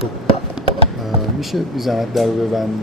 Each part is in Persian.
خب میشه بی زحمت در رو ببند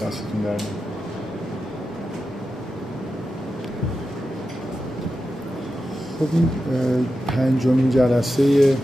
دستتون در خب این پنجمین جلسه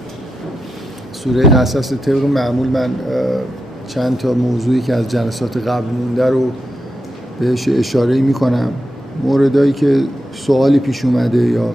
سوره قصص طبق معمول من چند تا موضوعی که از جلسات قبل مونده رو بهش اشاره می کنم موردایی که سوالی پیش اومده یا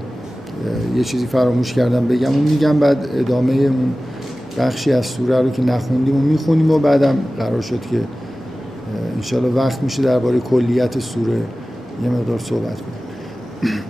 یه چیزی فراموش کردم بگم اون میگم بعد ادامه بخشی از سوره رو که نخوندیم و می‌خونیم و بعدم قرار شد که انشالله وقت میشه درباره کلیت سوره یه مقدار صحبت کنیم.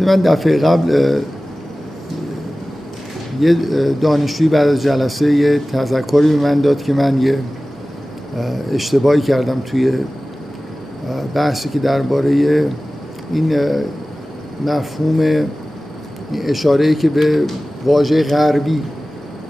من دفعه قبل یه دانشجویی بعد از جلسه یه تذکری به من داد که من یه اشتباهی کردم توی بحثی که درباره این مفهوم اشاره که به واژه غربی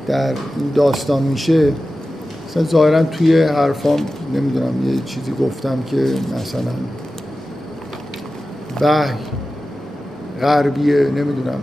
در داستان میشه مثلا ظاهرا توی حرفام نمی‌دونم یه چیزی گفتم که مثلا وحی غربیه نمی‌دونم.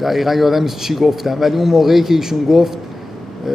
دقیقا یادم نیست چی گفتم ولی اون موقعی که ایشون گفت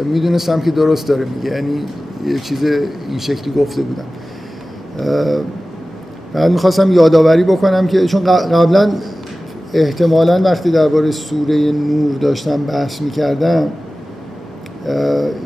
می‌دونستم که درست داره میگه. یعنی یه چیز این شکلی گفته بودم. بعد می‌خواستم یادآوری بکنم که چون قبلا احتمالا وقتی درباره سوره نور داشتم بحث می‌کردم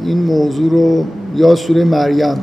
این موضوع رو یا سوره مریم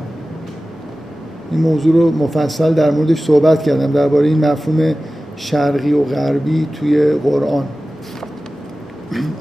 این موضوع رو مفصل در موردش صحبت کردم درباره این مفهوم شرقی و غربی توی قرآن.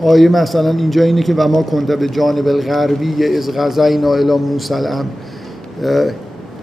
آیه مثلا اینجا اینه که و ما کنده به جانب الغربی از غزینا الی موسی الام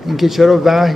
اینکه چرا وحی؟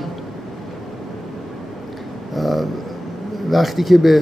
وقتی که به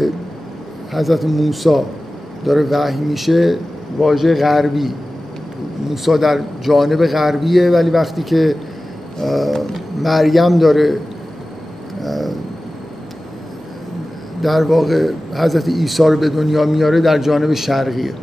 حضرت موسی داره وحی میشه واژه غربی. موسی در جانب غربیه ولی وقتی که مریم داره در واقع حضرت عیسی رو به دنیا میاره در جانب شرقیه.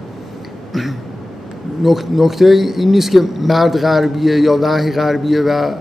نکته این نیست که مرد غربیه یا وحی غربیه و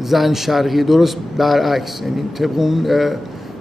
زن شرقیه. درست برعکس. یعنی طبق اون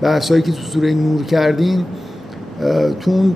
بحثایی که تو سوره نور کردیم تو اون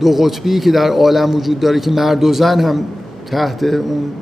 دو قطبی که در عالم وجود داره که مرد و زن هم تحت اون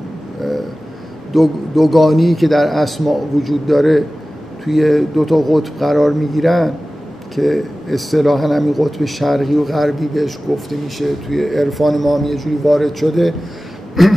دوگانی که در اسما وجود داره توی دو تا قطب قرار می‌گیرن که اصطلاحا همین قطب شرقی و غربی بهش گفته میشه توی عرفان ما هم یه جوری وارد شده.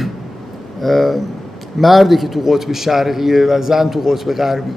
مردی که تو قطب شرقیه و زن تو قطب غربی.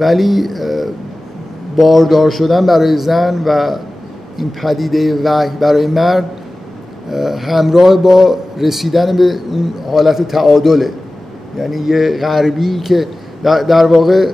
ولی باردار شدن برای زن و این پدیده وحی برای مرد همراه با رسیدن به اون حالت تعادله. یعنی یه غربی که در واقع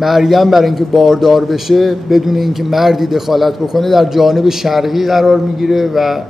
مریم برای اینکه باردار بشه بدون اینکه مردی دخالت بکنه در جانب شرقی قرار می‌گیره و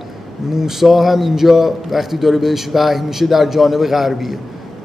موسا هم اینجا وقتی داره بهش وحی میشه در جانب غربیه.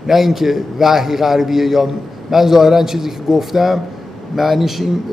نه اینکه وحی غربیه یا من ظاهرا چیزی که گفتم معنیش این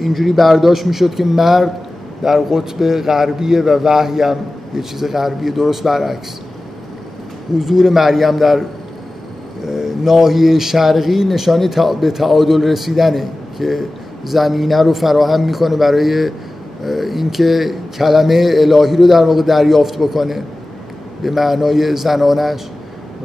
اینجوری برداشت می‌شد که مرد در قطب غربیه و وحی هم یه چیز غربیه درست برعکس. حضور مریم در ناحیه شرقی نشانی به تعادل رسیدنه که زمینه رو فراهم می‌کنه برای اینکه کلمه الهی رو در واقع دریافت بکنه به معنای زنانش.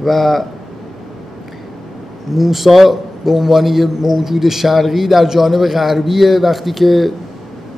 و موسا به عنوان یه موجود شرقی در جانب غربیه وقتی که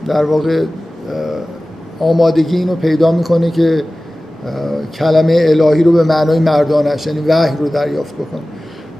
در واقع آمادگی اینو پیدا می‌کنه که کلمه الهی رو به معنای مردانش یعنی وحی رو دریافت بکنه.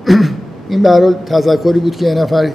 این برای تذکری بود که یه نفر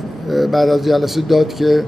بعد از جلسه داد که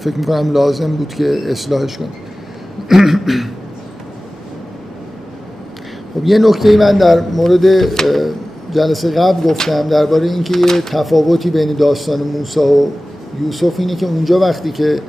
فکر می‌کنم لازم بود که اصلاحش کنم خب یه نکته من در مورد جلسه قبل گفتم درباره اینکه یه تفاوتی بین داستان موسی و یوسف اینه که اونجا وقتی که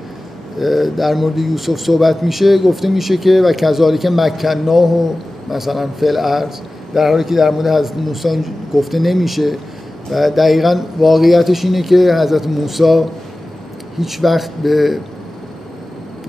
در مورد یوسف صحبت میشه گفته میشه که و کذالک مکناه و مثلا فل ارز در حالی که در مورد حضرت موسی گفته نمیشه. و دقیقا واقعیتش اینه که حضرت موسی هیچ وقت به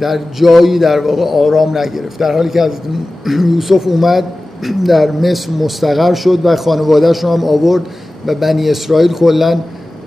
در جایی در واقع آرام نگرفت. در حالی که حضرت یوسف اومد در مصر مستقر شد و خانوادهش رو هم آورد و بنی اسرائیل کلا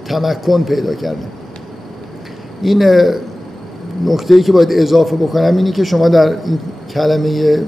تمکن پیدا کردن این نکته ای که باید اضافه بکنم اینه که شما در این کلمه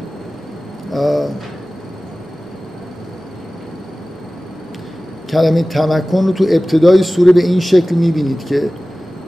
کلمه تمکن رو تو ابتدای سوره به این شکل می‌بینید که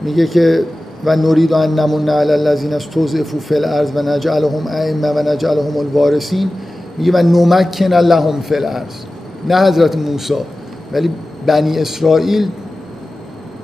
میگه که و نورید ان نمون علی الذین استضعفوا فل ارض و نجعلهم ائمه و نجعلهم الوارثین. میگه و نمکن لهم فل ارض نه حضرت موسی ولی بنی اسرائیل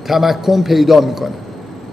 تمکن پیدا می‌کنه.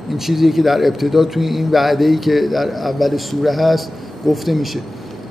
این چیزی که در ابتدا توی این وعده ای که در اول سوره هست گفته میشه.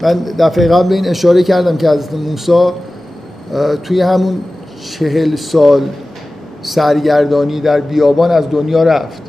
من دفعه قبل به این اشاره کردم که حضرت موسی توی همون چهل سال سرگردانی در بیابان از دنیا رفت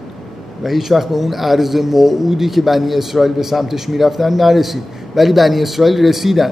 و هیچ وقت به اون عرض موعودی که بنی اسرائیل به سمتش می‌رفتن نرسید. ولی بنی اسرائیل رسیدن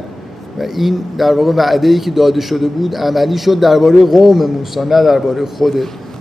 و این در واقع وعده ای که داده شده بود عملی شد درباره قوم موسی نه درباره خود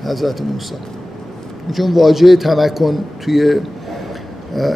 حضرت موسی. چون واژه تمکن توی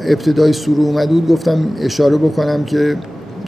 ابتدای سوره اومده بود گفتم اشاره بکنم که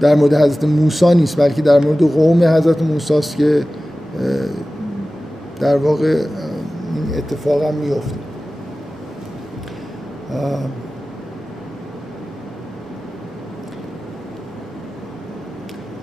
در مورد حضرت موسی نیست بلکه در مورد قوم حضرت موسی است که در واقع این اتفاق هم میفته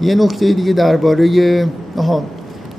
یه نکته دیگه درباره آها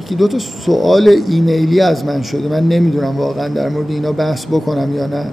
یکی دو تا سوال ایمیلی از من شده. من نمی‌دونم واقعا در مورد اینا بحث بکنم یا نه.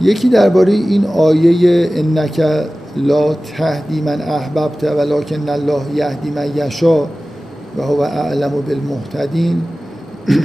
یکی درباره این آیه انک لا تهدی من احببت ولکن الله یهدی من یشا و هو اعلم بالمهتدین.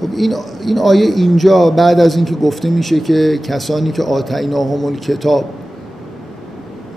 خب این این آیه اینجا بعد از اینکه گفته میشه که کسانی که آتیناهم کتاب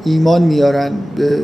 ایمان میارن به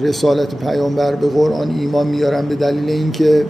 رسالت پیامبر به قرآن ایمان میارن به دلیل اینکه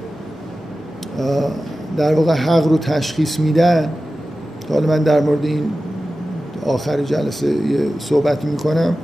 در واقع حق رو تشخیص میدن. حالا من در مورد این آخر جلسه یه صحبت می‌کنم.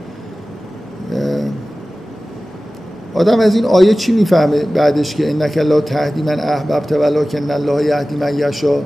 آدم از این آیه چی می‌فهمه بعدش که انک لا تهدی من احببت ولکن الله یهدی من یشا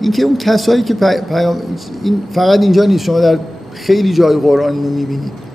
اینکه اون کسایی که پیام این فقط اینجا نیست شما در خیلی جای قرآن رو می‌بینید.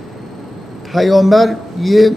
پیامبر یه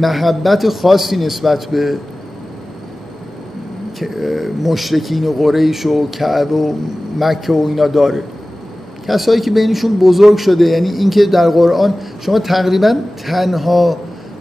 محبت خاصی نسبت به مشرکین و قریش و کعب و مکه و اینا داره. کسایی که بینشون بزرگ شده یعنی اینکه در قرآن شما تقریبا تنها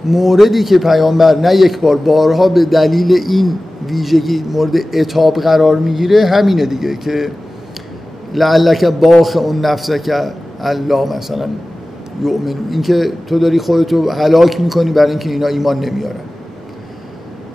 موردی که پیامبر نه یک بار بارها به دلیل این ویژگی مورد اتاب قرار می‌گیره همینه دیگه که لعلک باخ اون نفسه که الله مثلا. یؤمن اینکه تو داری خودتو هلاک می‌کنی برای اینکه اینا ایمان نمیارن.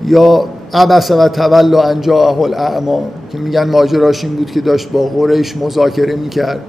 یا عبس و تولا انجا اهل اعما که میگن ماجراش این بود که داشت با قریش مذاکره می‌کرد.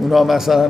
اونا مثلا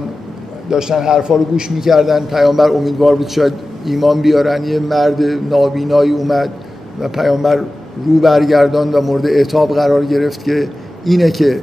داشتن حرفا رو گوش می‌کردن پیامبر امیدوار بود شاید ایمان بیارن. یه مرد نابینایی اومد و پیامبر رو برگردان و مورد اعتاب قرار گرفت که اینه که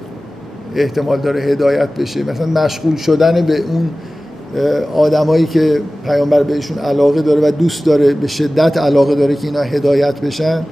احتمال داره هدایت بشه. مثلا مشغول شدن به اون آدمایی که پیامبر بهشون علاقه داره و دوست داره به شدت علاقه داره که اینا هدایت بشن.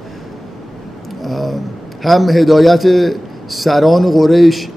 هم هدایت سران قریش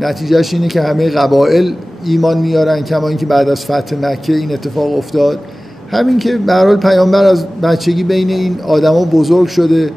نتیجهش اینه که همه قبایل ایمان میارن کما اینکه بعد از فتح مکه این اتفاق افتاد. همین که به پیامبر از بچگی بین این آدما بزرگ شده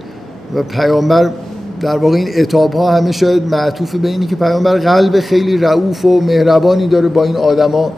و پیامبر در واقع این اتاب ها همه شاید معطوف به اینی که پیامبر قلب خیلی رعوف و مهربانی داره با این آدما.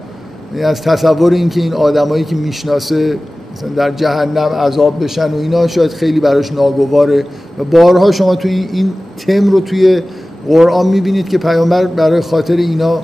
از تصور اینکه این آدمایی که می‌شناسه مثلا در جهنم عذاب بشن و اینا شاید خیلی براش ناگواره. و بارها شما توی این تم رو توی قرآن می‌بینید که پیامبر برای خاطر اینا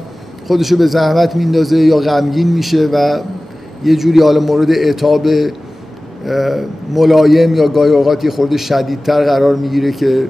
خودشو به زحمت میندازه یا غمگین میشه و یه جوری حالا مورد اعتاب ملایم یا گاهی اوقات یه خورده شدیدتر قرار می‌گیره که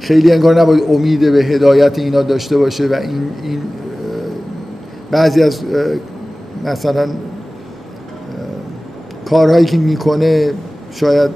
خیلی انگار نباید امید به هدایت اینا داشته باشه و این, این بعضی از مثلا کارهایی که می‌کنه شاید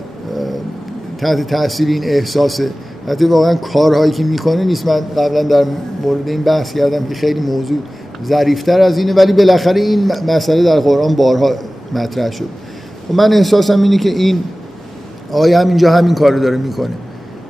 تحت تاثیر این احساسه. حتی واقعا کارهایی که می‌کنه نیست. من قبلا در مورد این بحث کردم که خیلی موضوع ظریفتر از اینه ولی بالاخره این مسئله در قرآن بارها مطرح شد. و خب من احساسم اینه که این آیا همینجا همین کار رو داره می‌کنه.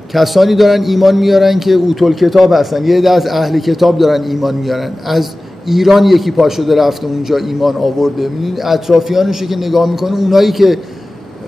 کسانی دارن ایمان میارن که اوتول کتاب هستن. یه از اهل کتاب دارن ایمان میارن. از ایران یکی پا شده رفته اونجا ایمان آورده. می‌دونید اطرافیانشه که نگاه می‌کنه اونایی که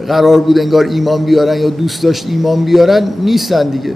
قرار بود انگار ایمان بیارن یا دوست داشت ایمان بیارن نیستن دیگه.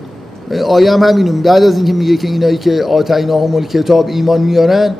آیه هم بعد از اینکه میگه که اینایی که آتیناهم کتاب ایمان میارن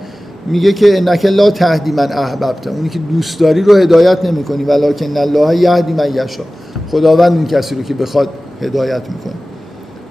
میگه که انک لا تهدی من احببت. اونی که دوست داری رو هدایت نمی‌کنی ولکن الله یهدی من یشا خداوند اون کسی رو که بخواد هدایت می‌کنه.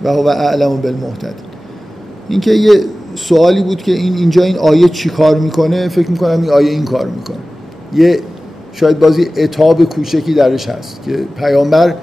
و هو اعلم بالمهتدین اینکه یه سوالی بود که این اینجا این آیه چی کار می‌کنه؟ فکر می‌کنم این آیه این کار می‌کنه. یه شاید بازی اتاب کوچکی درش هست که پیامبر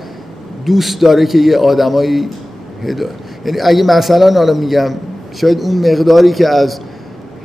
دوست داره که یه آدمایی هدایت یعنی اگه مثلا حالا میگم شاید اون مقداری که از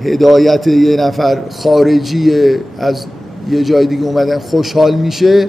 هدایت یه نفر خارجی از یه جای دیگه اومدن خوشحال میشه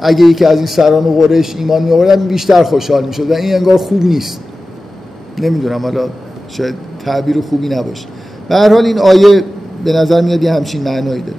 اگه یکی از این سران و قرش ایمان می آوردن بیشتر خوشحال می‌شد و این انگار خوب نیست. نمی‌دونم حالا شاید تعبیر خوبی نباشه. به هر حال این آیه به نظر میاد یه همچین معنایی داره.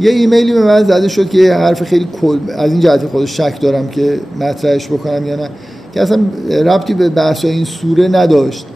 یه ایمیلی به من زده شد که یه حرف خیلی کل از این جهت خودش شک دارم که مطرحش بکنم یا نه. که اصلا ربطی به بحث این سوره نداشت.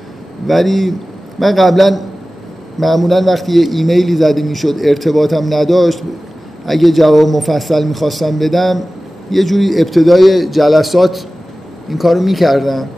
ولی من قبلا معمولا وقتی یه ایمیلی زده می‌شد ارتباطم نداشت اگه جواب مفصل می‌خواستم بدم یه جوری ابتدای جلسات این کارو می‌کردم.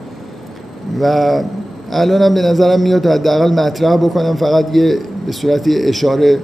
و الانم به نظرم میاد حداقل مطرح بکنم فقط یه به صورت اشاره.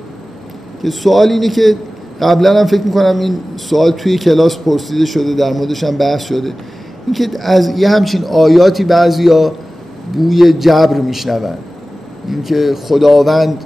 که سوال اینه که قبلا هم فکر می‌کنم این سوال توی کلاس پرسیده شده در موردش هم بحث شده. اینکه از یه همچین آیاتی بعضیا بوی جبر میشنون. اینکه خداوند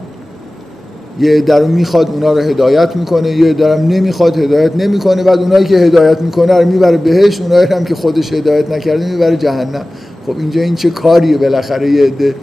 یه در می‌خواد اونا رو هدایت می‌کنه یه درم نمی‌خواد هدایت نمی‌کنه. بعد اونایی که هدایت می‌کنه رو می‌بره بهش اونایی هم که خودش هدایت نکرده می‌بره جهنم. خب اینجا این چه کاریه بالاخره یه عده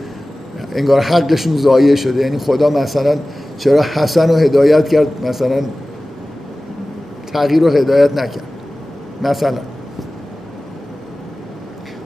انگار حقشون ضایع شده. یعنی خدا مثلا چرا حسن رو هدایت کرد؟ مثلا تغییر رو هدایت نکرد. مثلا.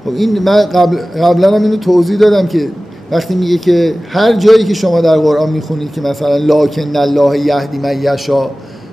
خب این من قبل قبلا هم اینو توضیح دادم که وقتی میگه که هر جایی که شما در قرآن می‌خونید که مثلا لاکن الله یهدی من یشا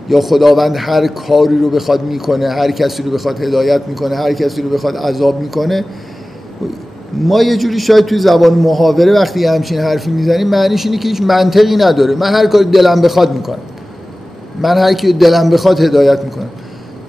یا خداوند هر کاری رو بخواد می‌کنه هر کسی رو بخواد هدایت می‌کنه هر کسی رو بخواد عذاب می‌کنه ما یه جوری شاید توی زبان محاوره وقتی همچین حرفی می‌زنیم معنیش اینه که هیچ منطقی نداره. من هر کاری دلم بخواد می‌کنم. من هر کی دلم بخواد هدایت می‌کنم.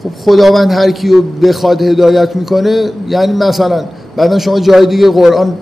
خب خداوند هر کی رو بخواد هدایت می‌کنه یعنی مثلا بعدا شما جای دیگه قرآن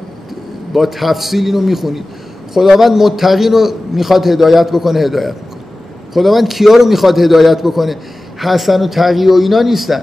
با تفصیل اینو می‌خونید. خداوند متقین رو می‌خواد هدایت بکنه هدایت می‌کنه. خداوند کیا رو می‌خواد هدایت بکنه؟ حسن و تقی و اینا نیستن.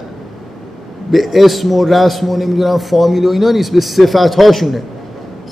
به اسم و رسم و نمی‌دونم فامیل و اینا نیست به صفت هاشونه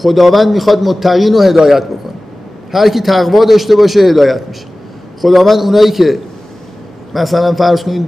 خداوند می‌خواد متقین رو هدایت بکنه. هر کی تقوا داشته باشه هدایت میشه. خداوند اونایی که مثلا فرض کنید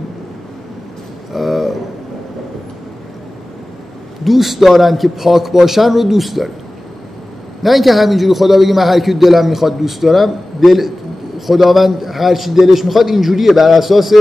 دوست دارن که پاک باشن رو دوست داره نه اینکه همینجوری خدا بگه من هر کی دلم می‌خواد دوست دارم دل خداوند هر چی دلش می‌خواد اینجوریه. بر اساس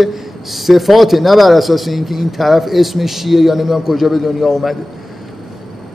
صفات نه بر اساس اینکه این طرف اسمش چیه یا نمی‌دونم کجا به دنیا اومده.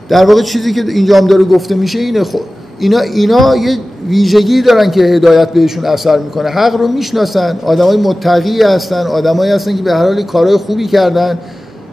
در واقع چیزی که اینجا هم داره گفته میشه اینه خب اینا اینا یه ویژگی دارن که هدایت بهشون اثر می‌کنه. حق رو می‌شناسن آدمای متقی هستن آدمایی هستن که به هر حال کارهای خوبی کردن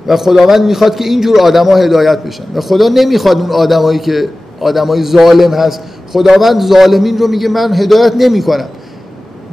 و خداوند می‌خواد که اینجور آدما هدایت بشن. و خدا نمی‌خواد اون آدمایی که آدمای ظالم هست. خداوند ظالمین رو میگه من هدایت نمی‌کنم.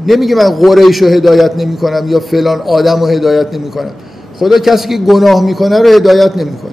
نمیگه من قریش رو هدایت نمی‌کنم یا فلان آدم رو هدایت نمی‌کنم. خدا کسی که گناه می‌کنه رو هدایت نمی‌کنه.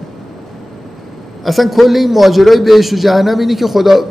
اصلا کل این ماجرای بهش و جهنم اینه که خدا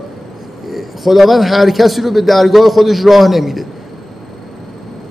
خداوند هر کسی رو به درگاه خودش راه نمیده.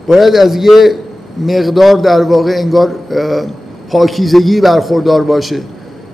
باید از یه مقدار در واقع انگار پاکیزگی برخوردار باشه.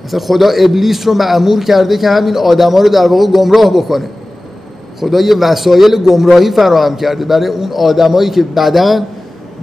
مثلا خدا ابلیس رو معمور کرده که همین آدما رو در واقع گمراه بکنه. خدا یه وسایل گمراهی فراهم کرده برای اون آدمایی که بدن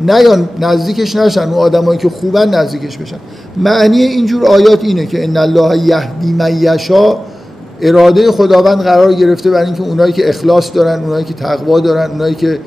نیان نزدیکش نشن اون آدمایی که خوبن نزدیکش بشن. معنی اینجور آیات اینه که ان الله یهدی من یشا اراده خداوند قرار گرفته برای اینکه اونایی که اخلاص دارن اونایی که تقوا دارن اونایی که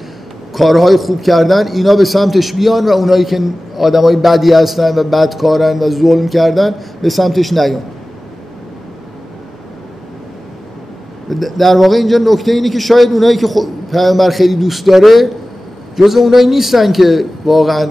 کارهای خوب کردن اینا به سمتش بیان و اونایی که آدمای بدی هستن و بدکارن و ظلم کردن به سمتش نیان. در واقع اینجا نکته اینه که شاید اونایی که پیامبر خیلی دوست داره جز اونایی نیستن که واقعا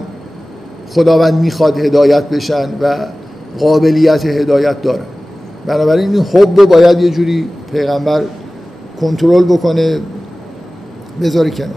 خداوند می‌خواد هدایت بشن و قابلیت هدایت دارن. بنابراین این حب رو باید یه جوری پیغمبر کنترل بکنه بذاره کنار.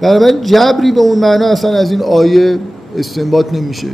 بنابراین جبری به اون معنا اصلا از این آیه استنباط نمیشه.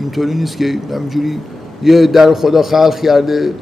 اینطوری نیست که همینجوری یه در خدا خلق کرده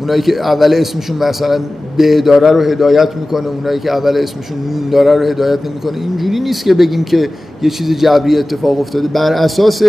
اونایی که اول اسمشون مثلا ب داره رو هدایت می‌کنه اونایی که اول اسمشون نون داره رو هدایت نمی‌کنه. اینجوری نیست که بگیم که یه چیز جبری اتفاق افتاده. بر اساس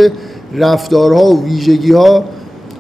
رفتارها و ویژگی ها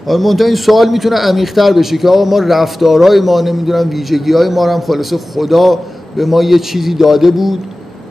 منتها این سوال می‌تونه عمیق‌تر بشه که آقا ما رفتارهای ما نمی‌دونم ویژگی های ما هم خلاصه خدا به ما یه چیزی داده بود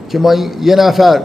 که ما یه نفر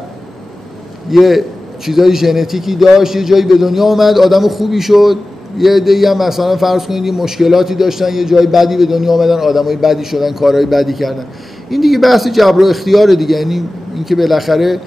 یه چیزای ژنتیکی داشت یه جایی به دنیا آمد آدم خوبی شد. یه عده‌ای هم مثلا فرض کنید یه مشکلاتی داشتن یه جای بدی به دنیا آمدن آدمای بدی شدن کارهای بدی کردن. این دیگه بحث جبر و اختیار دیگه یعنی اینکه بالاخره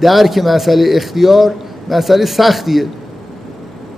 درک مسئله اختیار مسئله سختیه.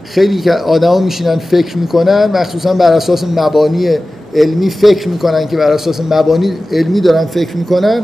خیلی که آدما میشینن فکر می‌کنن مخصوصا بر اساس مبانی علمی فکر می‌کنن که بر اساس مبانی علمی دارن فکر می‌کنن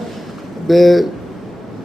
به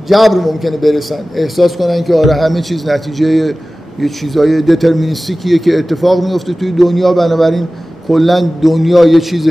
جبر ممکنه برسن. احساس کنن که آره همه چیز نتیجه یه چیزای دترمینیستیکیه که اتفاق میفته توی دنیا بنابراین کلا دنیا یه چیز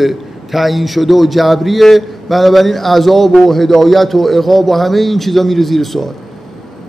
تعیین شده و جبریه. بنابراین عذاب و هدایت و عقاب و همه این چیزا میره زیر سوال.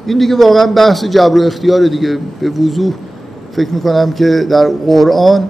این دیگه واقعا بحث جبر و اختیار دیگه. به وضوح فکر می‌کنم که در قرآن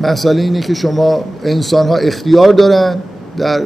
مسئله اینه که شما انسان ها اختیار دارن در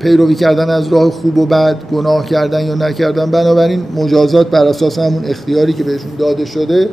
پیروی کردن از راه خوب و بد گناه کردن یا نکردن بنابراین مجازات بر اساس همون اختیاری که بهشون داده شده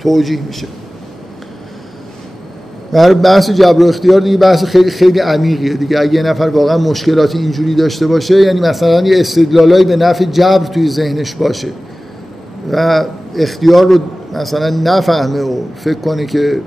توجیه میشه. برای بحث جبر و اختیار دیگه بحث خیلی خیلی عمیقیه دیگه. اگه یه نفر واقعا مشکلاتی اینجوری داشته باشه یعنی مثلا یه استدلالایی به نفع جبر توی ذهنش باشه و اختیار رو مثلا نفهمه و فکر کنه که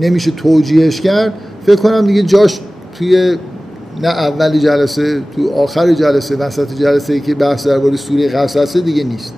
نمیشه توجیهش کرد فکر کنم دیگه جاش توی نه اول جلسه تو آخر جلسه وسط جلسه ای که بحث درباره سوره قصص دیگه نیست.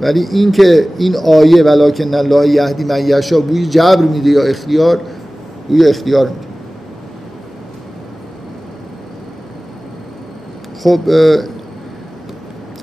ولی این که این آیه ولکن الله یهدی من یشا بوی جبر میده یا اختیار؟ بوی اختیار میده. خب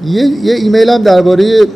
یه, یه ایمیل هم درباره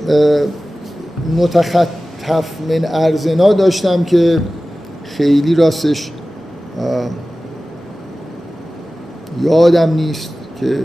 متخطف من ارزنا داشتم که خیلی راستش یادم نیست که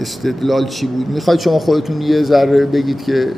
استدلال چی بود. می‌خواید شما خودتون یه ذره بگید که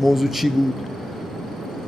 موضوع چی بود؟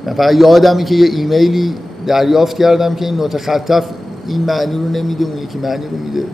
من فقط یادمی که یه ایمیلی دریافت کردم که این نوت خطف این معنی رو نمیده اون یکی معنی رو میده.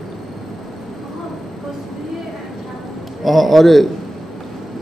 آها آره.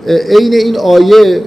عین این آیه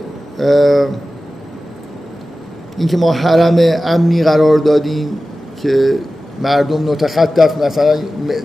اینکه ما حرم امنی قرار دادیم که مردم متخطف مثلا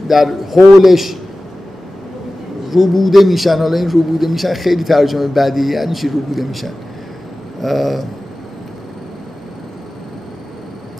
در حولش روبوده میشن. حالا این روبوده میشن خیلی ترجمه بدی یعنی چی روبوده میشن؟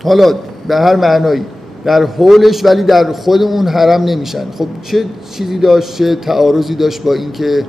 حالا به هر معنایی در حولش ولی در خود اون حرم نمیشن. خب چه چیزی داشت؟ چه تعارضی داشت با اینکه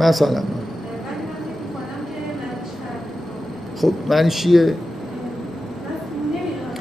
مثلا. خب معنی چیه؟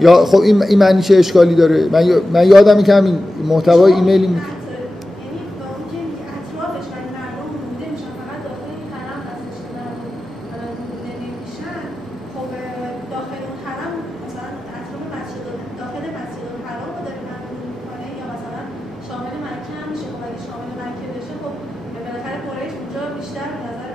یا خب این معنی چه اشکالی داره؟ من من یادم که همین محتوای ایمیلی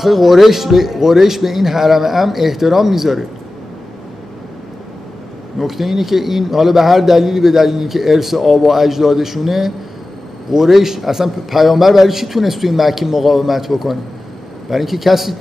آخه قریش به, قریش به این حرم ام احترام می‌ذاره. نکته اینه که این حالا به هر دلیلی به دلیلی که ارث آب و اجدادشونه قریش اصلا پیامبر برای چی تونست توی مکه مقاومت بکنه؟ برای اینکه کسی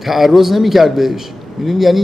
تعرض نمی‌کرد بهش. می‌دونی؟ یعنی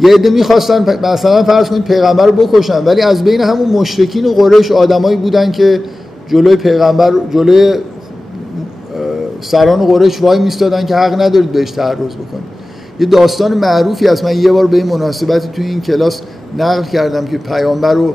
یه عده می‌خواستن مثلا فرض کنید پیغمبر رو بکشن ولی از بین همون مشرکین و قریش آدمایی بودن که جلوی پیغمبر جلوی سران قریش وای میستادن که حق ندارید بهش تعرض بکنید. یه داستان معروفی از من یه بار به این مناسبتی توی این کلاس نقل کردم که پیامبر رو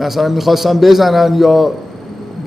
مثلا می‌خواستن بزنن یا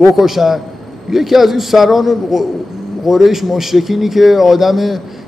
بکشن. یکی از این سران قریش مشرکینی که آدم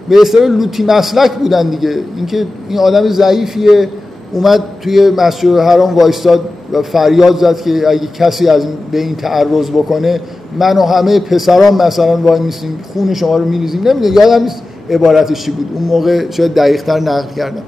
به اصطلاح لوتی مسلک بودن دیگه. اینکه این آدم ضعیفیه. اومد توی مسجد حرام وایستاد و فریاد زد که اگه کسی از به این تعرض بکنه من و همه پسران مثلا وای میسیم خون شما رو میریزیم. نمی‌دونم یادم نیست عبارتش چی بود. اون موقع شاید دقیقتر نقل کردم.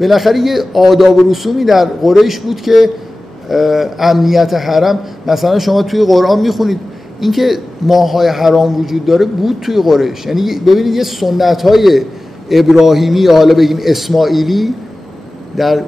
بالاخره یه آداب و رسومی در قریش بود که امنیت حرم. مثلا شما توی قرآن می‌خونید اینکه ماهای حرام وجود داره بود توی قریش. یعنی ببینید یه سنت های ابراهیمی یا حالا بگیم اسماعیلی در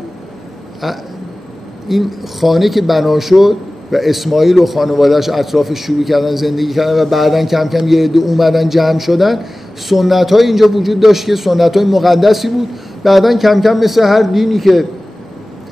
این خانه که بنا شد و اسماعیل و خانوادهش اطراف شروع کردن زندگی کردن و بعدا کم کم یه عده اومدن جمع شدن. سنت های اینجا وجود داشت که سنت های مقدسی بود. بعدا کم کم مثل هر دینی که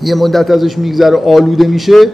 یه مدت ازش میگذره آلوده میشه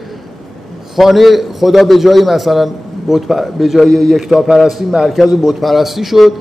خانه خدا به جای مثلا به جای یکتا پرستی مرکز بت پرستی شد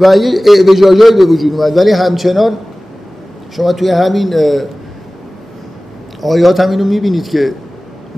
و یه اعوجاجایی به وجود اومد. ولی همچنان شما توی همین آیات هم اینو می‌بینید که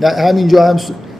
همینجا هم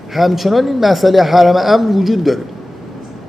همچنان این مسئله حرم امن وجود داره.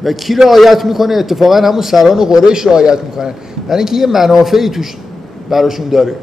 و کی رعایت می‌کنه؟ اتفاقا همون سران و قریش رعایت می‌کنن. یعنی اینکه یه منافعی توش براشون داره.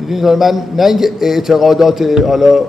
می‌دونید من نه اینکه اعتقادات حالا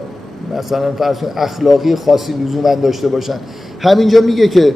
مثلا فرض اخلاقی خاصی لزوما داشته باشن. همینجا میگه که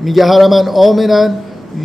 میگه حرمن آمنن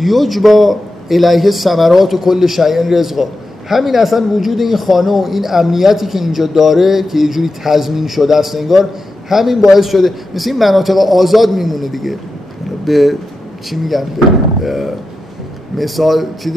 یجبا الیه ثمرات و کل شیء رزقا. همین اصلا وجود این خانه و این امنیتی که اینجا داره که یه جوری تضمین شده است انگار همین باعث شده. مثل این مناطق آزاد میمونه دیگه. به چی میگن به مثال چیز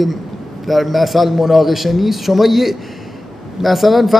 در مثل مناقشه نیست. شما یه مثلا ف...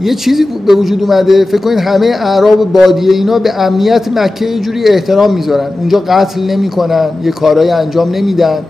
یه چیزی به وجود اومده فکر کنید همه اعراب بادیه اینا به امنیت مکه یه جوری احترام می‌ذارن. اونجا قتل نمی‌کنن یه کارهای انجام نمیدن.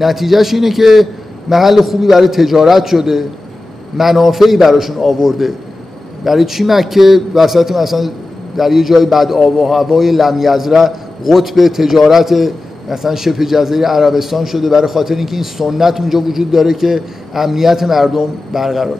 نتیجهش اینه که محل خوبی برای تجارت شده منافعی براشون آورده. برای چی مکه؟ وسط مثلا در یه جای بد آب و هوای لمیزره قطب تجارت مثلا شبه جزیره عربستان شده برای خاطر اینکه این سنت اونجا وجود داره که امنیت مردم برقرار.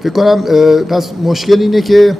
فکر کنم پس مشکل اینه که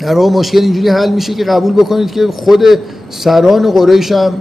در واقع مشکل اینجوری حل میشه که قبول بکنید که خود سران قریش هم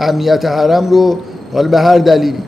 امنیت حرم رو حالا به هر دلیلی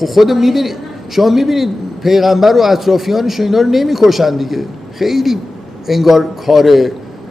خب خود می‌بینید شما می‌بینید پیغمبر و اطرافیانش و اینا رو نمی‌کشن دیگه. خیلی انگار کار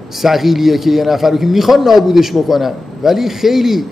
سقیلیه که یه نفر رو که می‌خوان نابودش بکنن. ولی خیلی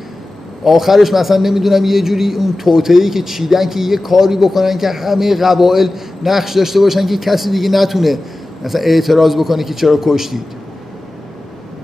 آخرش مثلا نمی‌دونم یه جوری اون توطئه‌ای که چیدن که یه کاری بکنن که همه قبایل نقش داشته باشن که کسی دیگه نتونه مثلا اعتراض بکنه که چرا کشتید.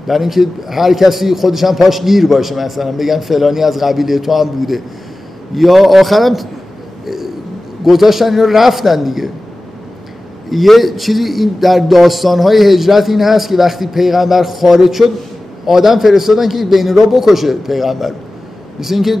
برای اینکه هر کسی خودش هم پاش گیر باشه مثلا بگن فلانی از قبیله تو هم بوده. یا آخرم گذاشتن اینا رفتن دیگه. یه چیزی این در داستانهای هجرت این هست که وقتی پیغمبر خارج شد آدم فرستادن که بین را بکشه پیغمبر. مثل اینکه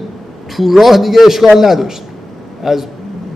تو راه دیگه اشکال نداشت. از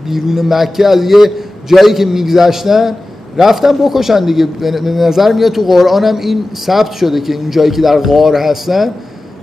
بیرون مکه از یه جایی که میگذشتن رفتن بکشن دیگه. به نظر میاد تو قرآن هم این ثبت شده که این جایی که در غار هستن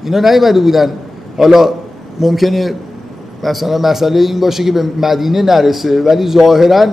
اینا نیومده بودن. حالا ممکنه مثلا مسئله این باشه که به مدینه نرسه ولی ظاهرا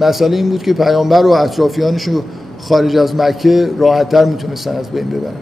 مسئله این بود که پیامبر و اطرافیانش رو خارج از مکه راحتتر می‌تونستن از بین ببرن.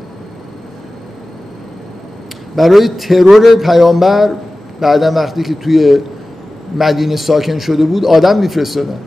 برای ترور پیامبر بعدا وقتی که توی مدینه ساکن شده بود آدم میفرستادن.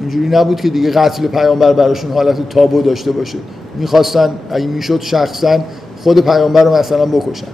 اینجوری نبود که دیگه قتل پیامبر براشون حالت تابو داشته باشه. می‌خواستن اگه می‌شد شخصا خود پیامبر رو مثلا بکشن.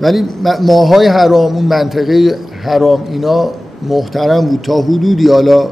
ولی ماهای حرام اون منطقه حرام اینا محترم بود تا حدودی. حالا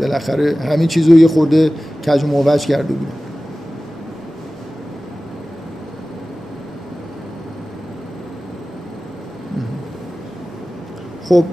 بالاخره همین چیز رو یه خورده کج و کرده بود. خب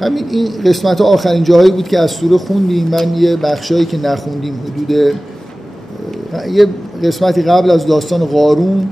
همین این قسمت آخرین جاهایی بود که از سوره خوندیم. من یه بخشایی که نخوندیم حدود یه قسمتی قبل از داستان قارون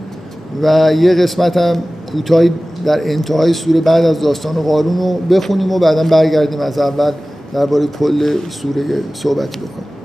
و یه قسمت هم کوتاهی در انتهای سوره بعد از داستان قارون رو بخونیم و بعدا برگردیم از اول درباره کل سوره صحبتی بکنیم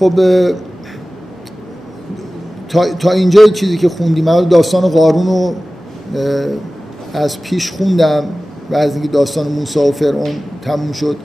خب تا, تا اینجا چیزی که خوندیم. داستان قارون رو از پیش خوندم و از اینکه داستان موسی و فرعون تموم شد.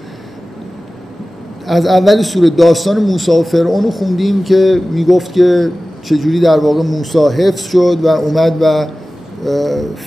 از اول سوره داستان موسی و فرعون رو خوندیم که می‌گفت که چجوری در واقع موسی حفظ شد و اومد و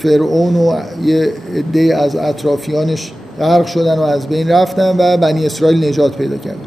فرعون و یه عده از اطرافیانش غرق شدن و از بین رفتن و بنی اسرائیل نجات پیدا کردن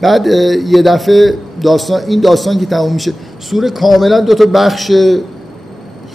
بعد یه دفعه داستان این داستان که تموم میشه سوره کاملا دو تا بخش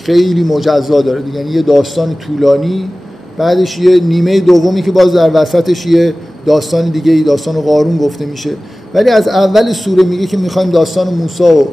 خیلی مجزا داره یعنی یه داستان طولانی بعدش یه نیمه دومی که باز در وسطش یه داستان دیگه ای داستان قارون گفته میشه. ولی از اول سوره میگه که می‌خوایم داستان موسی و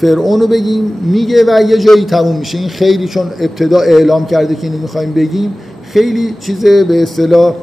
فرعون رو بگیم. میگه و یه جایی تموم میشه. این خیلی چون ابتدا اعلام کرده که اینو می‌خوایم بگیم خیلی چیز به اصطلاح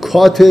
کات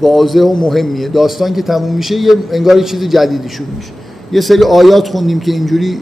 واضح و مهمیه. داستان که تموم میشه یه انگار چیز جدیدی شروع میشه. یه سری آیات خوندیم که اینجوری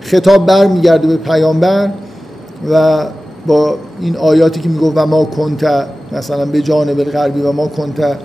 خطاب بر میگرده به پیامبر و با این آیاتی که می‌گفت و ما کنت مثلا به جانب غربی و ما کنت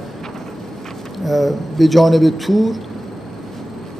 به جانب تور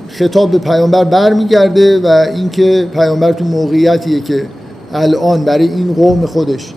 خطاب به پیامبر برمیگرده و اینکه پیامبر تو موقعیتیه که الان برای این قوم خودش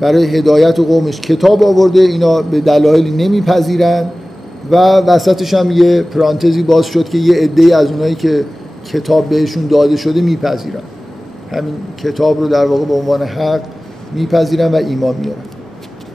برای هدایت قومش کتاب آورده اینا به دلایلی نمیپذیرن و وسطش هم یه پرانتزی باز شد که یه عده از اونایی که کتاب بهشون داده شده میپذیرن. همین کتاب رو در واقع به عنوان حق میپذیرن و ایمان میارن.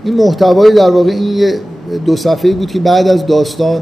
این محتوای در واقع این یه دو صفحه بود که بعد از داستان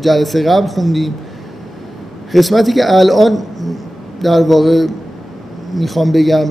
جلسه قبل خوندیم. قسمتی که الان در واقع می‌خوام بگم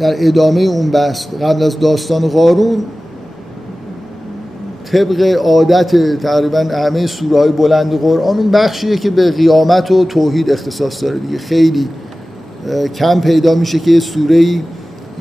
در ادامه اون بحث قبل از داستان قارون طبق عادت تقریبا همه سوره های بلند قرآن اون بخشیه که به قیامت و توحید اختصاص داره دیگه. خیلی کم پیدا میشه که سوره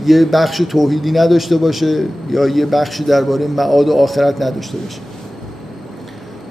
یه بخش توحیدی نداشته باشه یا یه بخشی درباره معاد و آخرت نداشته باشه.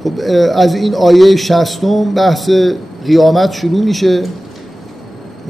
خب از این آیه شستم بحث قیامت شروع میشه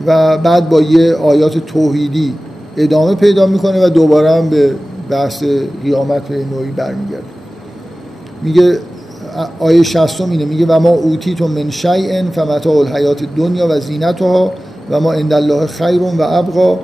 و بعد با یه آیات توحیدی ادامه پیدا می‌کنه و دوباره هم به بحث قیامت به نوعی برمیگرده. میگه آیه شستم اینه میگه و ما اوتیتون من شیئن فمتاع الحیات دنیا و زینتها و ما عند الله و ابقا.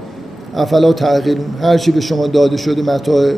افلا تغییرون هر چی به شما داده شده متاع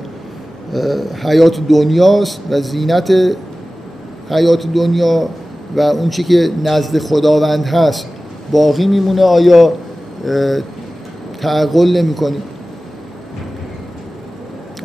حیات دنیاست و زینت حیات دنیا و اون چی که نزد خداوند هست باقی میمونه. آیا تعقل نمی کنیم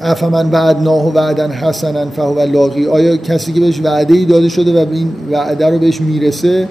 افمن وعدناه و وعدن حسنا فهو لاقی آیا کسی که بهش وعده ای داده شده و این وعده رو بهش می‌رسه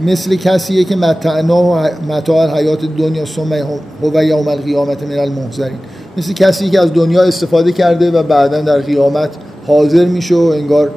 مثل کسیه که متعنا و متاع حیات دنیا ثم هو یوم القیامت من المحضرین. مثل کسی که از دنیا استفاده کرده و بعدا در قیامت حاضر میشه و انگار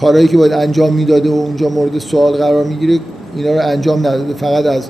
کارهایی که باید انجام می‌داده و اونجا مورد سوال قرار می‌گیره اینا رو انجام نداده. فقط از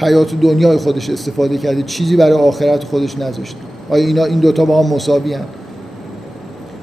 حیات دنیای خودش استفاده کرده. چیزی برای آخرت خودش نذاشته. آیا اینا این دوتا با هم مساوی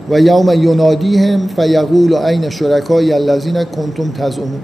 و یوم ینادیهم فیقول عین شرکای الذین کنتم تزعمون.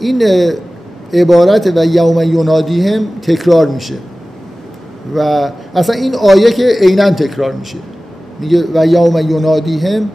این عبارت و یوم ینادیهم تکرار میشه. و اصلا این آیه که عینا تکرار میشه. میگه و یوم ینادیهم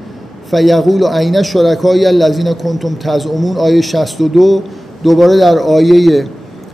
فیقول عین شرکای الذین کنتم تزعمون. آیه 62 دوباره در آیه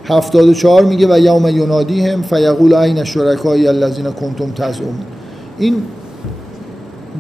74 میگه و یوم ینادیهم فیقول عین شرکای الذین کنتم تزعمون. این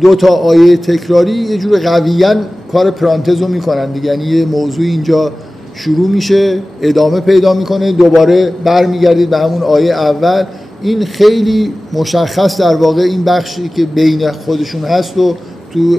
دو تا آیه تکراری یه جور قویا کار پرانتز رو می‌کنن دیگه. یعنی یه موضوع اینجا شروع میشه ادامه پیدا می‌کنه دوباره برمیگردید به همون آیه اول. این خیلی مشخص در واقع این بخشی که بین خودشون هست و تو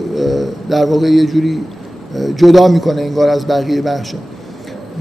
در واقع یه جوری جدا می‌کنه انگار از بقیه بخشا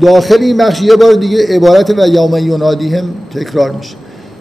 داخل این بخش یه بار دیگه عبارت و یوم ینادی هم تکرار میشه.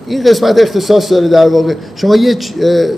این قسمت اختصاص داره در واقع. شما یه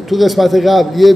تو قسمت قبل یه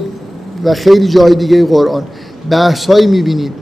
و خیلی جای دیگه قرآن. بحث هایی می‌بینید.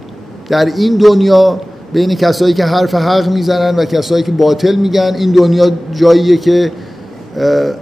در این دنیا بین کسایی که حرف حق می‌زنن و کسایی که باطل میگن این دنیا جاییه که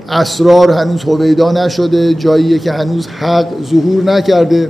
اسرار هنوز هویدا نشده جاییه که هنوز حق ظهور نکرده.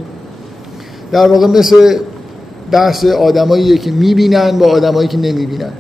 در واقع مثل بحث آدمایی که می‌بینن با آدمایی که نمی‌بینن.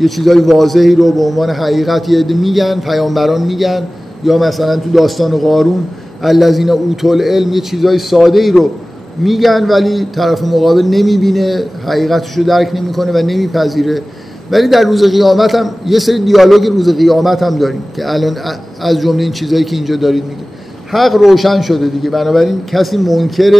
یه چیزای واضحی رو به عنوان حقیقت یه میگن پیامبران میگن. یا مثلا تو داستان قارون الذین اوتول علم یه چیزای ساده ای رو میگن ولی طرف مقابل نمی‌بینه حقیقتش رو درک نمی‌کنه و نمیپذیره. ولی در روز قیامت هم یه سری دیالوگ روز قیامت هم داریم که الان از جمله این چیزهایی که اینجا دارید میگه. حق روشن شده دیگه. بنابراین کسی منکر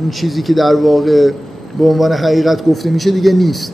این چیزی که در واقع به عنوان حقیقت گفته میشه دیگه نیست.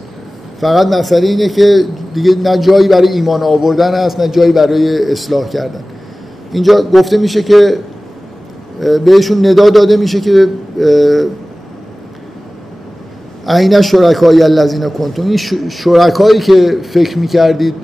فقط مسئله اینه که دیگه نه جایی برای ایمان آوردن هست نه جایی برای اصلاح کردن. اینجا گفته میشه که بهشون ندا داده میشه که عین شرکای الذین کنتم این شرکایی که فکر می‌کردید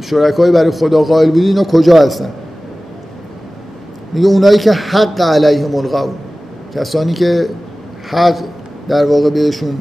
شرکایی برای خدا قائل بودید اینا کجا هستن؟ میگه اونایی که حق علیهم القول کسانی که حق در واقع بهشون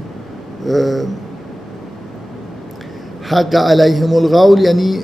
حق علیهم القول یعنی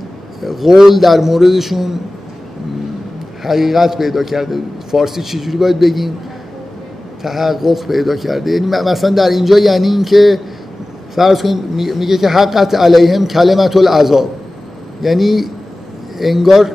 قول در موردشون حقیقت پیدا کرده. فارسی چجوری باید بگیم؟ تحقق پیدا کرده. یعنی مثلا در اینجا یعنی اینکه فرض کن میگه که حقت علیهم کلمت العذاب. یعنی انگار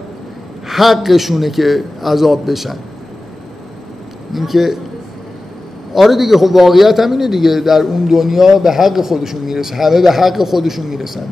حقشونه که عذاب بشن. اینکه آره دیگه خب واقعیت هم اینه دیگه. در اون دنیا به حق خودشون می‌رسه. همه به حق خودشون می‌رسن.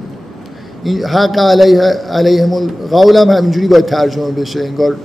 این حق علیه علیهم القول هم همینجوری باید ترجمه بشه. انگار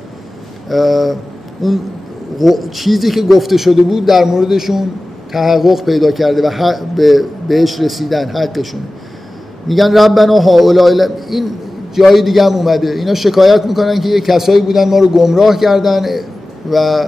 اون چیزی که گفته شده بود در موردشون تحقق پیدا کرده و بهش رسیدن حقشون. میگن ربنا هؤلاء این جای دیگه هم اومده. اینا شکایت می‌کنن که یه کسایی بودن ما رو گمراه کردن و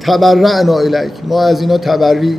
تبرعنا الیک. ما از اینا تبری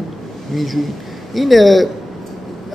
میجوییم. این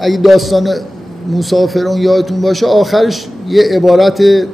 اگه داستان مسافرون یادتون باشه آخرش یه عبارت یه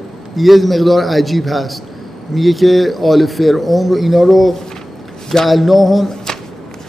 مقدار عجیب هست. میگه که آل فرعون رو اینا رو جعلناهم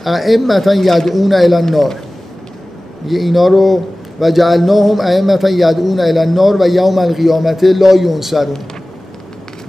ائمتا یدعون الی النار. میگه اینا رو و جعلناهم ائمتا یدعون الی النار و یوم القیامت لا ینصرون.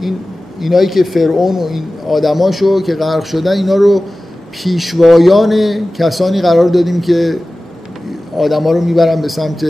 این اینایی که فرعون و این آدماشو که غرق شدن اینا رو پیشوایان کسانی قرار دادیم که آدما رو می‌برن به سمت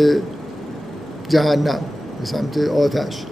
جهنم به سمت آتش.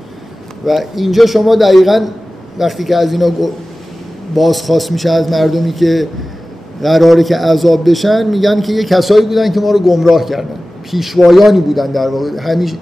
و اینجا شما دقیقا وقتی که از اینا بازخواست میشه از مردمی که قراره که عذاب بشن میگن که یه کسایی بودن که ما رو گمراه کردن. پیشوایانی بودن در واقع. همیشه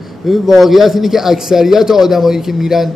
واقعیت اینه که اکثریت آدمایی که میرن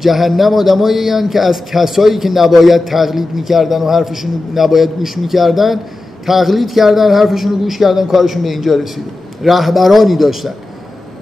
جهنم آدمایی که از کسایی که نباید تقلید می‌کردن و حرفشون نباید گوش می‌کردن تقلید کردن حرفشون رو گوش کردن کارشون به اینجا رسیده. رهبرانی داشتن.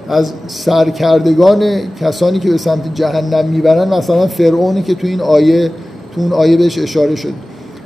از سرکردگان کسانی که به سمت جهنم می‌برن مثلا فرعونی که تو این آیه تو اون آیه بهش اشاره شد.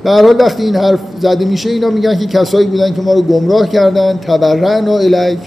به هر حال وقتی این حرف زده میشه اینا میگن که کسایی بودن که ما رو گمراه کردن تبرعنا الیک.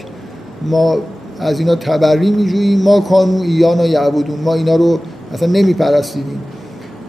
ما از اینا تبری میجوییم. ما کانو ایانا یعبدون. ما اینا رو اصلا نمیپرستیدیم.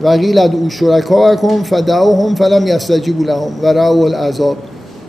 و قیل ادعو شرکاءکم فدعوهم فلم یستجیبوا لهم و رأوا العذاب.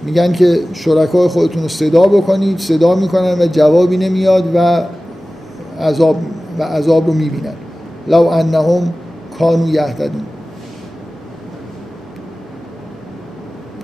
میگن که شرکای خودتون رو صدا بکنید صدا می‌کنن و جوابی نمیاد و عذاب و عذاب رو می‌بینن. لو انهم کانو یهتدون.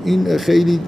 این خیلی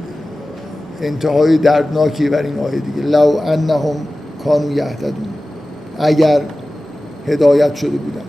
انتهای دردناکی بر این آیه دیگه. لو انهم کانو یهتدون. اگر هدایت شده بودن.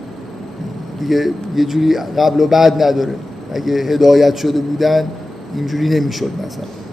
دیگه یه جوری قبل و بعد نداره. اگه هدایت شده بودن اینجوری نمی‌شد مثلا.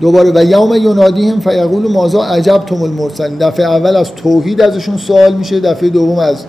دوباره و یوم ینادیهم فیقول مازا عجب توم المرسلین. دفعه اول از توحید ازشون سوال میشه دفعه دوم از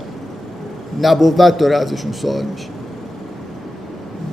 نبوت داره ازشون سوال میشه.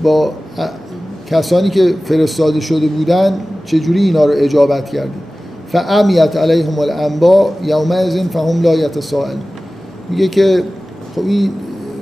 با کسانی که فرستاده شده بودن چجوری اینا رو اجابت کردیم فامیت علیهم الانبا ازین فهم لا یتساءل میگه که خب این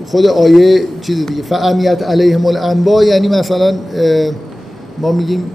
خود آیه چیز دیگه. فامیت علیهم الانبا یعنی مثلا ما میگیم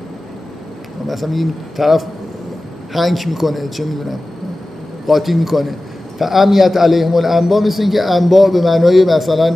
مثلا میگیم طرف هنگ می‌کنه چه می‌دونم قاطی می‌کنه. فامیت علیهم الانبا مثل اینکه انبا به معنای مثلا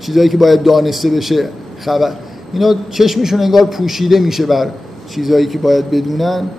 چیزایی که باید دانسته بشه خبر. اینا چشمشون انگار پوشیده میشه بر چیزایی که باید بدونن.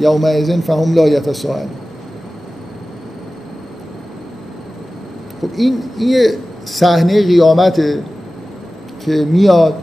یوم ازن فهم لا یتساءل خب این این صحنه قیامته که میاد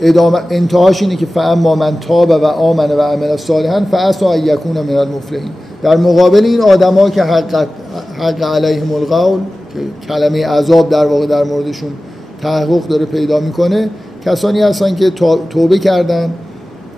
ادامه انتهاش اینه که فاما من تاب و آمن و عمل صالحا فعسا یکون من المفلحین. در مقابل این آدما که حق حق علیهم القول که کلمه عذاب در واقع در موردشون تحقق داره پیدا می‌کنه کسانی هستن که توبه کردن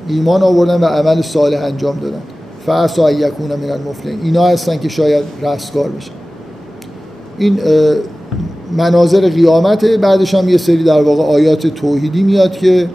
ایمان آوردن و عمل صالح انجام دادن. فعسا یکون من المفلحین. اینا هستن که شاید رستگار بشن. این مناظر قیامته بعدش هم یه سری در واقع آیات توحیدی میاد که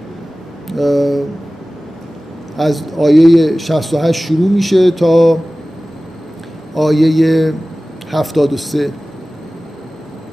از آیه 68 شروع میشه تا آیه 73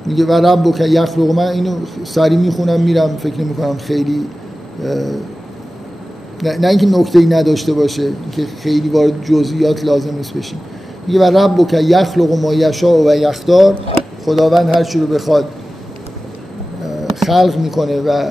میگه و رب که یخلق من اینو سری می‌خونم میرم فکر می‌کنم خیلی نه, نه اینکه نکته ای نداشته باشه که خیلی وارد جزئیات لازم نیست بشیم. میگه و رب که یخلق ما یشا و یختار. خداوند هر رو بخواد خلق می‌کنه و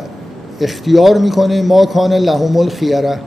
اختیار می‌کنه ما کان لهم الخیره.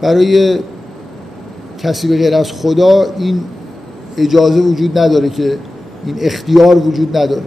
برای کسی به غیر از خدا این اجازه وجود نداره که این اختیار وجود نداره.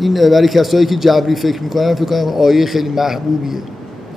این برای کسایی که جبری فکر می‌کنن فکر کنم آیه خیلی محبوبیه.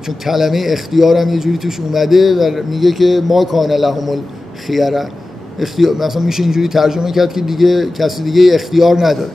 چون کلمه اختیار هم یه جوری توش اومده و میگه که ما کان لهم الخیره. اختیار مثلا میشه اینجوری ترجمه کرد که دیگه کسی دیگه اختیار نداره.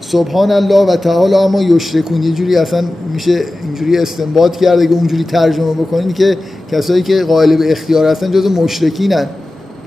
سبحان الله و تعالی اما یشرکون. یه جوری اصلا میشه اینجوری استنباط کرده که اونجوری ترجمه بکنین که کسایی که قائل به اختیار هستن جز مشرکینن.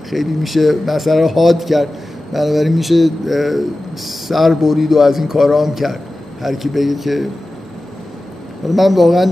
خیلی میشه مثلا حاد کرد. بنابراین میشه سر برید و از این کارا هم کرد. هر کی بگه که من واقعا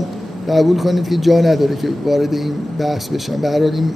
قبول کنید که جا نداره که وارد این بحث بشم. به هر حال این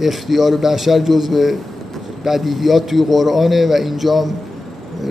اختیار بشر جز به بدیهیات توی قرآنه و اینجا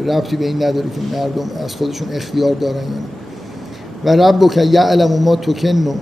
ربطی به این نداره که مردم از خودشون اختیار دارن یا نه. و رب که یعلم ما تکنو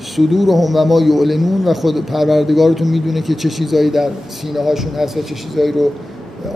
صدورهم و ما یعلنون و خود پروردگارتون می‌دونه که چه چیزایی در سینه هاشون هست و چه چیزایی رو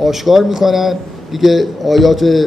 آشکار می‌کنن. دیگه آیات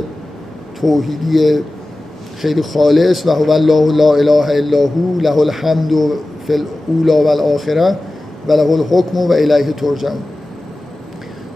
توحیدی خیلی خالص و هو الله لا اله الا هو له الحمد فی الاولا و الاخره. و له الحکم و الیه ترجعون.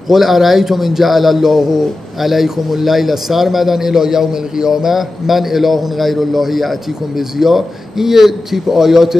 قل ارایتم ان جعل الله علیکم اللیل سرمدا الی یوم القیامه من اله غیر الله یاتیکم بزیا این یه تیپ آیات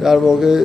در واقع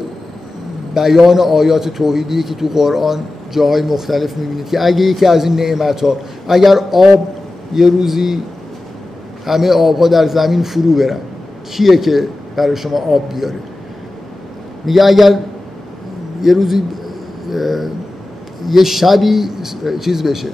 بیان آیات توحیدی که تو قرآن جاهای مختلف می‌بینید که اگه یکی از این نعمت ها اگر آب یه روزی همه آبها در زمین فرو برن کیه که برای شما آب بیاره؟ میگه اگر یه روزی یه شبی چیز بشه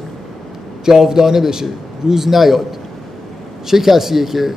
جاودانه بشه روز نیاد. چه کسیه که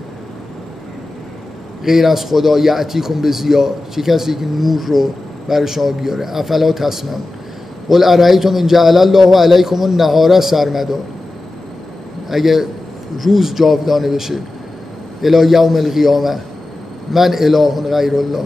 غیر از خدا یعتی کن به زیا چه کسی که نور رو برای شما بیاره؟ افلا تسمم قل ارایتم ان جعل الله علیکم النهار سرمدا. اگه روز جاودانه بشه الی یوم القیامه من اله غیر الله.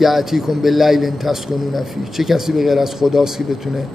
یعتیکم به لیل تسکنون فی. چه کسی به غیر از خداست که بتونه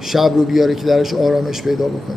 شب رو بیاره که درش آرامش پیدا بکنه؟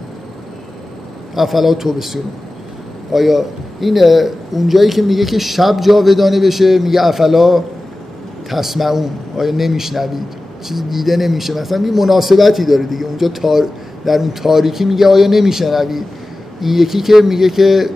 افلا تو بسیرون آیا این اونجایی که میگه که شب جاودانه بشه میگه افلا تسمعون. آیا نمیشنوید؟ چیزی دیده نمیشه. مثلا این مناسبتی داره دیگه. اونجا تار... در اون تاریکی میگه آیا نمیشنوید؟ این یکی که میگه که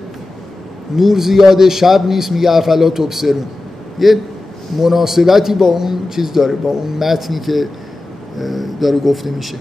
نور زیاده شب نیست میگه افلا تبصرون. یه مناسبتی با اون چیز داره با اون متنی که داره گفته میشه.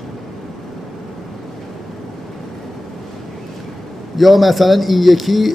یا مثلا این یکی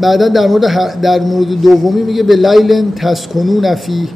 بعدا در مورد در مورد دومی میگه به لیل تسکنون نفی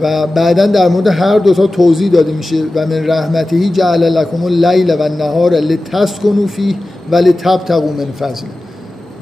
و بعدا در مورد هر دو تا توضیح داده میشه و من رحمتهی جعل لکم اللیل و النهار لتسکنوا فیه و لتبتغوا من فضل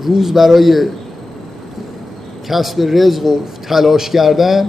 روز برای کسب رزق و تلاش کردن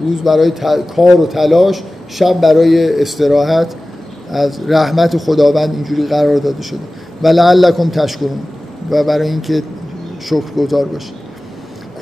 روز برای کار و تلاش شب برای استراحت از رحمت خداوند اینجوری قرار داده شده. و لعلکم تشکرون. و برای اینکه شکر گذار باشید.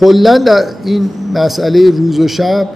کلا در این مسئله روز و شب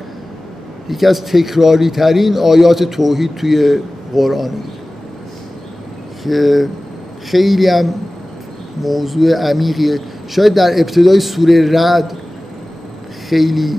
یکی از تکراری ترین آیات توحید توی قرآن که خیلی هم موضوع عمیقیه. شاید در ابتدای سوره رد خیلی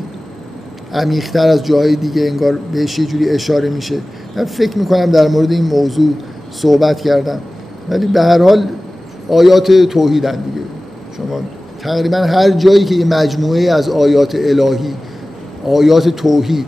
عمیقتر از جاهای دیگه انگار بهش یه جوری اشاره میشه. من فکر می‌کنم در مورد این موضوع صحبت کردم. ولی به هر حال آیات توحیدن دیگه. شما تقریبا هر جایی که یه مجموعه از آیات الهی آیات توحید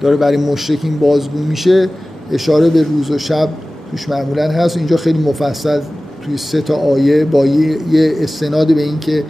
داره برای مشرکین بازگو میشه اشاره به روز و شب توش معمولا هست. اینجا خیلی مفصل توی سه تا آیه با یه استناد به این که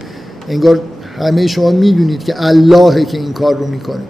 انگار همه شما می‌دونید که اللهه که این کار رو می‌کنه.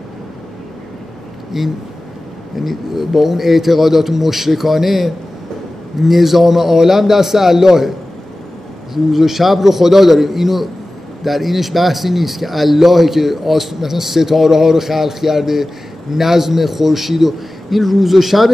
این یعنی با اون اعتقادات مشرکانه نظام عالم دست اللهه. روز و شب رو خدا داره. اینو در اینش بحثی نیست که الله که مثلا ستاره ها رو خلق کرده نظم خورشید و این روز و شب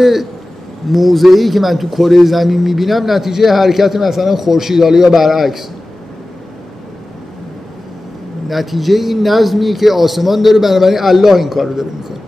موضعی که من تو کره زمین می‌بینم نتیجه حرکت مثلا خورشید یا برعکس. نتیجه این نظمی که آسمان داره بنابراین الله این کار رو داره می‌کنه.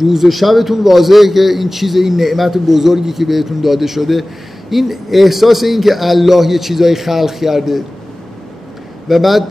روز و شبتون واضحه که این چیز این نعمت بزرگی که بهتون داده شده این احساس این که الله یه چیزایی خلق کرده و بعد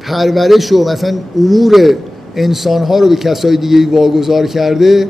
پرورش و مثلا امور انسانها رو به کسای دیگه واگذار کرده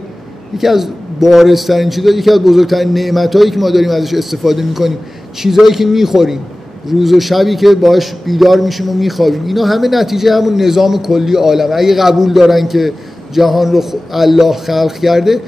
یکی از بارسترین چیزا یکی از بزرگترین نعمتهایی که ما داریم ازش استفاده می‌کنیم چیزهایی که می‌خوریم. روز و شبی که باش بیدار میشیم و میخوابیم. اینا همه نتیجه همون نظام کلی عالم. اگه قبول دارن که جهان رو الله خلق کرده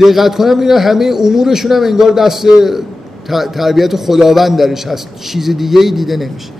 دقت کنم اینا همه امورشون هم انگار دست تربیت خداوند درش هست. چیز دیگه ای دیده نمیشه.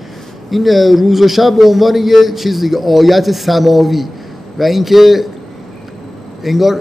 این روز و شب به عنوان یه چیز دیگه آیت سماوی. و اینکه انگار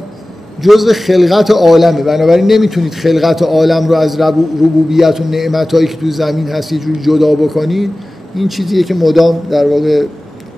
جزء خلقت عالمه. بنابراین نمی‌تونید خلقت عالم رو از ربوبیت و نعمتهایی که تو زمین هست یه جوری جدا بکنید این چیزیه که مدام در واقع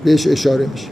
بهش اشاره میشه.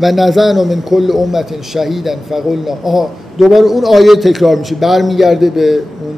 و نزعنا من کل امت شهیدن فقلنا. آها دوباره اون آیه تکرار میشه. برمیگرده به اون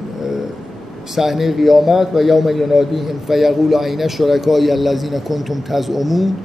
صحنه قیامت و یوم ینادیهم فیقول عین شرکای الذین کنتم تزعمون.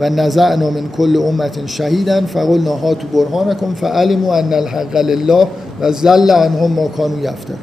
و نزعنا من کل امت شهیدا فقلنا هاتوا برهانکم فعلموا ان الحق لله و زل عنهم ما کانوا یفتر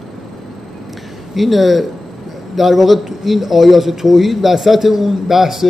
این در واقع این آیات توحید وسط اون بحث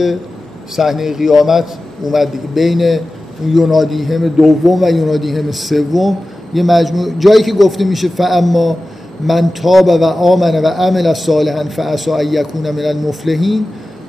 صحنه قیامت اومد دیگه. بین یونادی هم دوم و یونادی هم سوم یه مجموع جایی که گفته میشه فاما من تاب و آمن و عمل صالحا فعسا یکون من المفلحین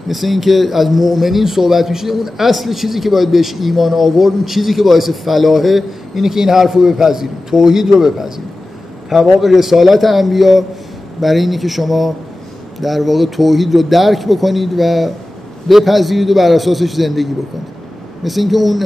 مثل اینکه از مؤمنین صحبت میشه اون اصل چیزی که باید بهش ایمان آورد اون چیزی که باعث فلاحه اینه که این حرف رو بپذیریم توحید رو بپذیریم. تمام رسالت انبیا برای اینه که شما در واقع توحید رو درک بکنید و بپذیرید و بر اساسش زندگی بکنید. مثل اینکه اون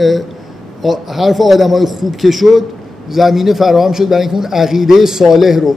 حرف آدم های خوب که شد زمینه فراهم شد برای اینکه اون عقیده صالح رو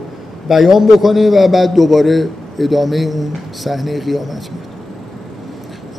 بیان بکنه و بعد دوباره ادامه اون صحنه قیامت میاد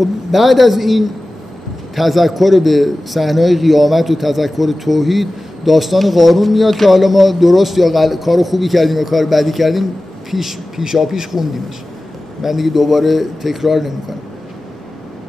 خب بعد از این تذکر به صحنه قیامت و تذکر توحید داستان قارون میاد که حالا ما درست یا غل... کار خوبی کردیم یا کار بدی کردیم پیش پیشا پیش خوندیمش. من دیگه دوباره تکرار نمی‌کنم.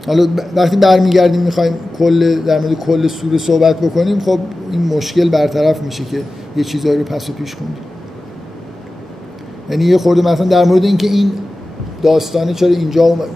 حالا وقتی برمیگردیم می‌خوایم کل در مورد کل سوره صحبت بکنیم خب این مشکل برطرف میشه که یه چیزایی رو پس و پیش خوندیم. یعنی یه خورده مثلا در مورد اینکه این داستانه چرا اینجا اومد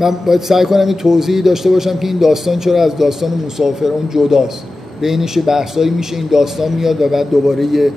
من باید سعی کنم این توضیحی داشته باشم که این داستان چرا از داستان مسافر اون جداست. بینش بحثایی میشه این داستان میاد و بعد دوباره یه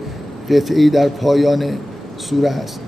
قطعی در پایان سوره هست.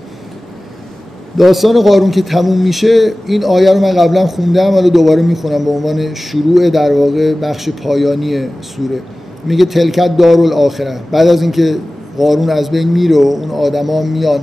داستان قارون که تموم میشه این آیه رو من قبلا خوندم حالا دوباره می‌خونم به عنوان شروع در واقع بخش پایانی سوره. میگه تلکت دارالآخره بعد از اینکه قارون از بین میره و اون آدما میان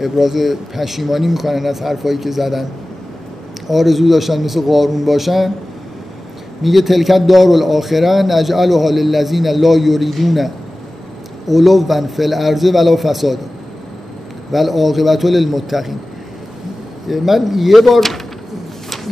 ابراز پشیمانی می‌کنن از حرفایی که زدن. آرزو داشتن مثل قارون باشن. میگه تلکت دارالآخره نجعلها للذین لا یریدون علوا فی الارض ولا فسادا والعاقبت للمتقین. من یه بار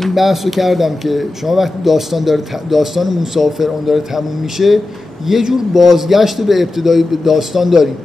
این بحث رو کردم که شما وقتی داستان داره داستان مسافر اون داره تموم میشه یه جور بازگشت به ابتدای داستان داریم.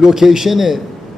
لوکیشن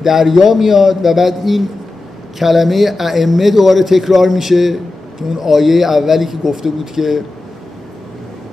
دریا میاد و بعد این کلمه ائمه دوباره تکرار میشه که اون آیه اولی که گفته بود که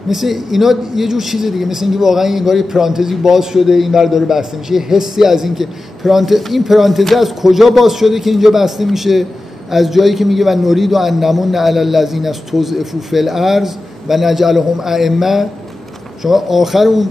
مثل اینا یه جور چیز دیگه مثل اینکه واقعا انگار یه پرانتزی باز شده این بر داره بسته میشه. یه حسی از اینکه پرانت... این پرانتزی از کجا باز شده که اینجا بسته میشه؟ از جایی که میگه و نورید و انمون علی الذین از تضعفوا فی الارض و نجعلهم ائمه. شما آخر اون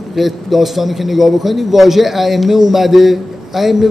داستانی که نگاه بکنید واژه ائمه اومده. ائمه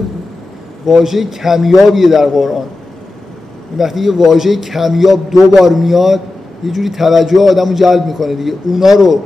واژه کمیابیه در قرآن. وقتی یه واژه کمیاب دو بار میاد یه جوری توجه آدمو جلب می‌کنه دیگه. اونا رو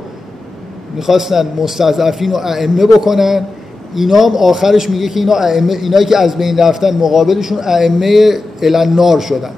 می‌خواستن مستضعفین و ائمه بکنن. اینا هم آخرش میگه که اینا ائمه اینایی که از بین رفتن مقابلشون ائمه الان شدن.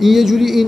این یه جوری این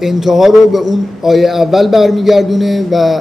انتها رو به اون آیه اول برمیگردونه و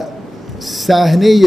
صحنه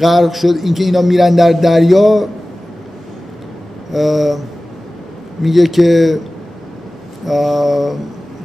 غرق شد. اینکه اینا میرن در دریا میگه که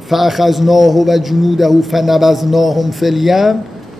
فاخذناه و جنوده فنبذناهم فی الیم.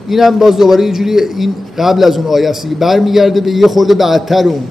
اینم باز دوباره یه جوری این قبل از اون آیه است برمیگرده به یه خورده بعدتر اون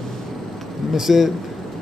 مثل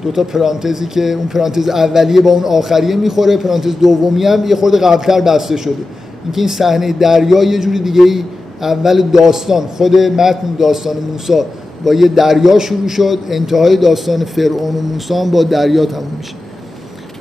دو تا پرانتزی که اون پرانتز اولیه با اون آخریه می‌خوره پرانتز دومی هم یه خورده قبلتر بسته شده. اینکه این صحنه دریا یه جوری دیگه ای اول داستان خود متن داستان موسی با یه دریا شروع شد انتهای داستان فرعون و موسی با دریا تموم میشه.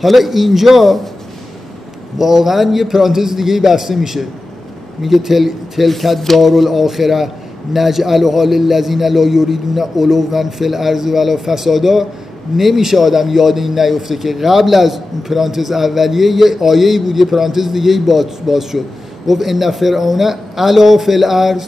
حالا اینجا واقعا یه پرانتز دیگه بسته میشه. میگه تل، تلکت دار الاخره نجعلها للذین لا یریدون علوا فی الارض ولا فسادا. نمیشه آدم یاد این نیفته که قبل از پرانتز اولیه یه آیه بود یه پرانتز دیگه باز, باز شد. گفت ان فرعون علا فی الارض.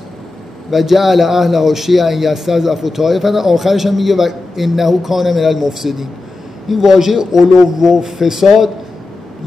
و جعل اهلها شیعا یستضعف طائفه آخرش هم میگه و انه کان من المفسدین. این واژه علو و فساد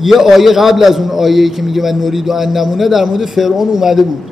یه آیه قبل از اون آیه که میگه من نورید و ان نمونه در مورد فرعون اومده بود.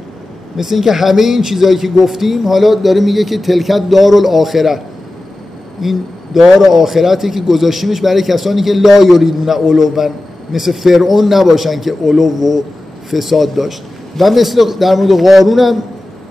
مثل اینکه همه این چیزهایی که گفتیم حالا داره میگه که تلکت دار الاخره این دار آخرتی که گذاشتیمش برای کسانی که لا یریدون علو مثل فرعون نباشن که علو و فساد داشت. و مثل در مورد قارون هم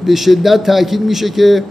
به شدت تاکید میشه که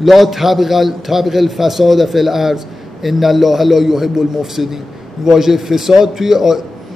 لا طبق طبق الفساد فی الارض ان الله لا یحب المفسدین. واژه فساد توی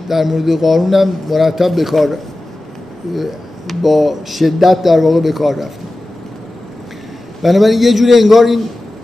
در مورد قارون هم مرتب به کار با شدت در واقع به کار رفته. بنابراین یه جوری انگار این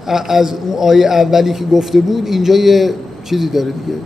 از اون آیه اولی که گفته بود اینجا یه چیزی داره دیگه.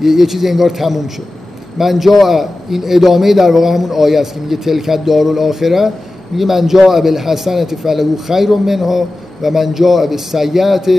یه, یه چیزی انگار تموم شد. من جا این ادامه در واقع همون آیه است که میگه تلکت دارالآخره میگه من جا بالحسنت فلهو خیر منها و من جا بالسیئت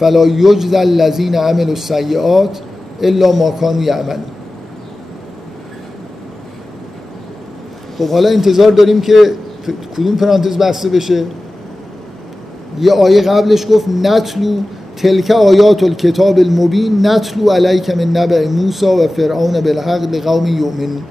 فلا یجز الذین عملوا السیئات الا ما کانوا یعملون. خب حالا انتظار داریم که کدوم پرانتز بسته بشه. یه آیه قبلش گفت نتلو تلک آیات الکتاب المبین نتلو علیک من نبع موسی و فرعون بالحق لقوم یؤمنون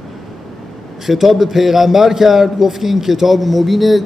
خطاب به پیغمبر کرد گفت که این کتاب مبین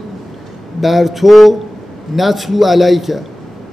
بر تو نتلو علیک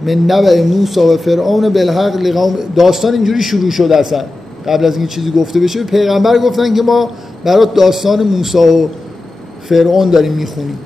من نبع موسی و فرعون بالحق لقوم. داستان اینجوری شروع شد اصلا. قبل از اینکه چیزی گفته بشه پیغمبر گفتن که ما برات داستان موسی و فرعون داریم می‌خونیم.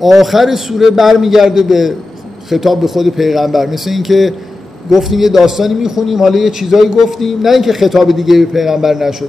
آخر سوره برمیگرده به خطاب به خود پیغمبر. مثل اینکه گفتیم یه داستانی می‌خونیم حالا یه چیزایی گفتیم نه اینکه خطاب دیگه به پیغمبر نشد.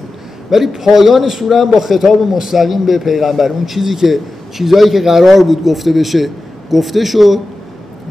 ولی پایان سوره هم با خطاب مستقیم به پیغمبر اون چیزی که چیزایی که قرار بود گفته بشه گفته شد.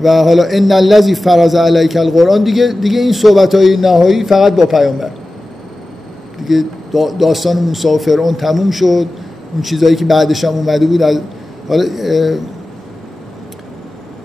و حالا ان الذی فرض علیک القرآن دیگه دیگه این صحبت های نهایی فقط با پیامبر. دیگه داستان موسی و فرعون تموم شد. اون چیزایی که بعدش هم اومده بود حالا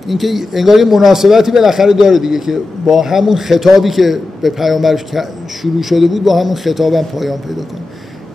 اینکه انگار یه مناسبتی بالاخره داره دیگه که با همون خطابی که به پیامبر شروع شده بود با همون خطاب هم پایان پیدا کنه.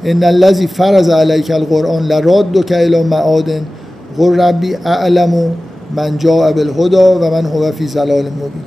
ان الذی فرض علیک القرآن لرادک الی معادن قر ربی اعلم من جاء بالهدى و من هو فی ضلال مبین.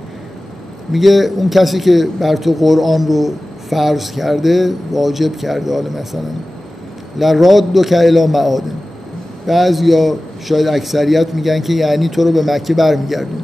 میگه اون کسی که بر تو قرآن رو فرض کرده واجب کرده حالا مثلا لرادک الی معادن. بعض یا شاید اکثریت میگن که یعنی تو رو به مکه برمیگردون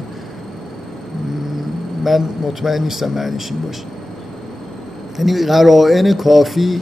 من مطمئن نیستم معنیش این باشه. یعنی قرائن کافی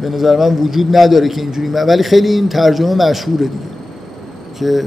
به نظر من وجود نداره که اینجوری من ولی خیلی این ترجمه مشهوره دیگه. که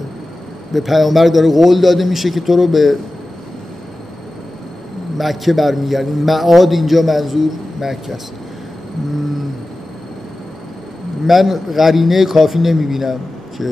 به پیامبر داره قول داده میشه که تو رو به مکه برمیگردیم معاد اینجا منظور مکه است. من قرینه کافی نمی‌بینم که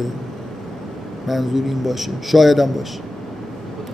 منظور این باشه. شاید هم باشه.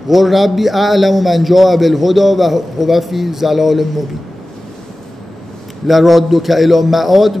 قر ربی اعلم من جا بالهدا و هو زلال مبین. لراد که الی معاد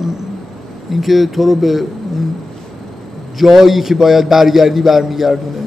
اینکه تو رو به اون جایی که باید برگردی برمیگردونه.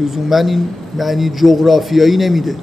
لزوما این معنی جغرافیایی نمیده.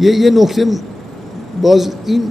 یه, یه نکته باز این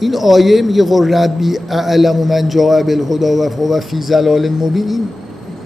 این آیه میگه قر ربی اعلم من جاء بالهدا و هو فی زلال مبین. این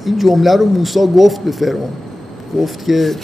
این جمله رو موسی گفت به فرعون. گفت که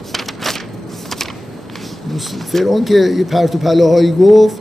فرعون که یه پرت و گفت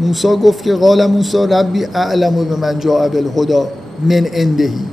موسی گفت که قال موسی ربی اعلم به من جاء بالهدا من اندهی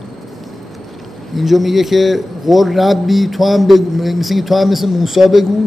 اینجا میگه که قر ربی تو هم بگو مثل تو هم مثل موسی بگو.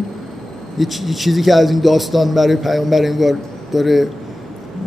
یه چیزی که از این داستان برای پیامبر انگار داره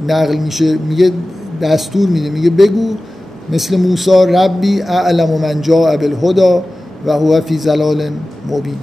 نقل میشه میگه دستور میده میگه بگو مثل موسی ربی اعلم من جاء بالهدا و هو فی زلال مبین.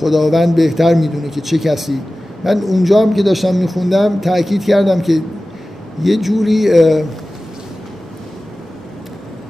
خداوند بهتر می‌دونه که چه کسی. من اونجا هم که داشتم میخوندم تاکید کردم که یه جوری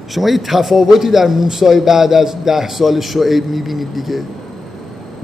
شما یه تفاوتی در موسای بعد از ده سال شعیب می‌بینید دیگه.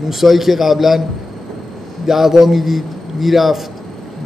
موسایی که قبلا دعوا می‌دید می‌رفت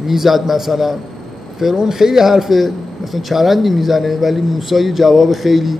می‌زد مثلا. فرعون خیلی حرف مثلا چرندی می‌زنه ولی موسی جواب خیلی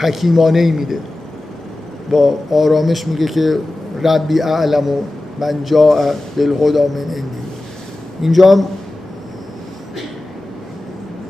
حکیمانه ای میده. با آرامش میگه که ربی اعلم و من جا بالهدا من اندی اینجا هم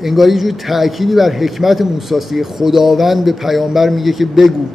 انگار یه جور تأکیدی بر حکمت موساسی خداوند به پیامبر میگه که بگو.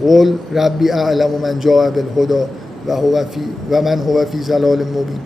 قول ربی اعلم و من جا بالهدا و, هو فی و من هو فی زلال مبین.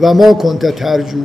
و ما کنت ترجو.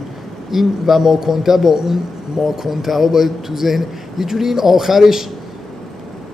این و ما کنت با اون ما کنت ها باید تو ذهن. یه جوری این آخرش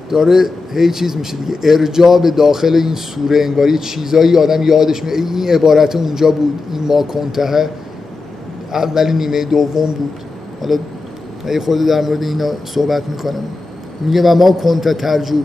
داره هی چیز میشه دیگه. ارجاع به داخل این سوره انگاری چیزایی آدم یادش میاد این عبارت اونجا بود. این ما کنته اول نیمه دوم بود. حالا یه خود در مورد اینا صحبت می‌کنم. میگه و ما کنت ترجو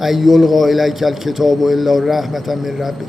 ایول الیک الکتاب و الا رحمتا من ربک.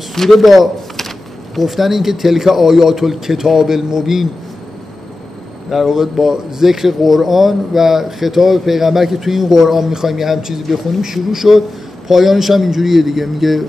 سوره با گفتن اینکه تلک آیات الکتاب المبین در واقع با ذکر قرآن و خطاب پیغمبر که توی این قرآن می‌خوایم یه چیزی بخونیم شروع شد. پایانش هم اینجوریه دیگه میگه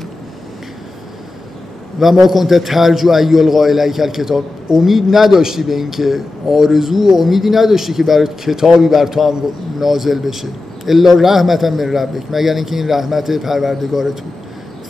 و ما کنت ترجو ایول الیک کتاب امید نداشتی به اینکه آرزو و امیدی نداشتی که برای کتابی بر تو هم نازل بشه. الا رحمتا من ربک. مگر اینکه این رحمت پروردگارت بود.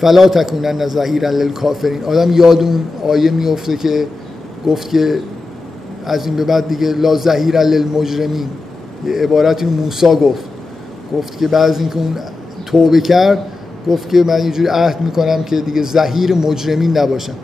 فلا تکونن ظهیرا للکافرین. آدم یاد اون آیه میفته که گفت که از این به بعد دیگه لا ظهیر للمجرمین. یه عبارتی موسی گفت. گفت که بعد اینکه اون توبه کرد گفت که من اینجوری عهد می‌کنم که دیگه ظهیر مجرمین نباشم.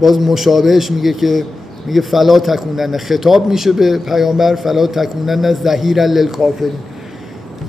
باز مشابهش میگه که میگه فلا تکونن. خطاب میشه به پیامبر فلا تکونن ظهیر للکافرین.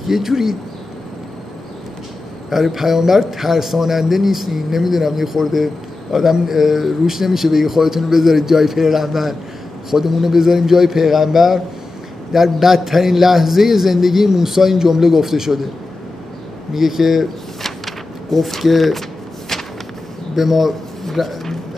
یه جوری برای پیامبر ترساننده نیست این نمی‌دونم یه خورده آدم روش نمیشه بگه خودتون رو بذارید جای پیغمبر. خودمون رو بذاریم جای پیغمبر. در بدترین لحظه زندگی موسی این جمله گفته شده. میگه که گفت که به ما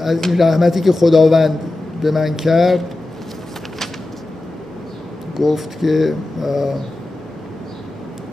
از این رحمتی که خداوند به من کرد گفت که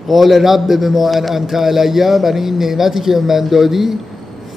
قال رب به ما انعمت علیه برای این نعمتی که من دادی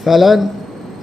فلن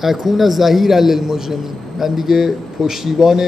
اکون ظهیر للمجرمین. من دیگه پشتیبان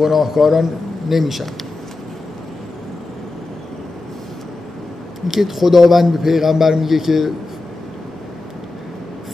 گناهکاران نمیشن اینکه خداوند به پیغمبر میگه که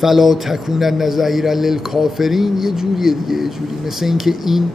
فلا تکونن ظهیرا للکافرین یه جوریه دیگه یه جوری. مثل اینکه این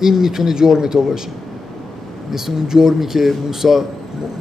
این می‌تونه جرم تو باشه. مثل اون جرمی که موسی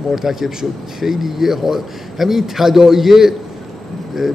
مرتکب شد. خیلی یه همین تداعیه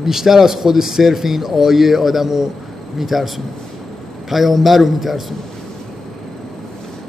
بیشتر از خود صرف این آیه آدم رو میترسونه. پیامبر رو میترسونه.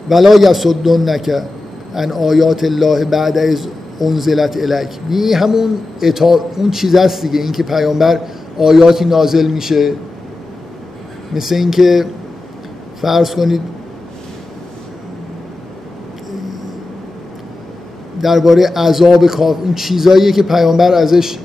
ولا یسدن نکه ان آیات الله بعد از انزلت الک این همون اتا... اون چیز است دیگه. اینکه پیامبر آیاتی نازل میشه. مثل اینکه فرض کنید درباره عذاب کاف اون چیزاییه که پیامبر ازش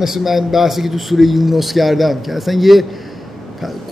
مثل من بحثی که تو سوره یونس کردم که اصلا یه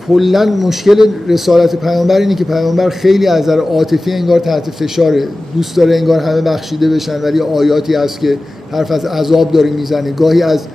کلا مشکل رسالت پیامبر اینه که پیامبر خیلی از نظر عاطفی انگار تحت فشاره. دوست داره انگار همه بخشیده بشن ولی آیاتی هست که حرف از عذاب داره می‌زنه. گاهی از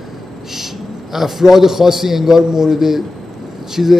افراد خاصی انگار مورد چیز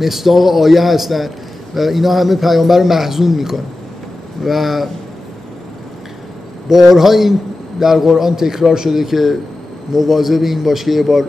مستاق آیه هستن و اینا همه پیامبر رو محزون می‌کنه و بارها این در قرآن تکرار شده که مواظب این باش که یه بار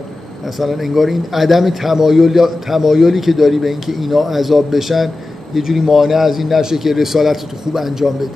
مثلا انگار این عدم تمایل تمایلی که داری به اینکه اینا عذاب بشن یه جوری مانع از این نشه که رسالت تو خوب انجام بده.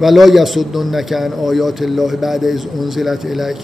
ولا یسدن نکن آیات الله بعد از انزلت الک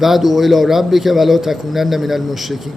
و الی ربک ولا تکونن من المشرکین.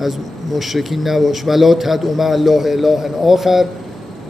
از مشرکین نباش. ولا تدعو مع الله اله آخر.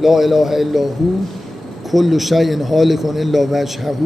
لا اله الا هو. کل شیء حالکن الا وجهه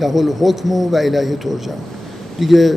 له الحکم و الیه ترجع دیگه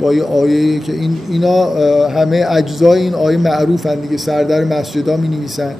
با یه آیه که این اینا همه اجزای این آیه معروفن دیگه. سردر مسجدا می نویسن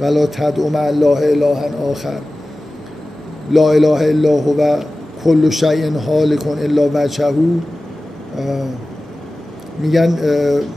ولا مع الله الها آخر. لا اله الا هو کل شیء حال کن الا وجهه. میگن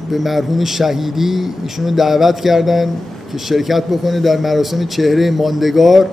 به مرحوم شهیدی ایشونو دعوت کردن که شرکت بکنه در مراسم چهره ماندگار.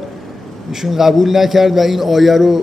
ایشون قبول نکرد و این آیه رو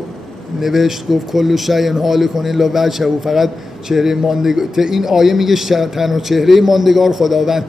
نوشت گفت کل شیء حال کن الا وجهه فقط چهره ماندگار این آیه میگه تنها چهره ماندگار خداونده.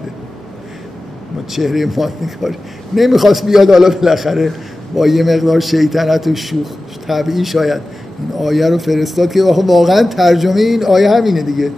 ما چهره ماندگار نمی‌خواست بیاد حالا بالاخره با یه مقدار شیطنت و شوخ طبیعی شاید این آیه رو فرستاد که واقعا ترجمه این آیه همینه دیگه.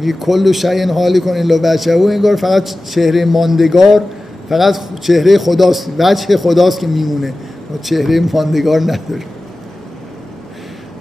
میگه کل شیء حال کن الا وجهه انگار فقط چهره ماندگار فقط چهره خداست وجه خداست که میمونه. چهره ماندگار نداریم.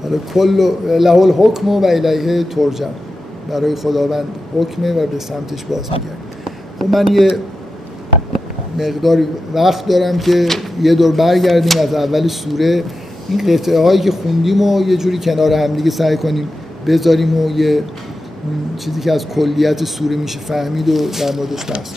حالا کل له الحکم و الیه ترجم. برای خداوند حکمه و به سمتش باز میگرد خب من یه مقداری وقت دارم که یه دور برگردیم از اول سوره. این قطعه هایی که خوندیم و یه جوری کنار همدیگه سعی کنیم بذاریم و یه چیزی که از کلیت سوره میشه فهمید و در موردش بحث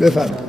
بفرمایید.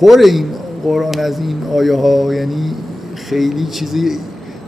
پر این قرآن از این آیه ها یعنی خیلی چیزی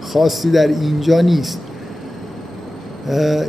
خاصی در اینجا نیست.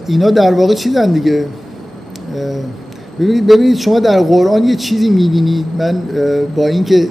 اینا در واقع چیزن دیگه. ببینید ببینید شما در قرآن یه چیزی می‌بینید. من با اینکه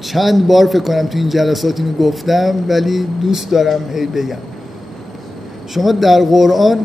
چند بار فکر کنم تو این جلسات اینو گفتم ولی دوست دارم هی بگم. شما در قرآن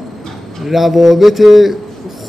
روابط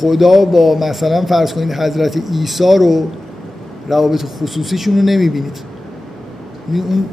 خدا با مثلا فرض کنید حضرت عیسی رو روابط خصوصیشون رو نمی‌بینید. یعنی اون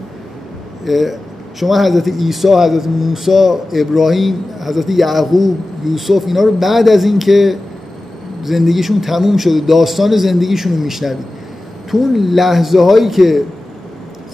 شما حضرت عیسی حضرت موسی ابراهیم حضرت یعقوب یوسف اینا رو بعد از اینکه زندگیشون تموم شده داستان زندگیشون رو میشنوید. تو اون لحظه هایی که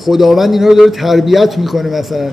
خداوند اینا رو داره تربیت می‌کنه مثلا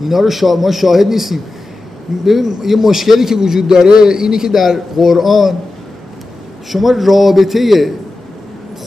اینا رو شا... ما شاهد نیستیم. ببین یه مشکلی که وجود داره اینه که در قرآن شما رابطه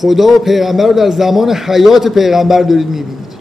خدا و پیغمبر رو در زمان حیات پیغمبر دارید می‌بینید.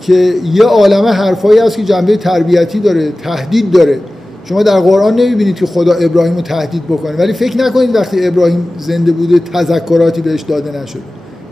که یه عالمه حرفایی هست که جنبه تربیتی داره تهدید داره. شما در قرآن نمی‌بینید که خدا ابراهیم رو تهدید بکنه. ولی فکر نکنید وقتی ابراهیم زنده بوده تذکراتی بهش داده نشد.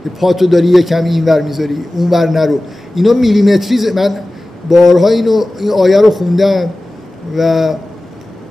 که پاتو داری یه کمی اینور می‌ذاری اونور نرو. اینا میلیمتری من بارها اینو این آیه رو خوندم و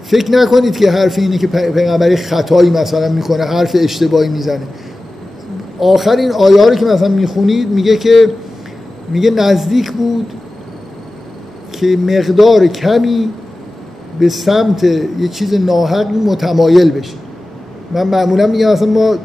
فکر نکنید که حرف اینه که پیغمبری خطایی مثلا می‌کنه حرف اشتباهی می‌زنه. آخر این آیه رو که مثلا می‌خونید میگه که میگه نزدیک بود که مقدار کمی به سمت یه چیز ناحق متمایل بشه من معمولا میگم اصلا ما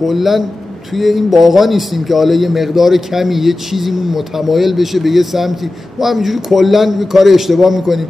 کلا توی این باغا نیستیم که حالا یه مقدار کمی یه چیزیمون متمایل بشه به یه سمتی. ما همینجوری کلا کار اشتباه می‌کنیم.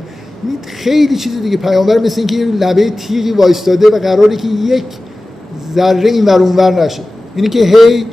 خیلی چیز دیگه. پیامبر مثل اینکه یه لبه تیغی وایستاده و قراره که یک ذره این ور اونور نشه. اینی که هی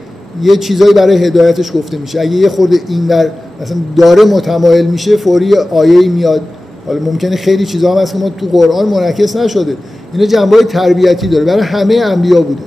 یه چیزایی برای هدایتش گفته میشه. اگه یه خورده اینور مثلا داره متمایل میشه فوری آیه میاد. حالا ممکنه خیلی چیزا هم هست که ما تو قرآن منعکس نشده. اینا جنبه تربیتی داره. برای همه انبیا بوده.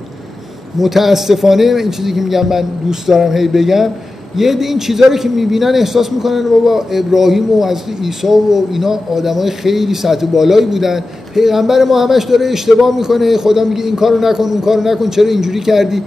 متاسفانه این چیزی که میگم من دوست دارم هی بگم یه این چیزا رو که می‌بینن احساس می‌کنن بابا ابراهیم و حضرت عیسی و اینا آدمای خیلی سطح بالایی بودن. پیغمبر ما همش داره اشتباه می‌کنه. خدا میگه این کارو نکن اون کارو نکن. چرا اینجوری کردی؟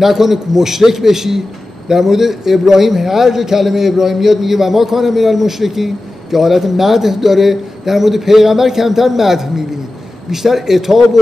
نکنه مشرک بشی. در مورد ابراهیم هر جا کلمه ابراهیم میاد میگه و ما کان من المشرکین که حالت مدح داره. در مورد پیغمبر کمتر مدح می‌بینید. بیشتر اتاب و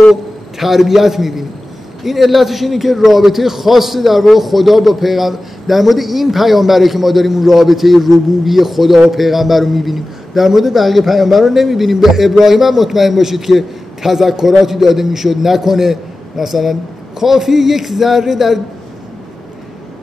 تربیت می‌بینید. این علتش اینه که رابطه خاص در واقع خدا با پیغمبر در مورد این پیامبره که ما داریم اون رابطه ربوبی خدا و پیغمبر رو می‌بینیم در مورد بقیه پیامبر رو نمی‌بینیم. به ابراهیم هم مطمئن باشید که تذکراتی داده می‌شد نکنه. مثلا کافی یک ذره در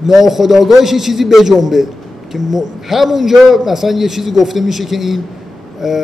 ناخداگاهش یه چیزی بجنبه که همونجا مثلا یه چیزی گفته میشه که این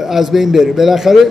از بین بره. بالاخره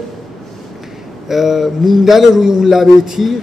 موندن روی اون لبه تیر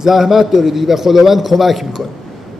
زحمت داره دیگه و خداوند کمک می‌کنه.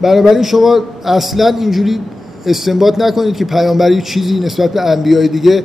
بنابراین شما اصلا اینجوری استنباط نکنید که پیامبری چیزی نسبت به انبیای دیگه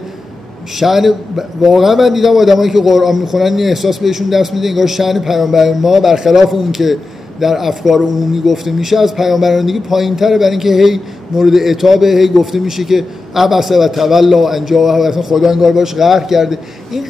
شأن واقعا من دیدم آدمایی که قرآن می‌خونن این احساس بهشون دست میده انگار شأن پیامبر ما برخلاف اون که در افکار عمومی گفته میشه از پیامبران دیگه پایین تره برای اینکه هی مورد اتاب هی گفته میشه که عبسه و تولا انجا و اصلا خدا انگار باش قهر کرده. این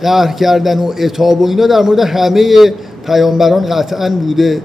قهر, کردن و اتاب و اینا در مورد همه پیامبران قطعا بوده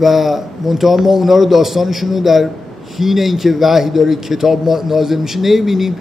و منتها ما اونا رو داستانشون رو در حین اینکه وحی داره کتاب نازل میشه نمی‌بینیم.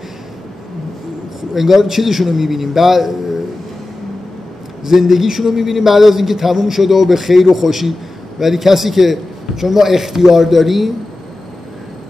انگار چیزشون رو می‌بینیم. بعد زندگیشون رو می‌بینیم بعد از اینکه تموم شده و به خیر و خوشی. ولی کسی که چون ما اختیار داریم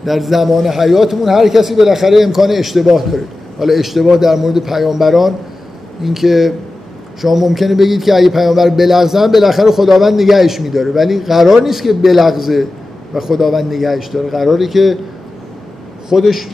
در زمان حیاتمون هر کسی بالاخره امکان اشتباه داره. حالا اشتباه در مورد پیامبران اینکه شما ممکنه بگید که اگه پیامبر بلغزن بالاخره خداوند نگهش میداره. ولی قرار نیست که بلغزه و خداوند نگهش داره. قراری که خودش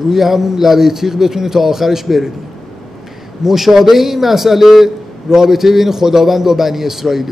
روی همون لبه تیغ بتونه تا آخرش بره مشابه این مسئله رابطه بین خداوند با بنی اسرائیل.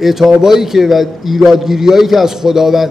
اعتابایی که و ایرادگیریایی که از خداوند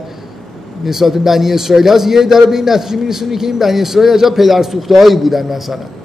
نسبت بنی اسرائیل هست یه در به این نتیجه میرسونه که این بنی اسرائیل عجب پدر هایی بودن مثلا.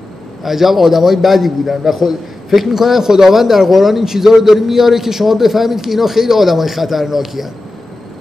عجب آدمای بدی بودن و خود فکر می‌کنن خداوند در قرآن این چیزها رو داره میاره که شما بفهمید که اینا خیلی آدمای خطرناکی هن.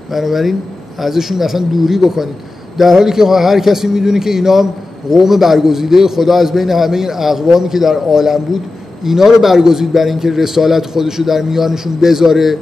بنابراین ازشون مثلا دوری بکنید. در حالی که هر کسی می‌دونه که اینا قوم برگزیده خدا از بین همه این اقوامی که در عالم بود اینا رو برگزید برای اینکه رسالت خودش رو در میانشون بذاره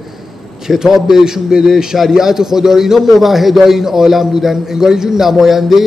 کتاب بهشون بده شریعت خدا رو اینا موحدای این عالم بودن. انگار یه نماینده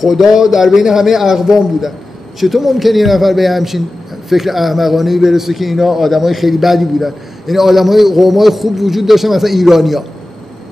خدا در بین همه اقوام بودن. چطور ممکنه یه نفر به همچین فکر احمقانه برسه که اینا آدمای خیلی بدی بودن؟ یعنی آدمای قومای خوب وجود داشتن مثلا ایرانیا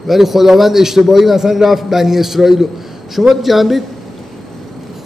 ولی خداوند اشتباهی مثلا رفت بنی اسرائیل شما جنبه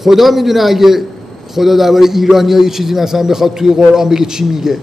خدا می‌دونه اگه خدا درباره ایرانی ها چیزی مثلا بخواد توی قرآن بگه چی میگه.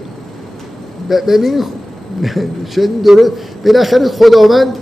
ببین شاید درست. بالاخره خداوند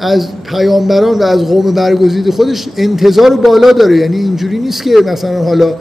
از پیامبران و از قوم برگزیده خودش انتظار بالا داره. یعنی اینجوری نیست که مثلا حالا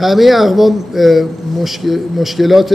همه اقوام مشکلات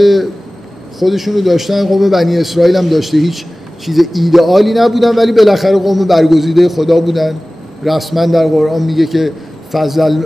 خودشون رو داشتن. قوم بنی اسرائیل هم داشته. هیچ چیز ایدئالی نبودن ولی بالاخره قوم برگزیده خدا بودن. رسما در قرآن میگه که فضل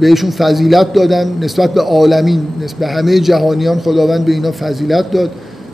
بهشون فضیلت دادن نسبت به عالمین. نسبت به همه جهانیان خداوند به اینا فضیلت داد.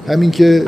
همین که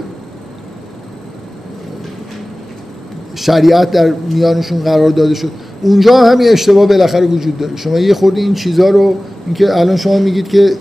شریعت در میانشون قرار داده شد. اونجا همین اشتباه بالاخره وجود داره. شما یه خورده این چیزها رو اینکه الان شما میگید که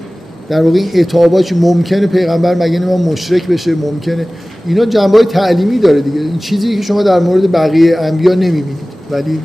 در واقع این اعتابات ممکنه پیغمبر مگه ما مشرک بشه؟ ممکنه. اینا جنبه های تعلیمی داره دیگه. این چیزی که شما در مورد بقیه انبیا نمی‌بینید. ولی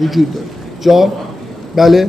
وجود داره. جا بله.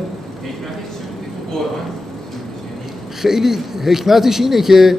خیلی حکمتش اینه که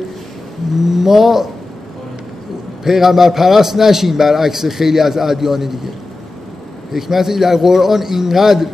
ما پیغمبر پرست نشیم برعکس خیلی از ادیان دیگه. حکمت در قرآن اینقدر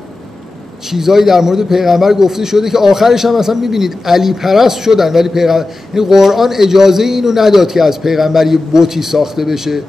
چیزایی در مورد پیغمبر گفته شده که آخرش هم مثلا می‌بینید علی پرست شدن ولی پیغمبر یعنی قرآن اجازه اینو نداد که از پیغمبر یه بوتی ساخته بشه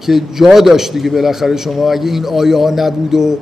که جا داشت دیگه بالاخره شما اگه این آیه ها نبود و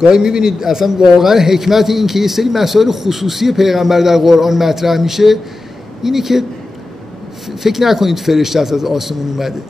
گاهی می‌بینید اصلا واقعا حکمت این که یه سری مسائل خصوصی پیغمبر در قرآن مطرح میشه اینه که فکر نکنید فرشته از آسمون اومده.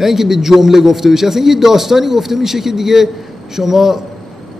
نه اینکه به جمله گفته بشه اصلا یه داستانی گفته میشه که دیگه شما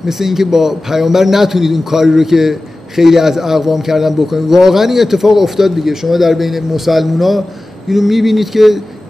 مثل اینکه با پیامبر نتونید اون کاری رو که خیلی از اقوام کردن بکنید. واقعا این اتفاق افتاد دیگه. شما در بین مسلمونا اینو می‌بینید که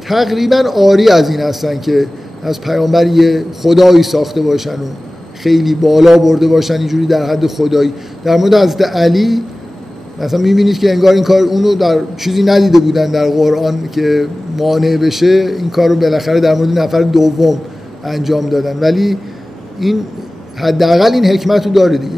تقریبا آری از این هستن که از پیامبر یه خدایی ساخته باشن و خیلی بالا برده باشن اینجوری در حد خدایی. در مورد حضرت علی مثلا می‌بینید که انگار این کار اونو در چیزی ندیده بودن در قرآن که مانع بشه این کار رو بالاخره در مورد نفر دوم انجام دادن. ولی این حداقل این حکمت رو داره دیگه.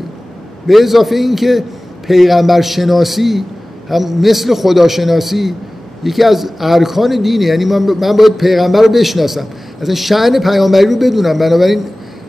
به اضافه اینکه پیغمبر شناسی هم مثل خداشناسی یکی از ارکان دینه. یعنی من, من باید پیغمبر رو بشناسم. اصلا شعن پیامبری رو بدونم. بنابراین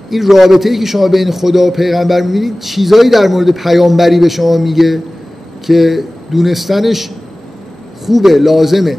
این رابطه ای که شما بین خدا و پیغمبر می‌بینید چیزایی در مورد پیامبری به شما میگه. که دونستنش خوبه لازمه.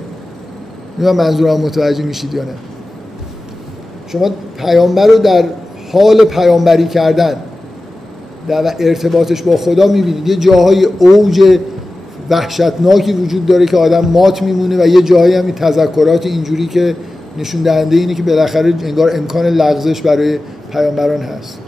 من منظورم متوجه میشید یا نه. شما پیامبر رو در حال پیامبری کردن در ارتباطش با خدا می‌بینید. یه جاهای اوج وحشتناکی وجود داره که آدم مات میمونه و یه جاهایی هم تذکرات اینجوری که نشون دهنده اینه که بالاخره انگار امکان لغزش برای پیامبران هست.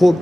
خب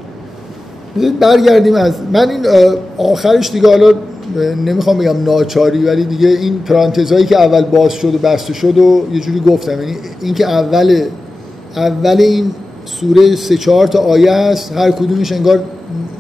برگردیم از من این آخرش دیگه حالا نمی‌خوام بگم ناچاری ولی دیگه این پرانتزایی که اول باز شد و بسته شد و یه جوری گفتم. یعنی اینکه اول اول این سوره سه چهار تا آیه هست هر کدومش انگار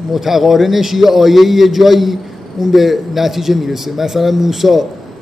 متقارنش یه آیه یه جایی اون به نتیجه می‌رسه. مثلا موسی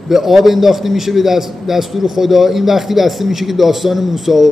به آب انداخته میشه به دستور خدا این وقتی بسته میشه که داستان موسی و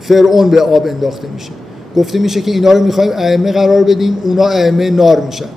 فرعون به آب انداخته میشه. گفته میشه که اینا رو می‌خوایم ائمه قرار بدیم اونا ائمه نار میشن.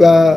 و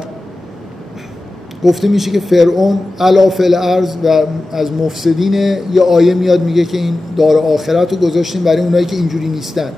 گفته میشه که فرعون علا ارز و از مفسدین یه آیه میاد میگه که این دار آخرت رو گذاشتیم برای اونایی که اینجوری نیستن.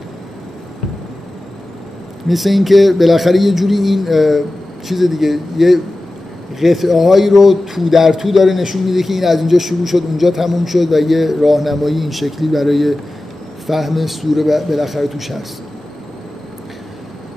مثل اینکه بالاخره یه جوری این چیز دیگه یه قطعه هایی رو تو در تو داره نشون میده که این از اینجا شروع شد اونجا تموم شد و یه راهنمایی این شکلی برای فهم سوره بالاخره توش هست.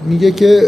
میگه که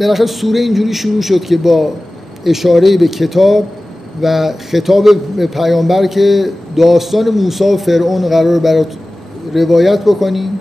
بالاخره سوره اینجوری شروع شد که با اشاره به کتاب و خطاب پیامبر که داستان موسی و فرعون قرار برات روایت بکنیم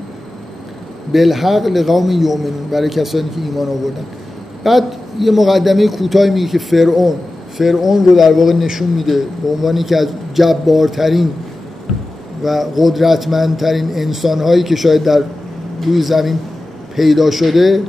بالحق لقوم یومنون برای کسانی که ایمان آوردن. بعد یه مقدمه کوتاهی میگه که فرعون فرعون رو در واقع نشون میده به عنوانی که از جبارترین و قدرتمندترین انسانهایی که شاید در روی زمین پیدا شده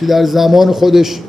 که در زمان خودش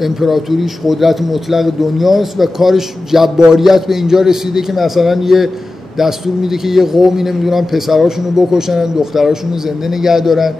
امپراتوریش قدرت مطلق دنیاست و کارش جباریت به اینجا رسیده که مثلا یه دستور میده که یه قومی نمی‌دونم پسراشون رو بکشن دختراشون رو زنده نگه دارن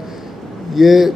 یه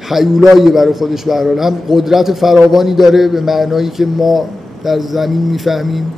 حیولایی برای خودش برحال هم قدرت فراوانی داره به معنایی که ما در زمین می‌فهمیم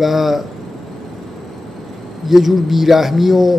و یه جور بیرحمی و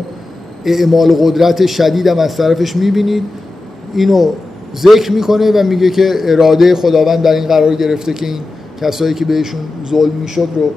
اعمال قدرت شدید هم از طرفش می‌بینید. اینو ذکر می‌کنه و میگه که اراده خداوند در این قرار گرفته که این کسایی که بهشون ظلم می‌شد رو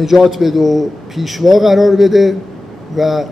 نجات بده و پیشوا قرار بده. و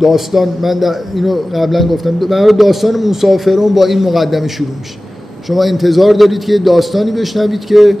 داستان من اینو قبلا گفتم داستان مسافرون با این مقدمه شروع میشه. شما انتظار دارید که داستانی بشنوید که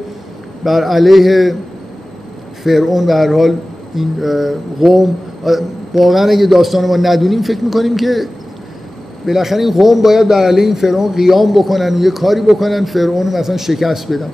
بر علیه فرعون به هر حال این قوم واقعا اگه داستان ما ندونیم فکر می‌کنیم که بالاخره این قوم باید بر علیه این فرعون قیام بکنن و یه کاری بکنن فرعون مثلا شکست بدن.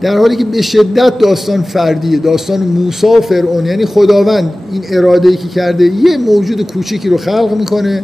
در حالی که به شدت داستان فردیه داستان موسی و فرعون یعنی خداوند این اراده ای که کرده یه موجود کوچیکی رو خلق می‌کنه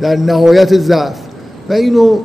در نهایت ضعف. و اینو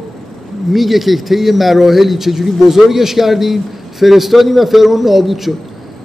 میگه که طی مراحلی چجوری بزرگش کردیم فرستادیم و فرعون نابود شد.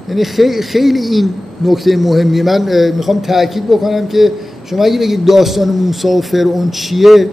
یعنی خیلی این نکته مهمیه. من می‌خوام تاکید بکنم که شما اگه بگید داستان موسی و فرعون چیه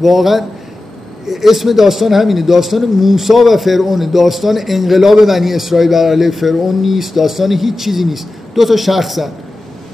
واقعا اسم داستان همینه. داستان موسی و فرعون داستان انقلاب بنی اسرائیل بر علیه فرعون نیست. داستان هیچ چیزی نیست. دو تا شخصن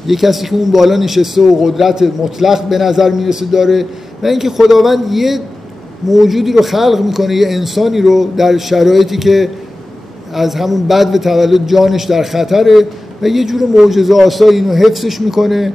یه کسی که اون بالا نشسته و قدرت مطلق به نظر می‌رسه داره و اینکه خداوند یه موجودی رو خلق می‌کنه یه انسانی رو در شرایطی که از همون بد به تولد جانش در خطره و یه جور معجزه آسا اینو حفظش می‌کنه.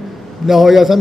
نهایتا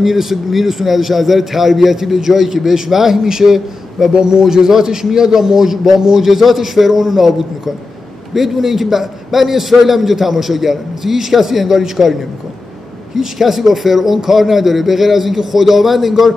میرسونه ازش از نظر تربیتی به جایی که بهش وحی میشه و با معجزاتش میاد و با معجزاتش فرعون رو نابود می‌کنه. بدون اینکه بنی اسرائیل هم اینجا تماشاگرن. هیچ کسی انگار هیچ کاری نمی‌کنه. هیچ کسی با فرعون کار نداره. به غیر از اینکه خداوند انگار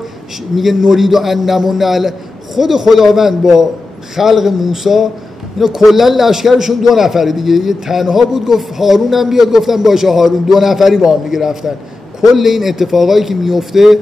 میگه نورید و ان خود خداوند با خلق موسی اینا کلا لشکرشون دو نفره دیگه. یه تنها بود گفت هارون هم بیاد. گفتم باشه هارون دو نفری با هم دیگه رفتن. کل این اتفاقایی که میفته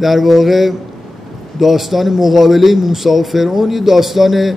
در واقع داستان مقابله موسی و فرعون یه داستان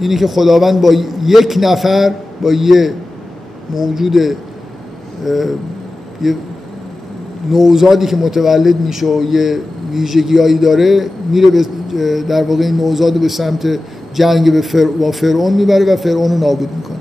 اینی که خداوند با یک نفر با یه موجود یه نوزادی که متولد میشه و یه ویژگیهایی داره میره در واقع این نوزاد به سمت جنگ به فر... با فرعون می‌بره و فرعون رو نابود می‌کنه.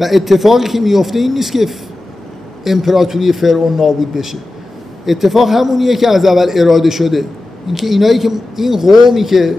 و اتفاقی که میفته این نیست که امپراتوری فرعون نابود بشه. اتفاق همونیه که از اول اراده شده. اینکه اینایی که این قومی که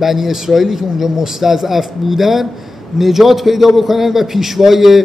بنی اسرائیلی که اونجا مستضعف بودن نجات پیدا بکنن و پیشوای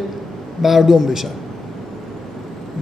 مردم بشن.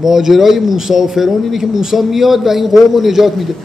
ماجرای موسی و فرعون اینه که موسی میاد و این قوم رو نجات میده.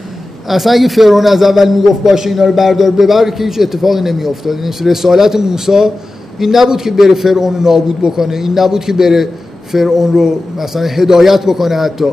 اصلا اگه فرعون از اول می‌گفت باشه اینا رو بردار ببر که هیچ اتفاقی نمیافتاد. این یعنی رسالت موسی این نبود که بره فرعون رو نابود بکنه این نبود که بره فرعون رو مثلا هدایت بکنه حتی.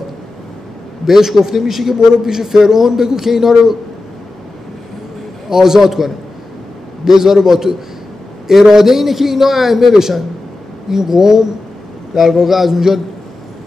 بهش گفته میشه که برو پیش فرعون بگو که اینا رو آزاد کنه. بذاره با تو. اراده اینه که اینا ائمه بشن. این قوم در واقع از اونجا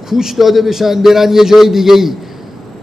کوچ داده بشن برن یه جای دیگه ای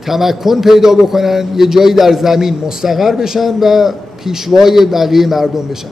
تمکن پیدا بکنن یه جایی در زمین مستقر بشن و پیشوای بقیه مردم بشن.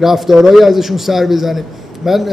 رفتارهایی ازشون سر بزنه من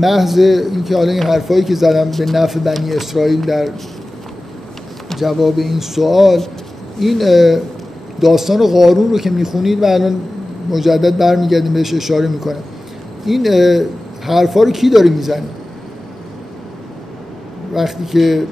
محض اینکه حالا این حرفایی که زدم به نفع بنی اسرائیل در جواب این سوال این داستان قارون رو که می‌خونید و الان مجدد برمیگردیم بهش اشاره می‌کنم. این حرفا رو کی داره می‌زنه؟ وقتی که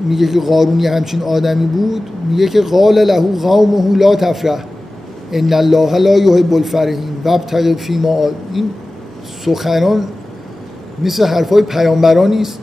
میگه که قارون همچین آدمی بود میگه که قال له قومه لا تفرح. ان الله لا یحب الفرحین فی ما این سخنان مثل حرفای پیامبران نیست.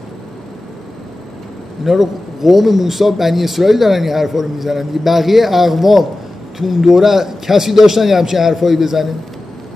اینا رو قوم موسی بنی اسرائیل دارن این حرفا رو می‌زنن. بقیه اقوام تو اون دوره کسی داشتن یه همچین حرفایی بزنه؟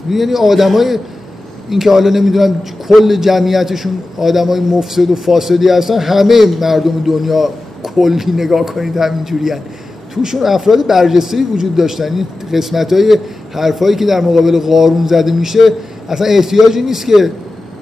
یعنی آدمای این که حالا نمی‌دونم کل جمعیتشون آدمای مفسد و فاسدی هستن همه مردم دنیا کلی نگاه کنید همینجوری هن. توشون افراد برجسته وجود داشتن. این قسمت های حرفایی که در مقابل قارون زده میشه اصلا احتیاجی نیست که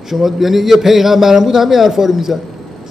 شما یعنی یه پیغمبرم بود همه حرفا رو می‌زد.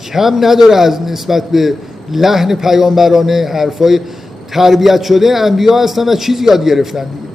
کم نداره از نسبت به لحن پیامبرانه حرفای تربیت شده انبیا هستن و چیزی یاد گرفتن دیگه.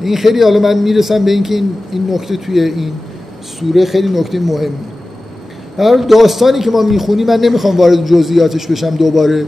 این خیلی حالا من می‌رسم به اینکه این این نکته توی این سوره خیلی نکته مهمی. در داستانی که ما می‌خونیم من نمی‌خوام وارد جزئیاتش بشم دوباره.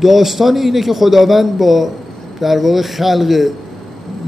داستان اینه که خداوند با در واقع خلق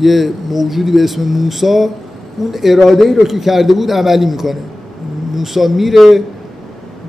یه موجودی به اسم موسا اون اراده ای رو که کرده بود عملی می‌کنه. موسا میره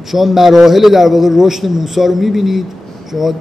شما مراحل در واقع رشد موسا رو می‌بینید. شما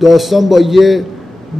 داستان با یه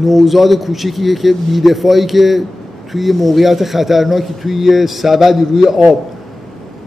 نوزاد کوچیکیه که بیدفاعی که توی موقعیت خطرناکی توی یه سبدی روی آب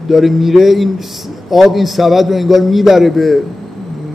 داره میره این آب این سبد رو انگار می‌بره به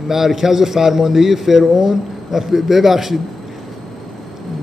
مرکز فرماندهی فرعون ببخشید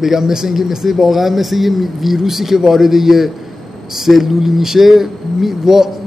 بگم مثل اینکه مثل واقعا مثل یه ویروسی که وارد یه سلولی میشه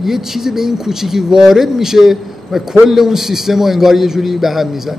یه چیزی به این کوچیکی وارد میشه و کل اون سیستم رو انگار یه جوری به هم می‌زنه.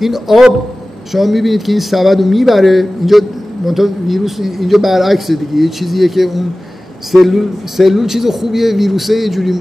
این آب شما می‌بینید که این سبد رو می‌بره اینجا منتها ویروس اینجا برعکس دیگه. یه چیزیه که اون سلول سلول چیز خوبیه ویروسه یه جوری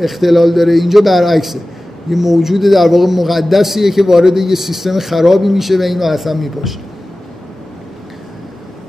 اختلال داره. اینجا برعکسه. یه موجود در واقع مقدسیه که وارد یه سیستم خرابی میشه و اینو اصلا میپاشه.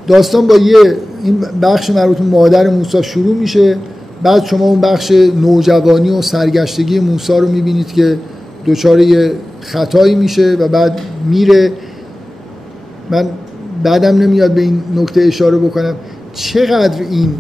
داستان با یه این بخش مربوط مادر موسی شروع میشه. بعد شما اون بخش نوجوانی و سرگشتگی موسی رو می‌بینید که دچار یه خطایی میشه و بعد میره. من بعدم نمیاد به این نکته اشاره بکنم. چقدر این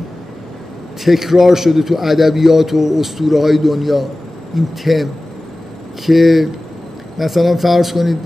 تکرار شده تو ادبیات و اسطوره های دنیا این تم که مثلا فرض کنید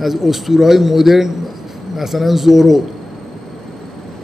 از اسطوره های مدرن مثلا زورو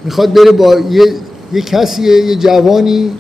می‌خواد بره با یه, یه کسی یه جوانی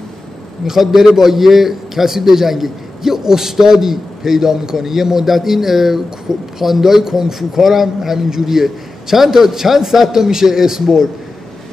می‌خواد بره با یه کسی بجنگه. یه استادی پیدا می‌کنه یه مدت. این پاندای کنگفوکار هم همینجوریه. چند تا چند صد تا میشه اسم برد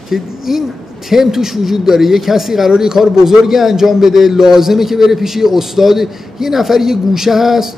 که این تم توش وجود داره. یه کسی قرار یه کار بزرگی انجام بده لازمه که بره پیش یه استاد. یه نفر یه گوشه هست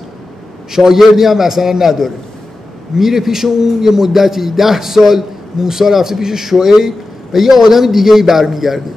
شاگردی هم مثلا نداره. میره پیش اون یه مدتی ده سال موسی رفته پیش شعیب و یه آدم دیگه ای برمیگرده.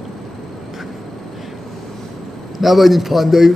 نباید این پاندای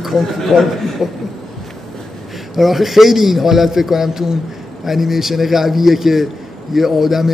آخه خیلی این حالت فکر کنم تو اون انیمیشن قویه که یه آدم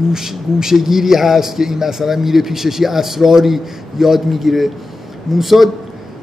گوش، گوشگیری هست که این مثلا میره پیشش یه اسراری یاد می‌گیره. موسی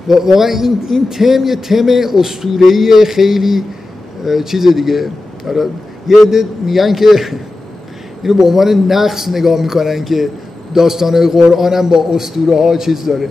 واقعا این, این تم یه تم استورهی خیلی چیز دیگه. آره یه عده میگن که اینو به عنوان نقص نگاه می‌کنن که داستانهای قرآن هم با اسطوره ها چیز داره.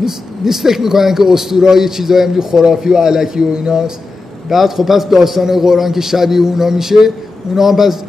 نیست, نیست فکر می‌کنن که اسطوره های چیزهای خرافی و علکی و ایناست. بعد خب پس داستان قرآن که شبیه اونا میشه اونا هم پس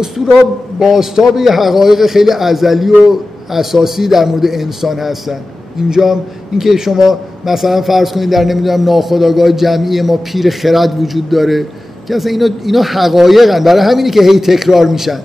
اسطوره باستاب یه حقایق خیلی ازلی و اساسی در مورد انسان هستن. اینجا اینکه شما مثلا فرض کنید در نمی‌دونم ناخودآگاه جمعی ما پیر خرد وجود داره که اصلا اینا, اینا حقایقن. برای همینی که هی تکرار میشن.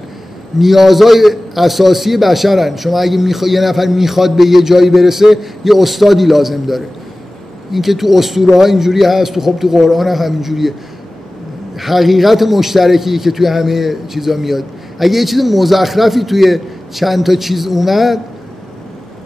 نیازهای اساسی بشرن. شما اگه میخوا... یه نفر می‌خواد به یه جایی برسه یه استادی لازم داره. اینکه تو اسطوره ها اینجوری هست تو خب تو قرآن هم همینجوریه. حقیقت مشترکی که توی همه چیزا میاد. اگه یه چیز مزخرفی توی چند تا چیز اومد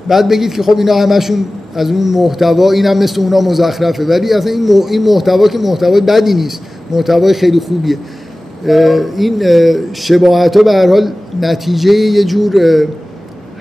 بعد بگید که خب اینا همشون از اون محتوا این مثل اونا مزخرفه. ولی اصلا این, این محتوا که محتوای بدی نیست محتوای خیلی خوبیه. این شباهت ها به هر حال نتیجه یه جور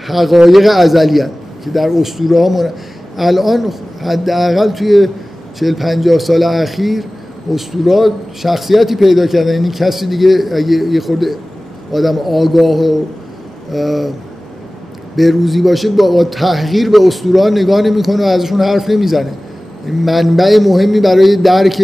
حقایق ازلی که در اسطوره ها. الان حداقل توی 40 50 سال اخیر اسطوره شخصیتی پیدا کردن. یعنی کسی دیگه اگه یه خورده آدم آگاه و به روزی باشه با تحقیر به اسطوره نگاه نمی‌کنه و ازشون حرف نمی‌زنه. منبع مهمی برای درک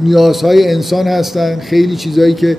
نیازهای انسان هستن. خیلی چیزهایی که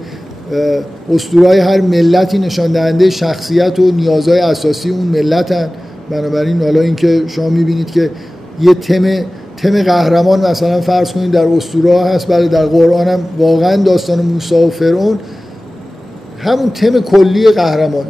اسطورهای هر ملتی نشان دهنده شخصیت و نیازهای اساسی اون ملتن. بنابراین حالا اینکه شما می‌بینید که یه تم تم قهرمان مثلا فرض کنید در اسطوره هست بله در قرآن هم واقعا داستان موسی و فرعون همون تم کلی قهرمان.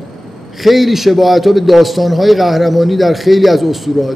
خیلی شباهت ها به داستان های قهرمانی در خیلی از اسطوره ها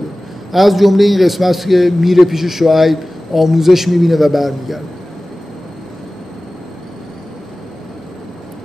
از جمله این قسمت که میره پیش شعیب آموزش می‌بینه و برمیگرده.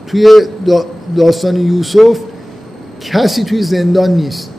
توی داستان یوسف کسی توی زندان نیست.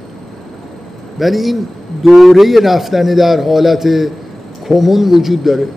ولی این دوره رفتن در حالت کمون وجود داره.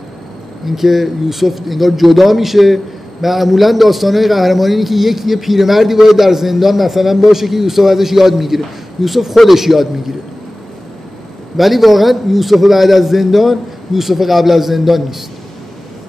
اینکه یوسف انگار جدا میشه معمولا داستانهای قهرمانی اینه که یک یه پیرمردی باید در زندان مثلا باشه که یوسف ازش یاد می‌گیره. یوسف خودش یاد می‌گیره. ولی واقعا یوسف بعد از زندان یوسف قبل از زندان نیست.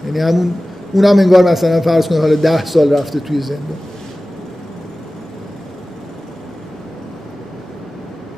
یعنی همون اونم انگار مثلا فرض کنید حالا ده سال رفته توی زندان.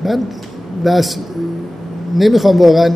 من بس نمی‌خوام واقعا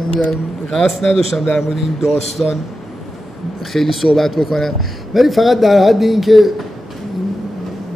قصد نداشتم در مورد این داستان خیلی صحبت بکنم. ولی فقط در حد اینکه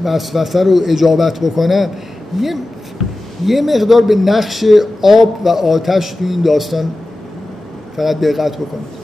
وسوسه رو اجابت بکنم یه یه مقدار به نقش آب و آتش تو این داستان فقط دقت بکنید.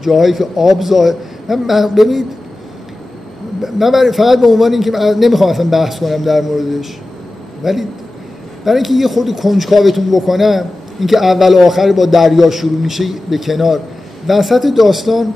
جاهایی که آب ظاهر من ببینید من فقط به عنوان اینکه نمی‌خوام اصلا بحث کنم در موردش ولی برای اینکه یه خورده کنجکاوتون بکنم اینکه اول و آخر با دریا شروع میشه به کنار. وسط داستان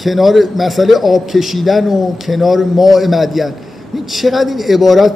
کنار مسئله آب کشیدن و کنار ماء مدین. این چقدر این عبارت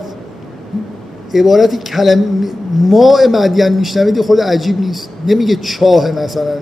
عبارتی کلم ماء مدین میشنوید خود عجیب نیست. نمیگه چاه مثلا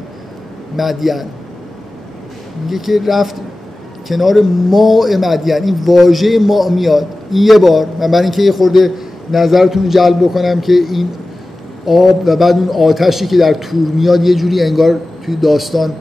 مدین. میگه که رفت کنار ماء مدین. این واژه ما میاد. این یه بار. من برای اینکه یه خورده نظرتون جلب بکنم که این آب و بعد اون آتشی که در تور میاد یه جوری انگار توی داستان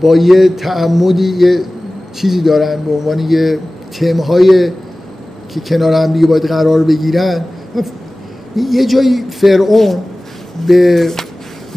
با یه تعمدی یه چیزی دارن به عنوان یه تمهای که کنار هم دیگه باید قرار بگیرن. یه جایی فرعون به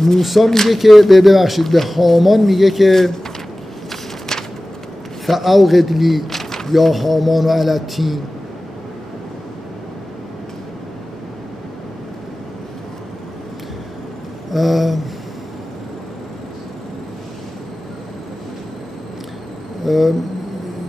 موسا میگه که ببخشید به هامان میگه که فاوقد لی یا هامان و علتین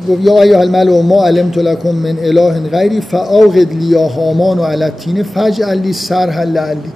گفت یا ایها الملو ما علمت لکم من اله غیری فاوقد لی یا هامان و علتین فجعل لی سرح لعلی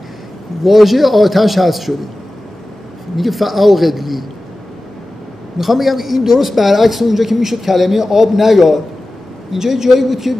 واژه آتش هست شده میگه فاوقد لی می‌خوام بگم این درست برعکس اونجا که می‌شد کلمه آب نیاد اینجا جایی بود که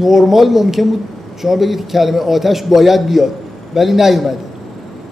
نرمال ممکن بود شما بگید کلمه آتش باید بیاد ولی نیومده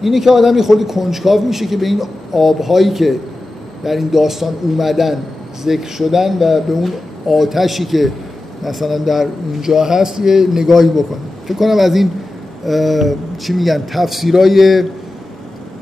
اینه که آدم یه خورده کنجکاو میشه که به این آبهایی که در این داستان اومدن ذکر شدن و به اون آتشی که مثلا در اونجا هست یه نگاهی بکنه. فکر کنم از این چی میگن تفسیرای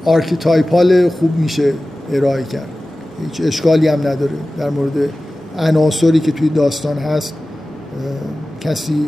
archetypal خوب میشه ارائه کرد. هیچ اشکالی هم نداره در مورد عناصری که توی داستان هست کسی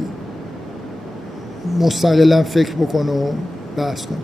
مستقلا فکر بکنه و بحث کنه.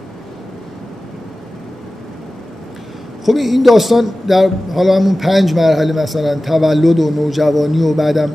خب این داستان در حالا همون پنج مرحله مثلا تولد و نوجوانی و بعدم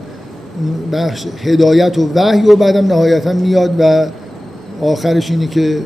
بخش هدایت و وحی و بعدم نهایتا میاد و آخرش اینه که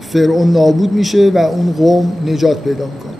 فرعون نابود میشه و اون قوم نجات پیدا می‌کنه.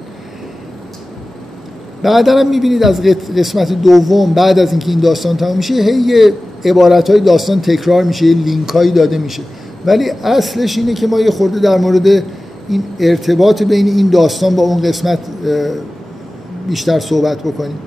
بعدا هم می‌بینید از قسمت دوم بعد از اینکه این داستان تمام میشه هی یه عبارت های داستان تکرار میشه یه لینک هایی داده میشه. ولی اصلش اینه که ما یه خورده در مورد این ارتباط بین این داستان با اون قسمت بیشتر صحبت بکنیم.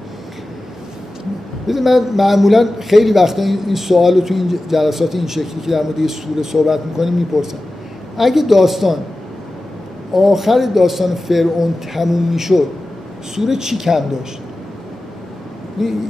من معمولا خیلی وقتا این سوال رو تو این جلسات این شکلی که در مورد یه سوره صحبت می‌کنیم می‌پرسم. اگه داستان آخر داستان فرعون تموم می‌شد سوره چی کم داشت؟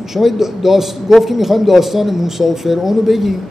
شما داست... گفت که می‌خوایم داستان موسی و فرعون رو بگیم.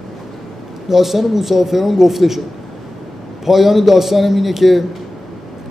داستان موسی و فرعون گفته شد. پایان داستانم اینه که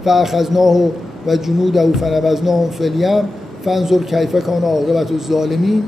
فاخذناه و جنود او فنبذناهم فلیم فنظر کیف کان عاقبت الظالمین.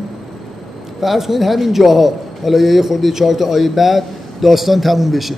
فرض کنید همین جاها حالا یه خورده چهار تا آیه بعد داستان تموم بشه.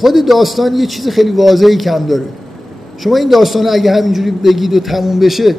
خود داستان یه چیز خیلی واضحی کم داره. شما این داستان اگه همینجوری بگید و تموم بشه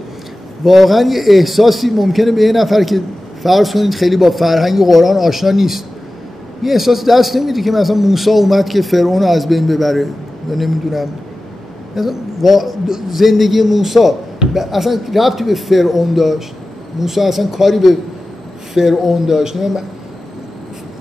واقعا یه احساسی ممکنه به یه نفر که فرض کنید خیلی با فرهنگ قرآن آشنا نیست. یه احساس دست نمیده که مثلا موسی اومد که فرعون از بین ببره. یا نمی‌دونم. زندگی موسی اصلا ربطی به فرعون داشت. موسی اصلا کاری به فرعون داشت.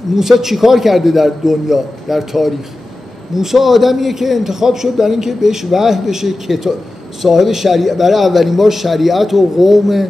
موسی چیکار کرده در دنیا در تاریخ؟ موسی آدمیه که انتخاب شد در اینکه بهش وحی بشه صاحب شریعت برای اولین بار شریعت و قوم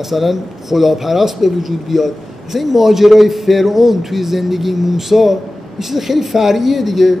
مثلا خداپرست به وجود بیاد. مثلا این ماجرای فرعون توی زندگی موسی یه چیز خیلی فرعیه دیگه.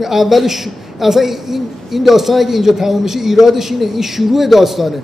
اولش اصلا این این داستان اگه اینجا تموم بشه ایرادش اینه. این شروع داستانه.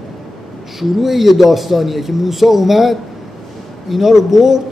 شروع یه داستانیه که موسی اومد اینا رو برد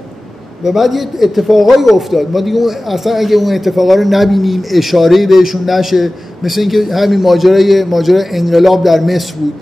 و بعد یه اتفاقایی افتاد. ما دیگه اصلا اگه اون اتفاقا رو نبینیم اشاره بهشون نشه. مثل اینکه همین ماجرای ماجرای انقلاب در مصر بود.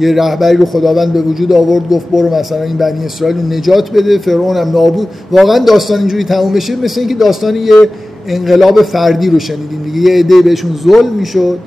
یه رهبری رو خداوند به وجود آورد گفت برو مثلا این بنی اسرائیل رو نجات بده فرعون هم نابود. واقعا داستان اینجوری تموم بشه مثل اینکه داستان یه انقلاب فردی رو شنیدیم دیگه. یه عده بهشون ظلم می‌شد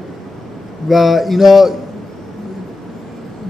و اینا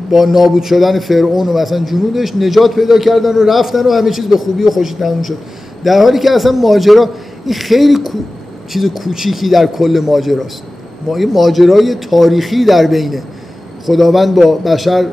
با نابود شدن فرعون و مثلا جنودش نجات پیدا کردن و رفتن و همه چیز به خوبی و خوشی تموم شد. در حالی که اصلا ماجرا این خیلی کو... چیز کوچیکی در کل ماجراست. ما این ماجرای تاریخی در بینه. خداوند با بشر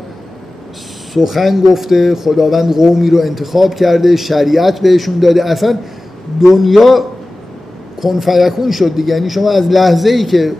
سخن گفته خداوند قومی رو انتخاب کرده شریعت بهشون داده. اصلا دنیا کنفیکون شد دیگه. یعنی شما از لحظه ای که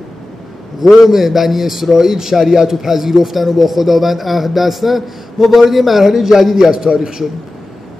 قوم بنی اسرائیل شریعت و پذیرفتن و با خداوند عهد بستن ما وارد یه مرحله جدیدی از تاریخ شدیم.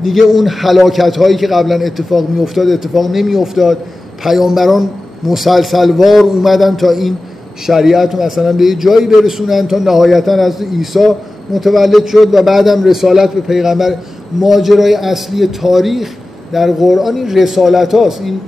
دیگه اون حلاکت هایی که قبلا اتفاق می افتاد اتفاق نمی افتاد پیامبران مسلسلوار اومدن تا این شریعت رو مثلا به یه جایی برسونن تا نهایتا از عیسی متولد شد و بعدم رسالت به پیغمبر. ماجرای اصلی تاریخ در قرآن این رسالت هاست. این,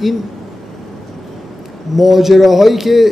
این ماجراهایی که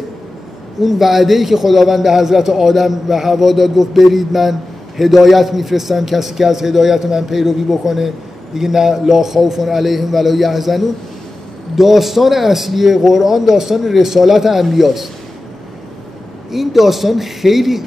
اون وعده ای که خداوند به حضرت آدم و هوا داد گفت برید من هدایت میفرستم کسی که از هدایت من پیروی بکنه. دیگه نه لا خوف علیهم ولا یحزنون. داستان اصلی قرآن داستان رسالت انبیاست. این داستان خیلی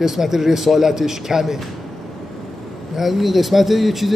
قسمت رسالتش کمه. این قسمت یه چیز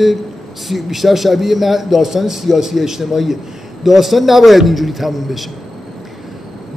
بیشتر شبیه داستان سیاسی اجتماعیه. داستان نباید اینجوری تموم بشه.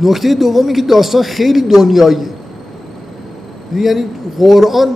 نکته دومی که داستان خیلی دنیاییه. یعنی قرآن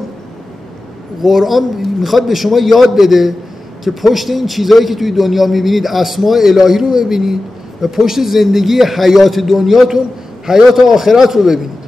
قرآن می‌خواد به شما یاد بده که پشت این چیزهایی که توی دنیا می‌بینید اسماء الهی رو ببینید و پشت زندگی حیات دنیاتون حیات آخرت رو ببینید.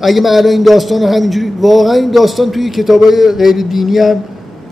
اگه من الان این داستان رو همینجوری واقعا این داستان توی کتابای غیر دینی هم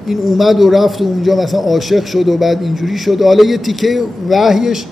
این اومد و رفت و اونجا مثلا عاشق شد و بعد اینجوری شد. حالا یه تیکه وحیش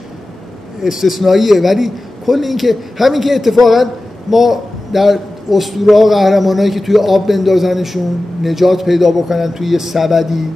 استثنائیه ولی کل این که همین که اتفاقا ما در اسطوره ها قهرمانایی که توی آب بندازنشون نجات پیدا بکنن توی یه سبدی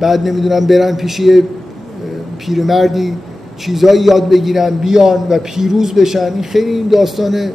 بعد نمی‌دونم برن پیش یه پیرمردی چیزایی یاد بگیرن بیان و پیروز بشن. این خیلی این داستان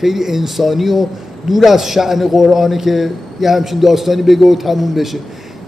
خیلی انسانی و دور از شعن قرآنه که یه همچین داستانی بگه و تموم بشه.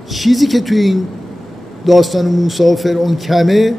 چیزی که توی این داستان موسی و فرعون کمه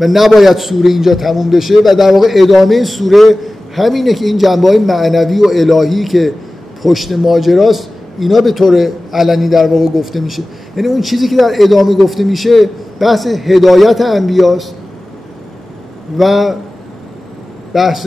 و نباید سوره اینجا تموم بشه و در واقع ادامه سوره همینه که این جنبه های معنوی و الهی که پشت ماجراست اینا به طور علنی در واقع گفته میشه. یعنی اون چیزی که در ادامه گفته میشه بحث هدایت انبیاست و بحث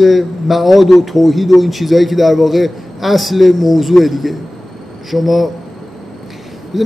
معاد و توحید و این چیزهایی که در واقع اصل موضوع دیگه. شما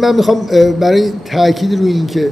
من می‌خوام برای تاکید روی این که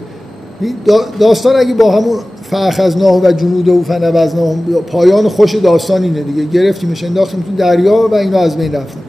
داستان اگه با همون فاخذناه و جنود و فنوزناه پایان خوش داستان اینه دیگه. گرفتیمش انداختیم تو دریا و اینا از بین رفتن.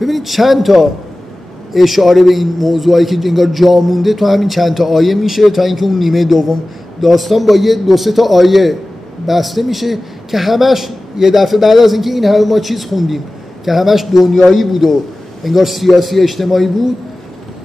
ببینید چند تا اشاره به این موضوعی که انگار جا مونده تو همین چند تا آیه میشه تا اینکه اون نیمه دوم. داستان با یه دو سه تا آیه بسته میشه که همش یه دفعه بعد از اینکه این همه ما چیز خوندیم که همش دنیایی بود و انگار سیاسی اجتماعی بود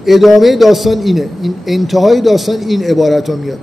ادامه داستان اینه. این انتهای داستان این عبارت ها میاد.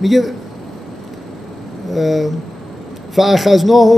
میگه فاخذناه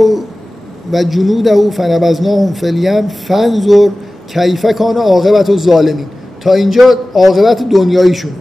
و جنوده فنبذناهم فلیم فنظر کیف کان عاقبت و ظالمین تا اینجا عاقبت دنیاییشون.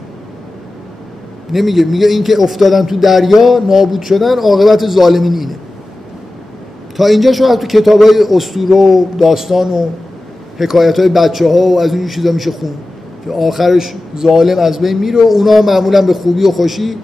نمیگه. میگه اینکه افتادن تو دریا نابود شدن عاقبت ظالمین اینه. تا اینجا شما تو کتاب های اسطوره و داستان و حکایت های بچه ها و از این چیزا میشه خون. که آخرش ظالم از بین میره و اونا معمولا به خوبی و خوشی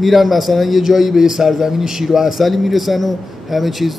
میرن. مثلا یه جایی به یه سرزمینی شیر و اصلی می‌رسن و همه چیز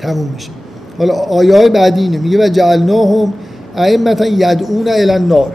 تموم میشه. حالا آیه های بعدی اینه. میگه و جعلناهم ائمتا یدعون الی النار.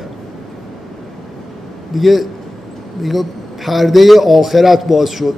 دیگه میگه پرده آخرت باز شد.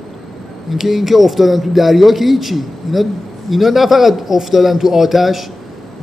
اینکه اینکه افتادن تو دریا که هیچی. اینا اینا نه فقط افتادن تو آتش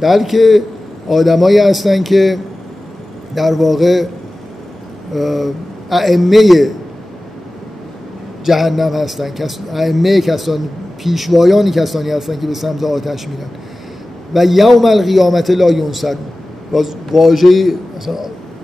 بلکه آدمایی هستن که در واقع ائمه جهنم هستن. ائمه کسانی پیشوایانی کسانی هستن که به سمت آتش میرن. و یوم القیامت لا ینصر باز واژه مثلا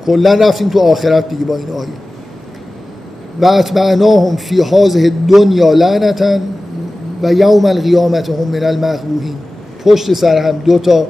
کلا رفتیم تو آخرت دیگه با این آیه. و اتبعناهم فی هذه دنیا لعنتا و یوم القیامت هم من المغبوهین پشت سر هم دو تا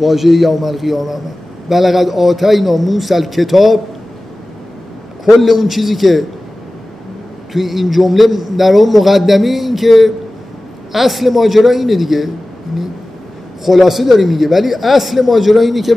واژه یوم القیامت. بلغت آتینا موسی کتاب کل اون چیزی که توی این جمله در اون مقدمه این که اصل ماجرا اینه دیگه. یعنی خلاصه داری میگه. ولی اصل ماجرا اینه که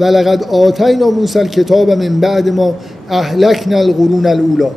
ولقد آتینا موسی کتاب من بعد ما اهلکنا القرون الاولا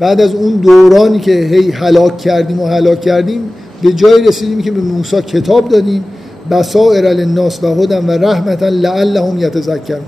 بعد از اون دورانی که هی هلاک کردیم و هلاک کردیم به جای رسیدیم که به موسی کتاب دادیم بصائر للناس و هدى و رحمتا لعلهم یتذکرون.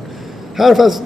حرف از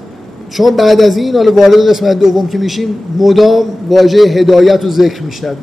چون بعد از این حالا وارد قسمت دوم که میشیم مدام واژه هدایت و ذکر میشنویم.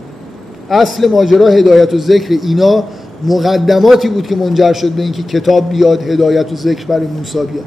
اصل ماجرا هدایت و ذکر اینا مقدماتی بود که منجر شد به اینکه کتاب بیاد هدایت و ذکر برای موسی بیاد.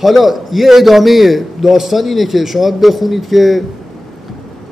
حالا یه ادامه داستان اینه که شما بخونید که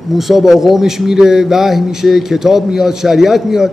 موسی با قومش میره وحی میشه کتاب میاد شریعت میاد.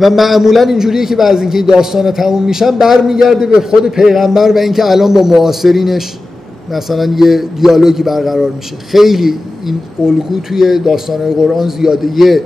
و معمولا اینجوریه که بعد اینکه داستان تموم میشن برمیگرده به خود پیغمبر و اینکه الان با معاصرینش مثلا یه دیالوگی برقرار میشه. خیلی این الگو توی داستانهای قرآن زیاده. یه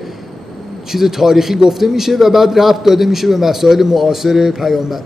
چیز تاریخی گفته میشه و بعد ربط داده میشه به مسائل معاصر پیامبر.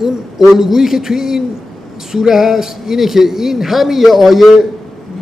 اون الگویی که توی این سوره هست اینه که این همین یه آیه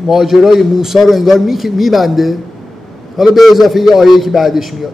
ماجرای موسی رو انگار میبنده. حالا به اضافه یه آیه که بعدش میاد.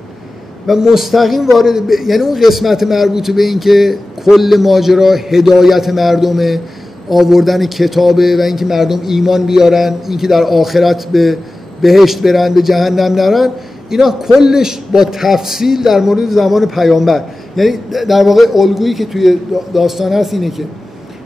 و مستقیم وارد یعنی اون قسمت مربوط به اینکه کل ماجرا هدایت مردمه آوردن کتابه و اینکه مردم ایمان بیارن اینکه در آخرت به بهشت برن به جهنم نرن اینا کلش با تفصیل در مورد زمان پیامبر. یعنی در واقع الگویی که توی داستان هست اینه که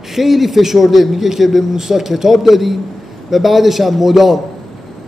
خیلی فشرده. میگه که به موسی کتاب دادیم و بعدش هم مدام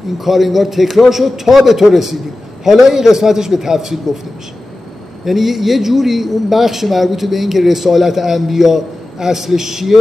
این کار انگار تکرار شد تا به تو رسیدیم. حالا این قسمتش به تفصیل گفته میشه. یعنی یه جوری اون بخش مربوط به اینکه رسالت انبیا اصلش چیه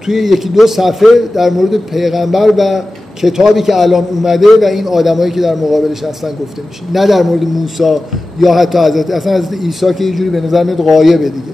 توی یکی دو صفحه در مورد پیغمبر و کتابی که الان اومده و این آدمایی که در مقابلش هستن گفته میشه. نه در مورد موسی یا حتی حضرت اصلا حضرت عیسی که یه جوری به نظر میاد غایبه دیگه.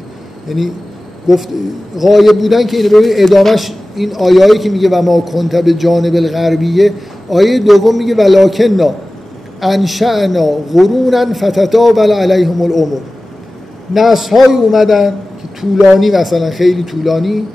یعنی گفت غایب بودن که اینو ببین ادامش این آیایی که میگه و ما کنت به جانب الغربیه آیه دوم میگه ولکننا انشأنا قرونا فتتاول علیهم الامور. نسل های اومدن که طولانی مثلا خیلی طولانی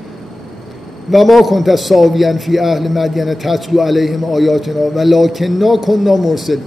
و ما کنت ساویان فی اهل مدینه تطلو علیهم آیاتنا و کننا مرسلی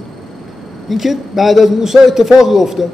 اینکه بعد از موسی اتفاقی افتاد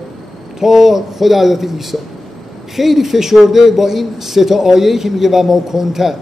تا خود حضرت عیسی. خیلی فشرده با این سه تا آیه‌ای که میگه و ما کنت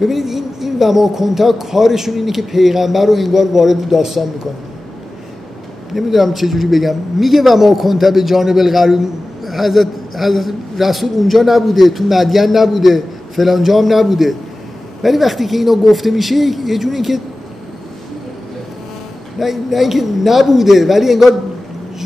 ببینید این این و ما کنتا کارشون اینه که پیغمبر رو انگار وارد داستان می‌کنه. نمی‌دونم چه جوری بگم. میگه و ما کنت به جانب الغرب حضرت, حضرت رسول اونجا نبوده تو مدین نبوده فلان جام نبوده. ولی وقتی که اینا گفته میشه یه جوری که نه, نه اینکه نبوده ولی انگار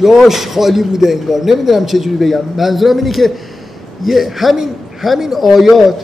جاش خالی بوده انگار. نمی‌دونم چه جوری بگم. منظورم اینه که یه همین همین آیات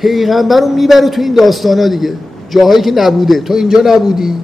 پیغمبر رو می‌بره تو این داستان ها دیگه. جاهایی که نبوده. تو اینجا نبودی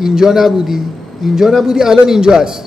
اینجا نبودی اینجا نبودی الان اینجا هست.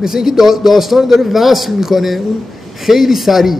مثل اینکه داستان داره وصل می‌کنه. اون خیلی سریع.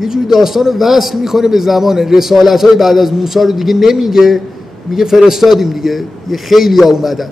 یه جوری داستان رو وصل می‌کنه به زمان رسالت های بعد از موسی رو دیگه نمیگه. میگه فرستادیم دیگه. یه خیلی ها اومدن.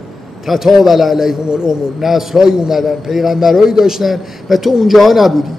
تطاول علیهم الامور. نسل های اومدن پیغمبرهایی داشتن و تو اونجا نبودی.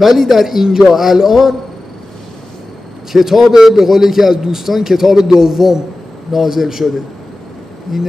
ولی در اینجا الان کتاب به قول یکی از دوستان کتاب دوم نازل شده. این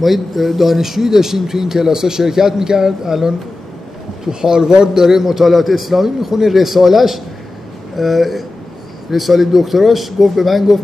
ما دانشجویی داشتیم تو این کلاس ها شرکت می‌کرد. الان تو هاروارد داره مطالعات اسلامی می‌خونه. رسالش رساله دکتراش گفت به من گفت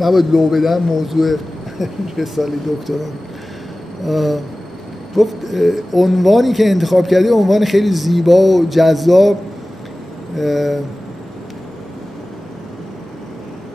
نباید لو بدم موضوع رساله دکترا گفت عنوانی که انتخاب کردی عنوان خیلی زیبا و جذاب.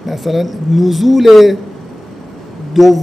مثلا نزول دو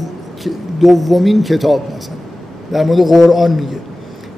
دومین کتاب مثلا در مورد قرآن میگه.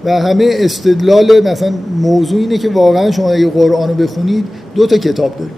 و همه استدلال مثلا موضوع اینه که واقعا شما اگه قرآن رو بخونید دو تا کتاب دارید.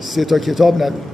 سه تا کتاب ندارید.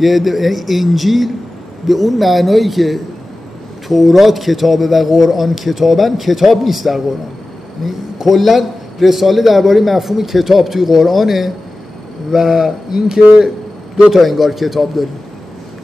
یه یعنی انجیل به اون معنایی که تورات کتابه و قرآن کتابن کتاب نیست در قرآن. یعنی کلا رساله درباره مفهوم کتاب توی قرآنه و اینکه دو تا انگار کتاب داریم.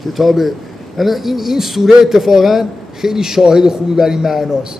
کتاب یعنی این این سوره اتفاقا خیلی شاهد خوبی بر این معناست.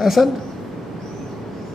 اصلا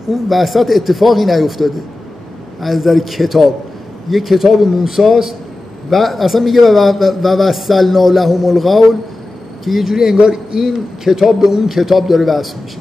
اون وسط اتفاقی نیفتاده از نظر کتاب. یه کتاب موساست و اصلا میگه و وصلنا لهم القول که یه جوری انگار این کتاب به اون کتاب داره وصل میشه.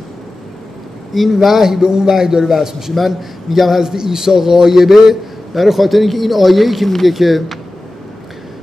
این وحی به اون وحی داره وصل میشه. من میگم حضرت عیسی غایبه برای خاطر اینکه این آیه‌ای که میگه که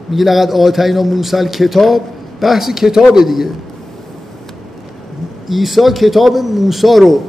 میگه لقد آتینا موسی کتاب بحث کتاب دیگه. عیسی کتاب موسی رو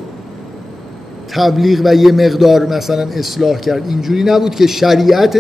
تبلیغ و یه مقدار مثلا اصلاح کرد. اینجوری نبود که شریعت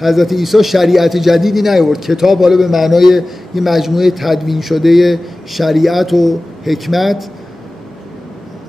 حضرت عیسی شریعت جدیدی نیاورد. کتاب حالا به معنای یه مجموعه تدوین شده شریعت و حکمت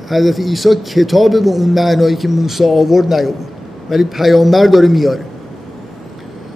حضرت عیسی کتاب به اون معنایی که موسی آورد نیاورد. ولی پیامبر داره میاره.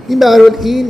این به این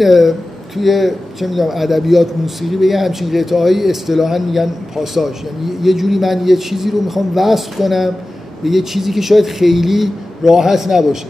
توی چه می‌دونم ادبیات موسیقی به یه همچین قطعه‌ای اصطلاحا میگن پاساژ. یعنی یه جوری من یه چیزی رو می‌خوام وصل کنم به یه چیزی که شاید خیلی راحت نباشه.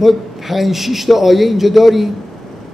ما پنج شش تا آیه اینجا داریم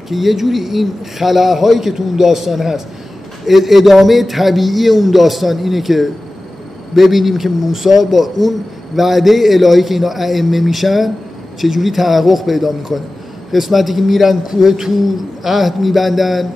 که یه جوری این خلاهایی که تو اون داستان هست ادامه طبیعی اون داستان اینه که ببینیم که موسی با اون وعده الهی که اینا ائمه میشن چجوری تحقق پیدا می‌کنه. قسمتی که میرن کوه تور عهد میبندن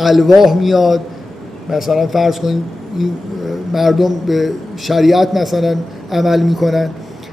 الواح میاد. مثلا فرض کنید مردم به شریعت مثلا عمل می‌کنن.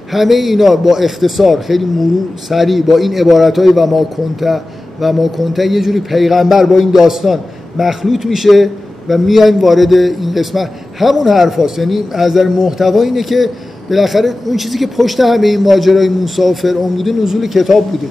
همه اینا با اختصار خیلی مرور سریع با این عبارت و ما کنته و ما کنته یه جوری پیغمبر با این داستان مخلوط میشه و میایم وارد این قسمت. همون حرف هست. یعنی از در محتوا اینه که بالاخره اون چیزی که پشت همه این ماجرای موسی و فرعون بوده نزول کتاب بوده.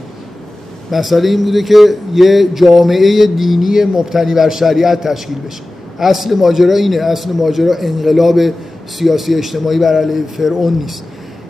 مسئله این بوده که یه جامعه دینی مبتنی بر شریعت تشکیل بشه. اصل ماجرا اینه. اصل ماجرا انقلاب سیاسی اجتماعی بر علیه فرعون نیست.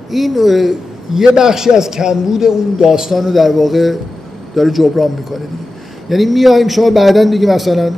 این یه بخشی از کمبود اون داستان رو در واقع داره جبران می‌کنه دیگه. یعنی میایم شما بعدا دیگه مثلا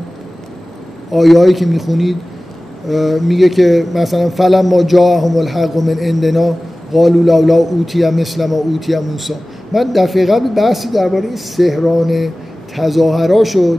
آیهایی که می‌خونید میگه که مثلا فلم ما جاهم الحق من عندنا قالوا لولا اوتی مثل ما اوتی موسی. من دفعه قبل بحثی درباره این سهران تظاهرا شد.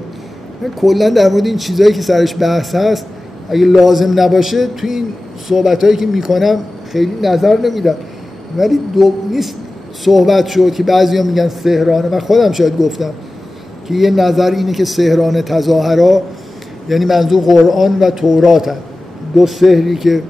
من کلا در مورد این چیزهایی که سرش بحث هست اگه لازم نباشه تو این صحبت هایی که می‌کنم خیلی نظر نمیدم. ولی دو نیست صحبت شد که بعضیا میگن سهرانه و خودم شاید گفتم که یه نظر اینه که سهران تظاهرا یعنی منظور قرآن و تورات هست. دو سهری که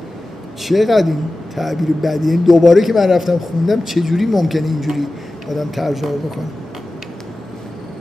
چقدر این تعبیر بدی این دوباره که من رفتم خوندم چجوری ممکنه اینجوری آدم ترجمه بکنه؟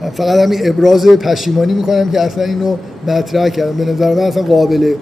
من فقط همین ابراز پشیمانی می‌کنم که اصلا اینو مطرح کردم. به نظر من اصلا قابل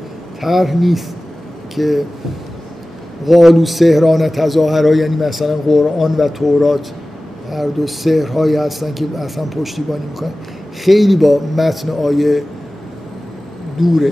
طرح نیست. که قالو سهران تظاهرا یعنی مثلا قرآن و تورات هر دو سهرهایی هستن که اصلا پشتیبانی می‌کنن. خیلی با متن آیه دوره.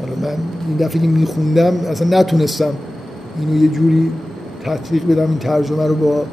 حالا من این دفعه که میخوندم اصلا نتونستم اینو یه جوری تطبیق بدم این ترجمه رو با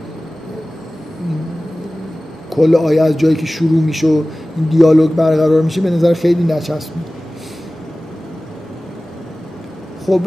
کل آیه از جایی که شروع میشه این دیالوگ برقرار میشه به نظر خیلی نچسبید. خب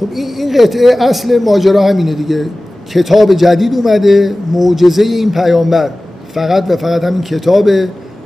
خب این قطعه اصل ماجرا همینه دیگه. کتاب جدید اومده معجزه این پیامبر. فقط و فقط همین کتاب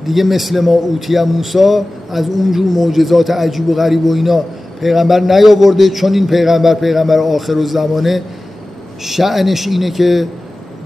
دیگه مثل ما اوتی موسا از اونجور معجزات عجیب و غریب و اینا پیغمبر نیاورده. چون این پیغمبر پیغمبر آخر و زمانه شعنش اینه که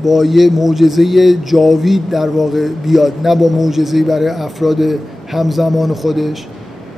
با یه معجزه جاوید در واقع بیاد. نه با معجزه برای افراد همزمان خودش.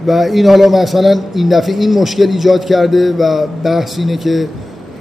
و این حالا مثلا این دفعه این مشکل ایجاد کرده و بحث اینه که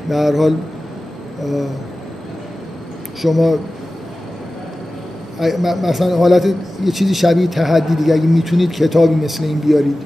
به هر حال شما مثلا حالت یه چیزی شبیه تحدی دیگه اگه می‌تونید کتابی مثل این بیارید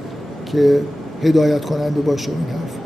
که هدایت کننده باشه این حرف.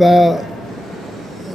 و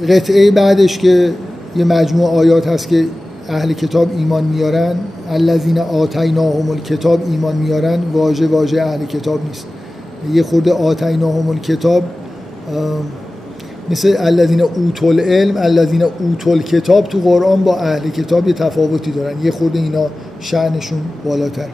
قطعه بعدش که یه مجموع آیات هست که اهل کتاب ایمان میارن الذین آتیناهم الکتاب ایمان میارن واژه واژه اهل کتاب نیست. یه خورده آتیناهم الکتاب مثل الذین اوتول علم الذین اوتول کتاب تو قرآن با اهل کتاب یه تفاوتی دارن. یه خورده اینا شعنشون بالاتر.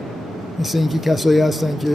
مثل اینکه کسایی هستن که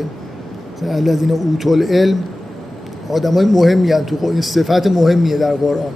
الذین اوتول علم آدمای مهمی هن تو این صفت مهمیه در قرآن.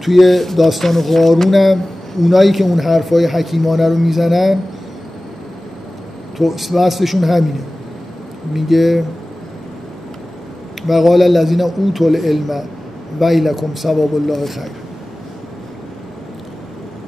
توی داستان قارون هم اونایی که اون حرفای حکیمانه رو می‌زنن تو وصفشون همینه. میگه وقال الذین اوتول علم ویلکم ثواب الله خیر.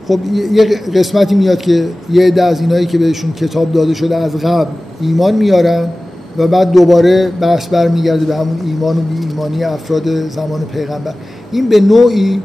خب یه قسمتی میاد که یه عده از اینایی که بهشون کتاب داده شده از قبل ایمان میارن و بعد دوباره بحث برمیگرده به همون ایمان و بی ایمانی افراد زمان پیغمبر. این به نوعی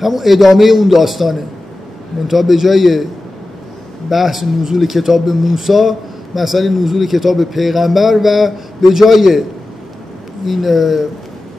همون ادامه اون داستانه. منتها به جای بحث نزول کتاب موسی مثلا نزول کتاب پیغمبر و به جای این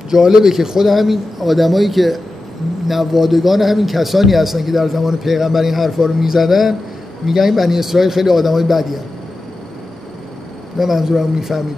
جالبه که خود همین آدمایی که نوادگان همین کسانی هستن که در زمان پیغمبر این حرفا رو می‌زدن میگن این بنی اسرائیل خیلی آدمای بدی هم. نه منظورم می‌فهمید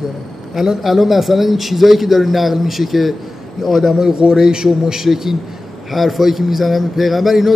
الان الان مثلا این چیزایی که داره نقل میشه که این آدمای قریش و مشرکین حرفایی که می‌زنن به پیغمبر اینا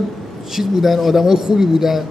چیز بودن آدمای خوبی بودن.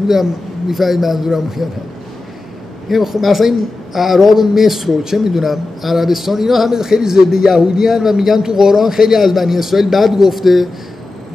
بودم می‌فهمید منظورم میاد خب مثلا این اعراب مصر رو چه می‌دونم عربستان اینا همه خیلی ضد یهودی هن و میگن تو قرآن خیلی از بنی اسرائیل بد گفته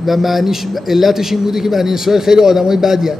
و معنیش علتش این بوده که بنی اسرائیل خیلی آدمای بدی هن.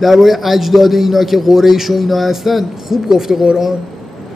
درباره اجداد اینا که قریش و اینا هستن خوب گفته قرآن.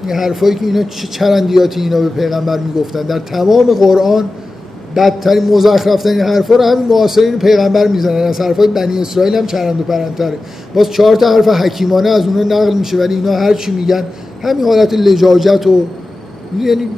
این حرفایی که اینا چه چرندیاتی اینا به پیغمبر می‌گفتن. در تمام قرآن بدترین مزخرفترین حرفا رو همین معاصرین پیغمبر می‌زنن. از حرفای بنی اسرائیل هم چرند و پرندتره. باز چهار تا حرف حکیمانه از اونها نقل میشه ولی اینا هر چی میگن همین حالت لجاجت و یعنی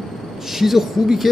چیز خوبی که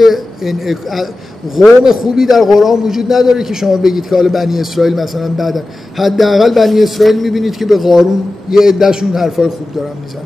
قوم خوبی در قرآن وجود نداره که شما بگید که حالا بنی اسرائیل مثلا بعدن حداقل بنی اسرائیل می‌بینید که به قارون یه عدهشون حرفای خوب دارن می‌زنن.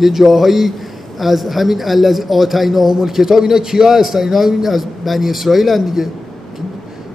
یه جاهایی از همین الذی آتیناهم الکتاب اینا کیا هستن؟ اینا همین از بنی اسرائیل هن دیگه.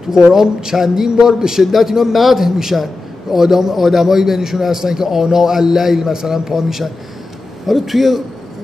تو قرآن چندین بار به شدت اینا مدح میشن. آدم آدمایی بینشون هستن که آنا اللیل مثلا پا میشن. حالا توی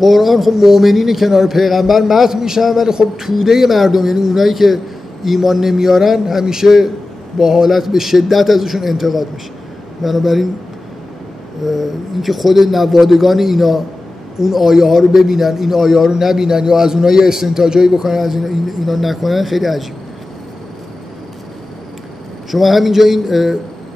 قرآن خب مؤمنین کنار پیغمبر مدح میشن ولی خب توده مردم یعنی اونایی که ایمان نمیارن همیشه با حالت به شدت ازشون انتقاد میشه. بنابراین اینکه خود نوادگان اینا اون آیه ها رو ببینن این آیه ها رو نبینن یا از اونها یه استنتاجایی بکنن از اینا, اینا نکنن خیلی عجیب. شما همینجا این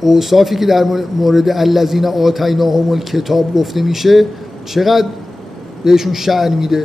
اوصافی که در مورد الذین آتیناهم الکتاب گفته میشه چقدر بهشون شعن میده؟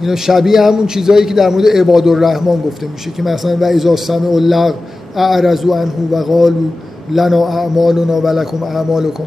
اینا شبیه همون چیزهایی که در مورد عباد الرحمن گفته میشه که مثلا و اذا سمع اللغ اعرضوا عنه و قالوا لنا اعمالنا و لکم اعمالکم.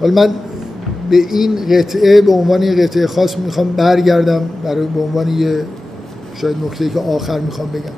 حالا من به این قطعه به عنوان یه قطعه خاص می‌خوام برگردم برای به عنوان یه شاید نکته که آخر می‌خوام بگم.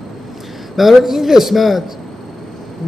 برای این قسمت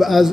و از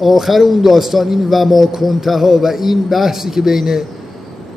آخر اون داستان این و ما کنتها و این بحثی که بین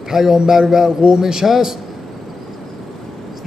پیامبر و قومش هست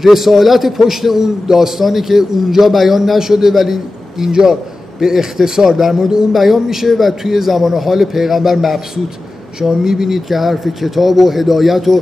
رسالت پشت اون داستانی که اونجا بیان نشده ولی اینجا به اختصار در مورد اون بیان میشه و توی زمان حال پیغمبر مبسوط شما می‌بینید که حرف کتاب و هدایت و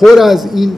پر از این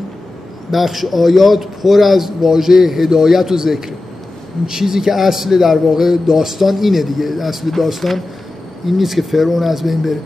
بخش آیات پر از واژه هدایت و ذکر. این چیزی که اصل در واقع داستان اینه دیگه. اصل داستان این نیست که فرعون از بین بره.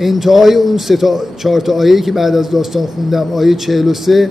انتهای اون سه تا چهار تا آیه‌ای که بعد از داستان خوندم آیه 43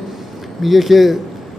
میگه که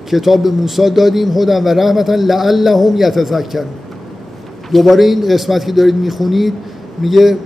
کتاب به موسی دادیم هدن و رحمتا لعلهم یتذکرون. دوباره این قسمت که دارید می‌خونید میگه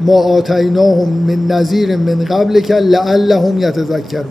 ما آتیناهم من نظیر من قبل که لعلهم یتذکرون.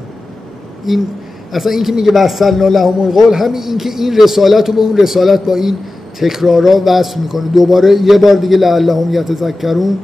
این اصلا این که میگه وصلنا لهم القول همین این که این رسالت رو به اون رسالت با این تکرارا وصل می‌کنه. دوباره یه بار دیگه لعلهم یتذکرون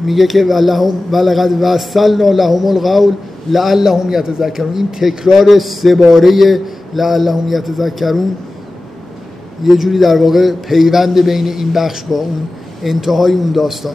میگه که ولهم ولقد وصلنا لهم القول لعلهم یتذکرون. این تکرار سه باره لعلهم یتذکرون یه جوری در واقع پیوند بین این بخش با اون انتهای اون داستان.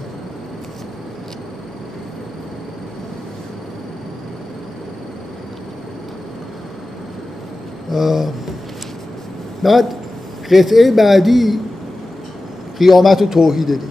بعد قطعه بعدی قیامت و توحیده دیگه.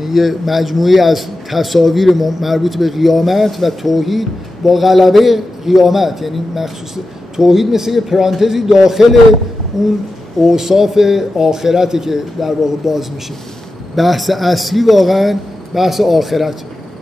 یعنی یه مجموعه از تصاویر مربوط به قیامت و توحید با غلبه قیامت. یعنی مخصوص توحید مثل یه پرانتزی داخل اون اوصاف آخرته که در واقع باز میشه. بحث اصلی واقعا بحث آخرت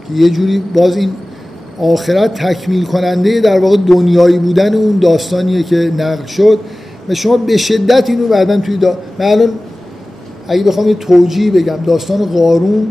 که یه جوری باز این آخرت تکمیل کننده در واقع دنیایی بودن اون داستانیه که نقل شد و شما به شدت اینو بعدا توی دا... من الان اگه بخوام یه توجیه بگم داستان قارون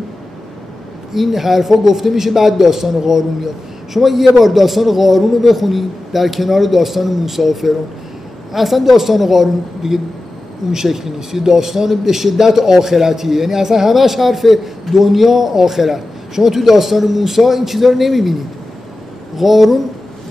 این حرفا گفته میشه بعد داستان قارون میاد. شما یه بار داستان قارون رو بخونید در کنار داستان موسی و اصلا داستان قارون دیگه اون شکلی نیست. یه داستان به شدت آخرتیه. یعنی اصلا همش حرف دنیا آخرت. شما تو داستان موسی این چیزا رو نمی‌بینید. قارون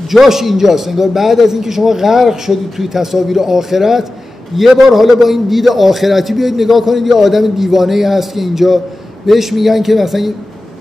جاش اینجاست. انگار بعد از اینکه شما غرق شدید توی تصاویر آخرت یه بار حالا با این دید آخرتی بیاید نگاه کنید یه آدم دیوانه ای هست که اینجا بهش میگن که مثلا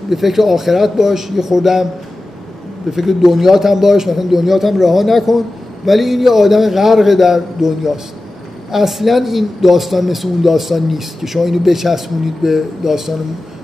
به فکر آخرت باش یه خوردم به فکر دنیات هم باش مثلا دنیات هم رها نکن. ولی این یه آدم غرق در دنیاست. اصلا این داستان مثل اون داستان نیست که شما اینو بچسبونید به داستان.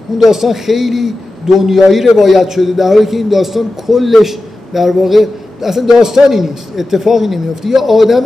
اون داستان خیلی دنیایی روایت شده در حالی که این داستان کلش در واقع اصلا داستانی نیست اتفاقی نمیفته یا آدم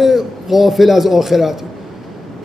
غافل از آخرت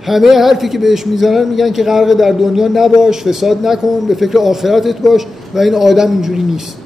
همه حرفی که بهش می‌زنن میگن که غرق در دنیا نباش فساد نکن به فکر آخرتت باش و این آدم اینجوری نیست.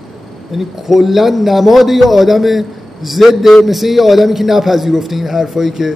یعنی کلا نماد یه آدم ضد مثل یه آدمی که نپذیرفته این حرفایی که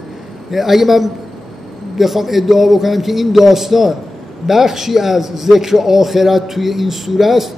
اگه من بخوام ادعا بکنم که این داستان بخشی از ذکر آخرت توی این سوره است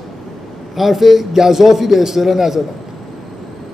حرف گذافی به اصطلاح نزدم.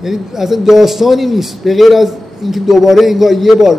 یعنی اصلا داستانی نیست. به غیر از اینکه دوباره انگار یه بار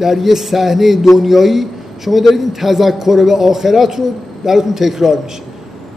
در یه صحنه دنیایی شما دارید این تذکر به آخرت رو براتون تکرار میشه.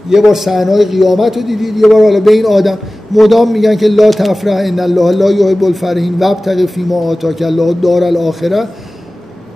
یه بار صحنه قیامت رو دیدید یه بار حالا به این آدم مدام میگن که لا تفرح ان الله لا یحب الفرحین وابتغ فیما آتاک الله دار الاخره.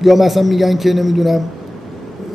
یا مثلا میگن که نمی‌دونم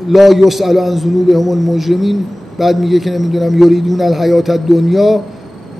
لا یسأل عن ذنوبهم المجرمین. بعد میگه که نمی‌دونم یریدون الحیات دنیا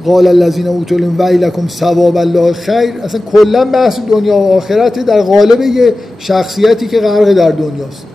قال الذين اوتوا العلم ویلکم ثواب الله خیر. اصلا کلا بحث دنیا و آخرت در قالب یه شخصیتی که غرق در دنیاست.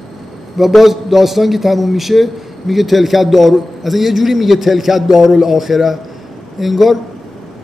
و باز داستان که تموم میشه میگه تلکت دار اصلا یه جوری میگه تلکت دار الاخره انگار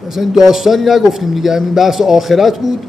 مثلا داستانی نگفتیم دیگه همین بحث آخرت بود.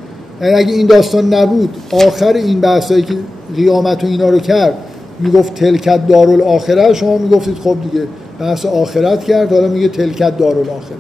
یعنی اگه این داستان نبود آخر این بحثایی که قیامت و اینا رو کرد می‌گفت تلکت دارالاخره شما می‌گفتید خب دیگه بحث آخرت کرد حالا میگه تلکت دارالاخره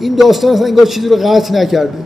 این داستان اصلا انگار چیزی رو قطع نکرده.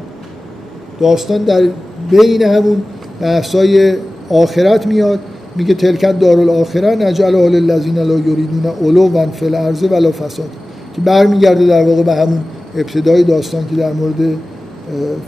داستان در بین همون بحثای آخرت میاد میگه تلکت دارالاخره نجعل حال الذین لا یریدون علوا فی الارض ولا فساد که برمیگرده در واقع به همون ابتدای داستان که در مورد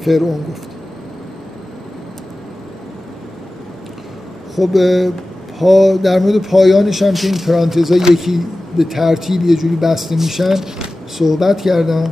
فرعون گفت. خب پا در مورد پایانش هم که این پرانتزا یکی به ترتیب یه جوری بسته میشن صحبت کردم.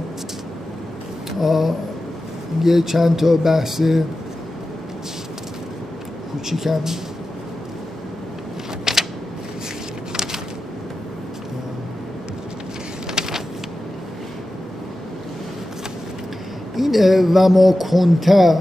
یه چند تا بحث کوچیکم. این و ما کنت یه,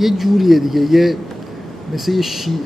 یه جوریه دیگه. یه مثل یه شی...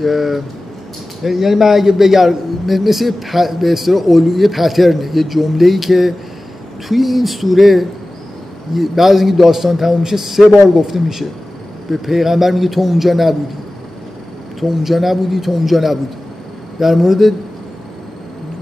یعنی من اگه بگر مثل به اصطلاح یه پترنه یه جمله ای که توی این سوره بعد اینکه داستان تموم میشه سه بار گفته میشه. به پیغمبر میگه تو اونجا نبودی. تو اونجا نبودی تو اونجا نبودی. در مورد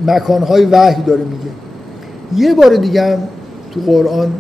مکانهای وحی داره میگه. یه بار دیگه هم تو قرآن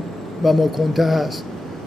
و ما کنته هست.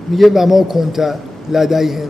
میگه و ما کنته لدیهم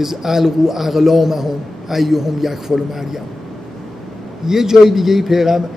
از القو اقلامهم ایهم یکفل مریم. یه جای دیگه ای پیغمبر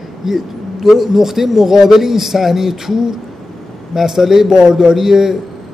نقطه مقابل این صحنه تور مسئله بارداری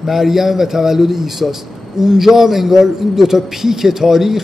مریم و تولد عیسی است. اونجا هم انگار این دوتا پیک تاریخ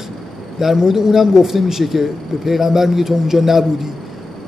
در مورد اونم گفته میشه که به پیغمبر میگه تو اونجا نبودی.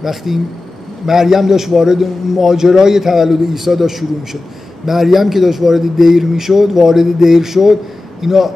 وقتی مریم داشت وارد ماجرای تولد عیسی داشت شروع می‌شد. مریم که داشت وارد دیر می‌شد وارد دیر شد اینا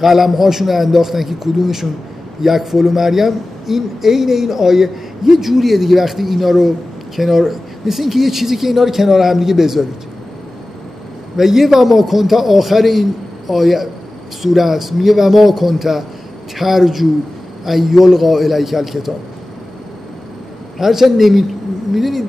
قلم هاشون انداختن که کدومشون یک فلو مریم. این عین این آیه یه جوریه دیگه وقتی اینا رو کنار مثل اینکه یه چیزی که اینا رو کنار هم دیگه بذارید. و یه و ما کنتا آخر این آیه سوره است. میگه و ما کنتا ترجو ایلقا الیک الکتاب. هرچند نمی می‌دونید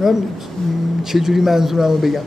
من چجوری منظورم رو بگم.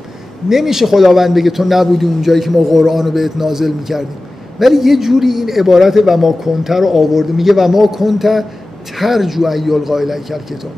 نمیشه خداوند بگه تو نبودی اونجایی که ما قرآن رو بهت نازل می‌کردیم. ولی یه جوری این عبارت و ما کنته رو آورده. میگه و ما کنته ترجو ایال قائل کتاب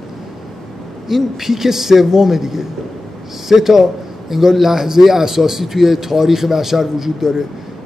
این پیک سوم دیگه. سه تا انگار لحظه اساسی توی تاریخ بشر وجود داره.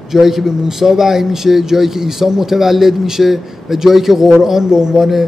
جایی که به موسی وحی میشه جایی که عیسی متولد میشه و جایی که قرآن به عنوان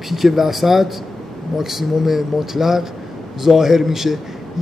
پیک وسط ماکسیموم مطلق ظاهر میشه.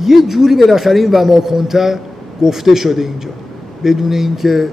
یه جوری بالاخره این و ما کنته گفته شده اینجا. بدون اینکه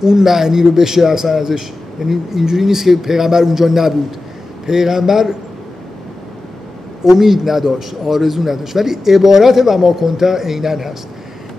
اون معنی رو بشه اصلا ازش. یعنی اینجوری نیست که پیغمبر اونجا نبود. پیغمبر امید نداشت آرزو نداشت. ولی عبارت و ما کنته عینا هست.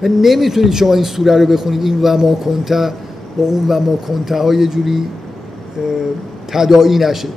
و نمی‌تونید شما این سوره رو بخونید این و ما کنته با اون و ما کنته های جوری تداعی نشه.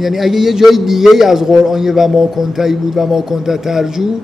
یعنی اگه یه جای دیگه از قرآن یه و ما کنتهی بود و ما کنته ترجو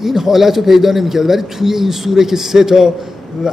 این حالت رو پیدا نمی‌کرد. ولی توی این سوره که سه تا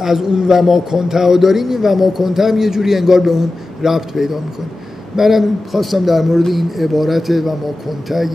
از اون و ما کنته داریم این و ما کنته هم یه جوری انگار به اون ربط پیدا می‌کنه. منم خواستم در مورد این عبارت و ما کنته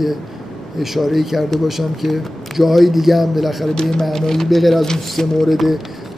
اشاره کرده باشم که جاهای دیگه هم بالاخره به معنایی به از اون سه مورد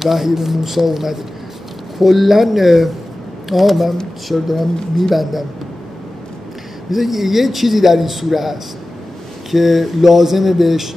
وحی به موسی اومده. کلا آه من چرا دارم میبندم. یه چیزی در این سوره هست که لازمه بهش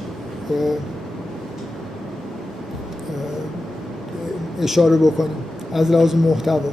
اشاره بکنیم. از لحاظ محتوا.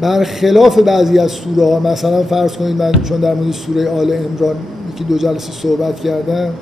برخلاف بعضی از سوره ها مثلا فرض کنید من چون در مورد سوره آل امران یکی دو جلسه صحبت کردم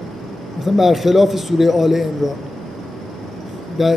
مثلا برخلاف سوره آل امران در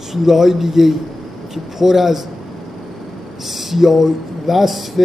سوره های دیگه ای که پر از سیاه وصف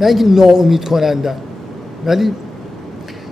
نه اینکه ناامید کنندن ولی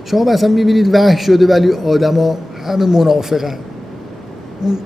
شما مثلا می‌بینید وحش شده ولی آدما همه منافقن. اون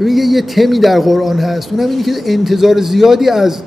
ببین یه تمی در قرآن هست اونم اینه که انتظار زیادی از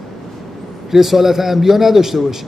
رسالت انبیا نداشته باشیم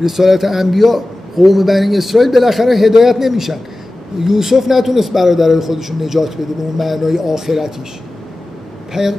رسالت انبیا قوم بنی اسرائیل بالاخره هدایت نمیشن. یوسف نتونست برادرای خودشون نجات بده به اون معنای آخرتیش.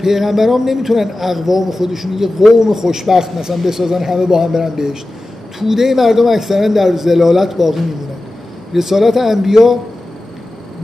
پیغمبرام نمی‌تونن اقوام خودشون یه قوم خوشبخت مثلا بسازن همه با هم برن بهشت. توده مردم اکثرا در زلالت باقی میمونن. رسالت انبیا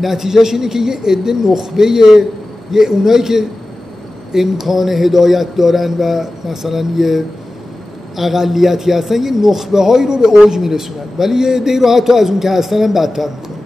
نتیجهش اینه که یه عده نخبه یه اونایی که امکان هدایت دارن و مثلا یه اقلیتی هستن یه نخبه هایی رو به اوج میرسونن. ولی یه عده رو حتی از اون که هستن هم بدتر می‌کنن.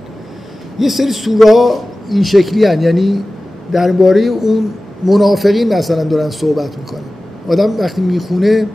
یه سری سوره ها این شکلی هن. یعنی درباره اون منافقین مثلا دارن صحبت می‌کنن. آدم وقتی می‌خونه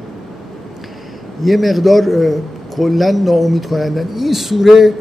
یه مقدار کلا ناامید کنندن. این سوره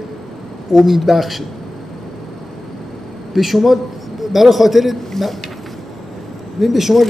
امید بخشه. به شما برای خاطر به شما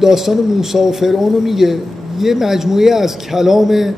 داستان موسی و فرعون رو میگه. یه مجموعه از کلام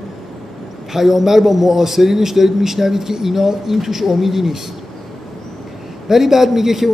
پیامبر با معاصرینش دارید میشنوید که اینا این توش امیدی نیست. ولی بعد میگه که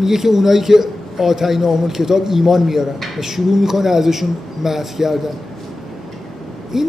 میگه که اونایی که آتینا کتاب ایمان میارن و شروع می‌کنه ازشون مدح کردن. این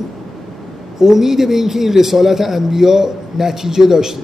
امید به اینکه این رسالت انبیا نتیجه داشته.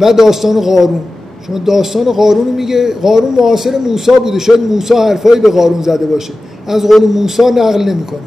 و داستان قارون. شما داستان قارون میگه قارون معاصر موسی بوده. شاید موسی حرفایی به قارون زده باشه. از قول موسی نقل نمی‌کنه.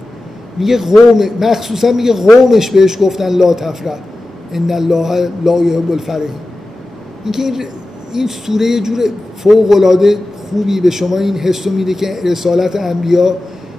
میگه قوم مخصوصا میگه قومش بهش گفتن لا تفرح. ان الله لا یحب الفرحین اینکه این این سوره یه جور فوق العاده خوبی به شما این حس میده که رسالت انبیا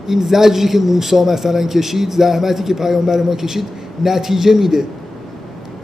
این زجری که موسی مثلا کشید زحمتی که پیامبر ما کشید نتیجه میده.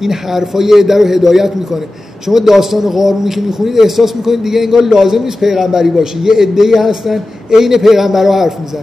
این حرفای عده رو هدایت می‌کنه. شما داستان قارونی که می‌خونید احساس می‌کنید دیگه انگار لازم نیست پیغمبری باشه. یه ای هستن عین پیغمبرها حرف می‌زنن.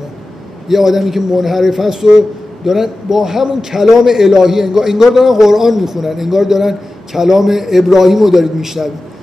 یه آدمی که منحرف هست و دارن با همون کلام الهی انگار, انگار دارن قرآن می‌خونن. انگار دارن کلام ابراهیم رو دارید میشنوید.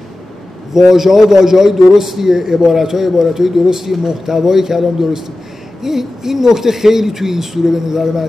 واژه ها واژه های درستیه عبارت های عبارت های درستیه محتوای کلام درستی این, این نکته خیلی توی این سوره به نظر من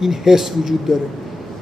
این حس وجود داره.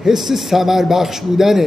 حس سمر بخش بودن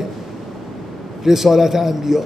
رسالت انبیا.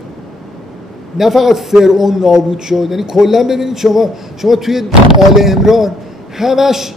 نه فقط فرعون نابود شد یعنی کلا ببینید شما شما توی آل امران همش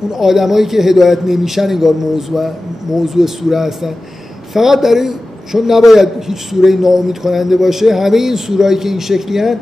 اون آدمایی که هدایت نمیشن انگار موضوع موضوع سوره هستن. فقط برای چون نباید هیچ سوره ناامید کننده باشه همه این سورهایی که این شکلی هن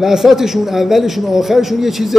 وسطشون اولشون آخرشون یه چیز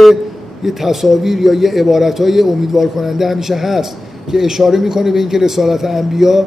یه تصاویر یا یه عبارت امیدوار کننده همیشه هست. که اشاره می‌کنه به اینکه رسالت انبیا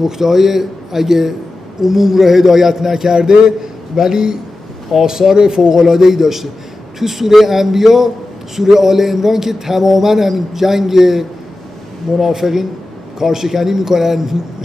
نکته های اگه عموم رو هدایت نکرده ولی آثار فوقلاده ای داشته. تو سوره انبیا سوره آل امران که تماما همین جنگ منافقین کارشکنی می‌کنن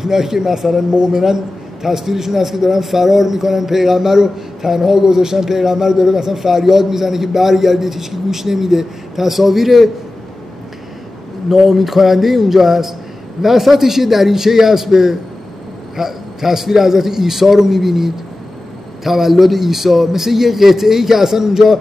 اونایی که مثلا مؤمنن تصویرشون هست که دارن فرار می‌کنن پیغمبر رو تنها گذاشتن پیغمبر داره مثلا فریاد می‌زنه که برگردید هیچ گوش نمیده. تصاویر ناامید کننده اونجا هست. وسطش یه دریچه ای هست به تصویر حضرت عیسی رو می‌بینید. تولد عیسی. مثل یه قطعه ای که اصلا اونجا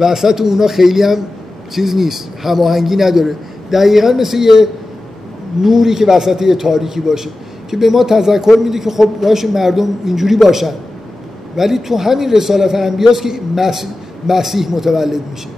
وسط اونا خیلی هم چیز نیست. هماهنگی نداره. دقیقا مثل یه نوری که وسط یه تاریکی باشه که به ما تذکر میده که خب باش مردم اینجوری باشن. ولی تو همین رسالت انبیاست که مسیح متولد میشه.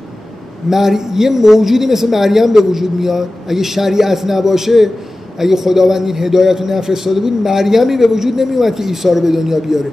مر... یه موجودی مثل مریم به وجود میاد. اگه شریعت نباشه اگه خداوند این هدایت رو نفرستاده بود مریمی به وجود نمیومد که عیسی رو به دنیا بیاره.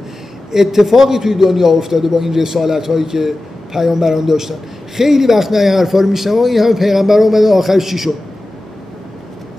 اتفاقی توی دنیا افتاده با این رسالت هایی که پیامبران داشتن. خیلی وقت نه این حرفا رو میشنم این همه پیغمبر اومدن آخرش چی شد؟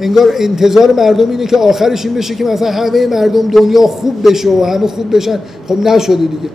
انگار انتظار مردم اینه که آخرش این بشه که مثلا همه مردم دنیا خوب بشه و همه خوب بشن. خب نشده دیگه.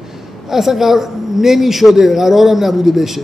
اصلا قرار نمی‌شده قرارم نبوده بشه.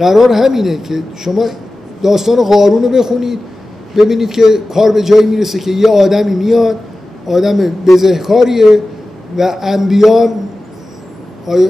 قرار همینه که شما داستان قارون رو بخونید ببینید که کار به جایی می‌رسه که یه آدمی میاد آدم بزهکاریه و انبیا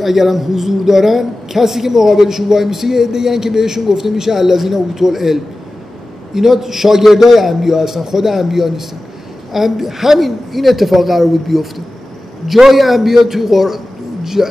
اگرم حضور دارن کسی که مقابلشون وای میسه یه عده که بهشون گفته میشه الذین اوتول علم اینا شاگردای انبیا هستن خود انبیا نیستن. همین این اتفاق قرار بود بیفته. جای انبیا توی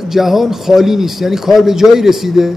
جهان خالی نیست یعنی کار به جایی رسیده.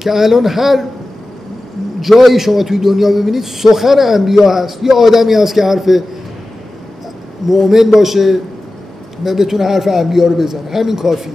که الان هر جایی شما توی دنیا ببینید سخن انبیا هست. یه آدمی هست که حرف مؤمن باشه و بتونه حرف انبیا رو بزنه. همین کافی.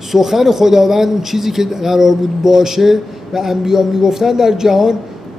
سخن خداوند اون چیزی که قرار بود باشه و انبیا می‌گفتن در جهان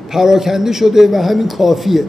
پراکنده شده و همین کافیه.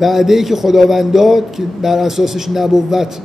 وعده ای که خداوند داد که بر اساسش نبوت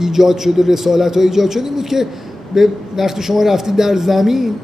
ایجاد شده رسالت ها ایجاد شده این بود که به وقتی شما رفتید در زمین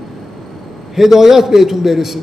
هدایت بهتون برسه.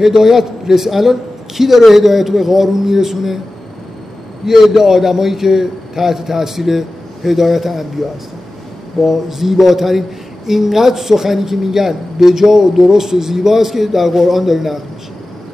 هدایت رس... الان کی داره هدایت رو به قارون میرسونه؟ یه عده آدمایی که تحت تاثیر هدایت انبیا هستن. با زیباترین اینقدر سخنی که میگن به جا و درست و زیباست که در قرآن داره نقل میشه.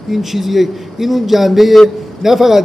این چیزیه این اون جنبه نه فقط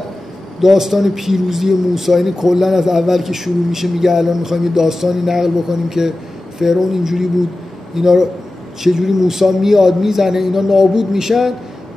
داستان پیروزی موسی یعنی کلا از اول که شروع میشه میگه الان می‌خوایم یه داستانی نقل بکنیم که فرعون اینجوری بود اینا رو چجوری موسی میاد می‌زنه اینا نابود میشن.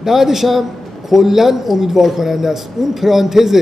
بعدش هم کلا امیدوار کننده است. اون پرانتز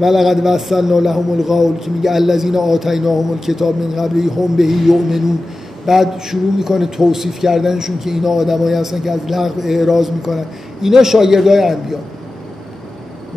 ولقد وصلنا لهم القول که میگه الذین آتیناهم الکتاب من قبلی هم بهی یؤمنون. بعد شروع می‌کنه توصیف کردنشون که اینا آدمایی هستن که از لغو اعراض می‌کنن. اینا شاگردای انبیا.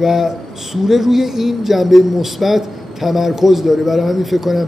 و سوره روی این جنبه مثبت تمرکز داره. برای همین فکر کنم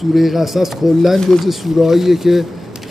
سوره قصص کلا جز سوره که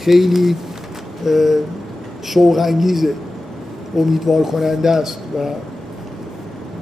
خیلی شوق انگیزه امیدوار کننده است و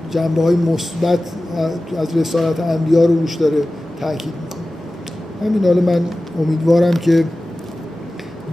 جنبه های مثبت از رسالت انبیا رو روش داره تاکید می‌کنه. همین حالا من امیدوارم که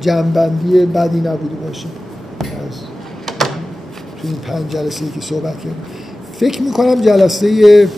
جنبندی بدی نبوده باشه از تو این پنج جلسه که صحبت کردیم. فکر می‌کنم جلسه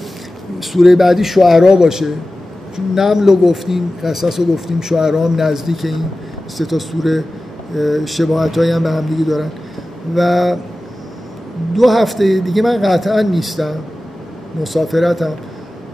سوره بعدی شعرا باشه. چون نمل رو گفتیم قصص رو گفتیم شعرا هم نزدیک این سه تا سوره شباهت هم به هم دیگه دارن. و دو هفته دیگه من قطعا نیستم. مسافرتم.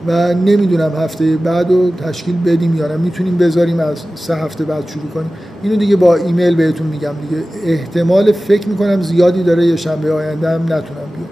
و نمی‌دونم هفته بعد رو تشکیل بدیم یا نه. می‌تونیم بذاریم از سه هفته بعد شروع کنیم. اینو دیگه با ایمیل بهتون میگم دیگه. احتمال فکر می‌کنم زیادی داره یه شنبه آینده هم نتونم بیام.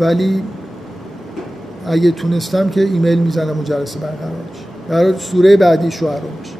ولی اگه تونستم که ایمیل می‌زنم و جلسه برقرار بشه. برای سوره بعدی شعرا باشه.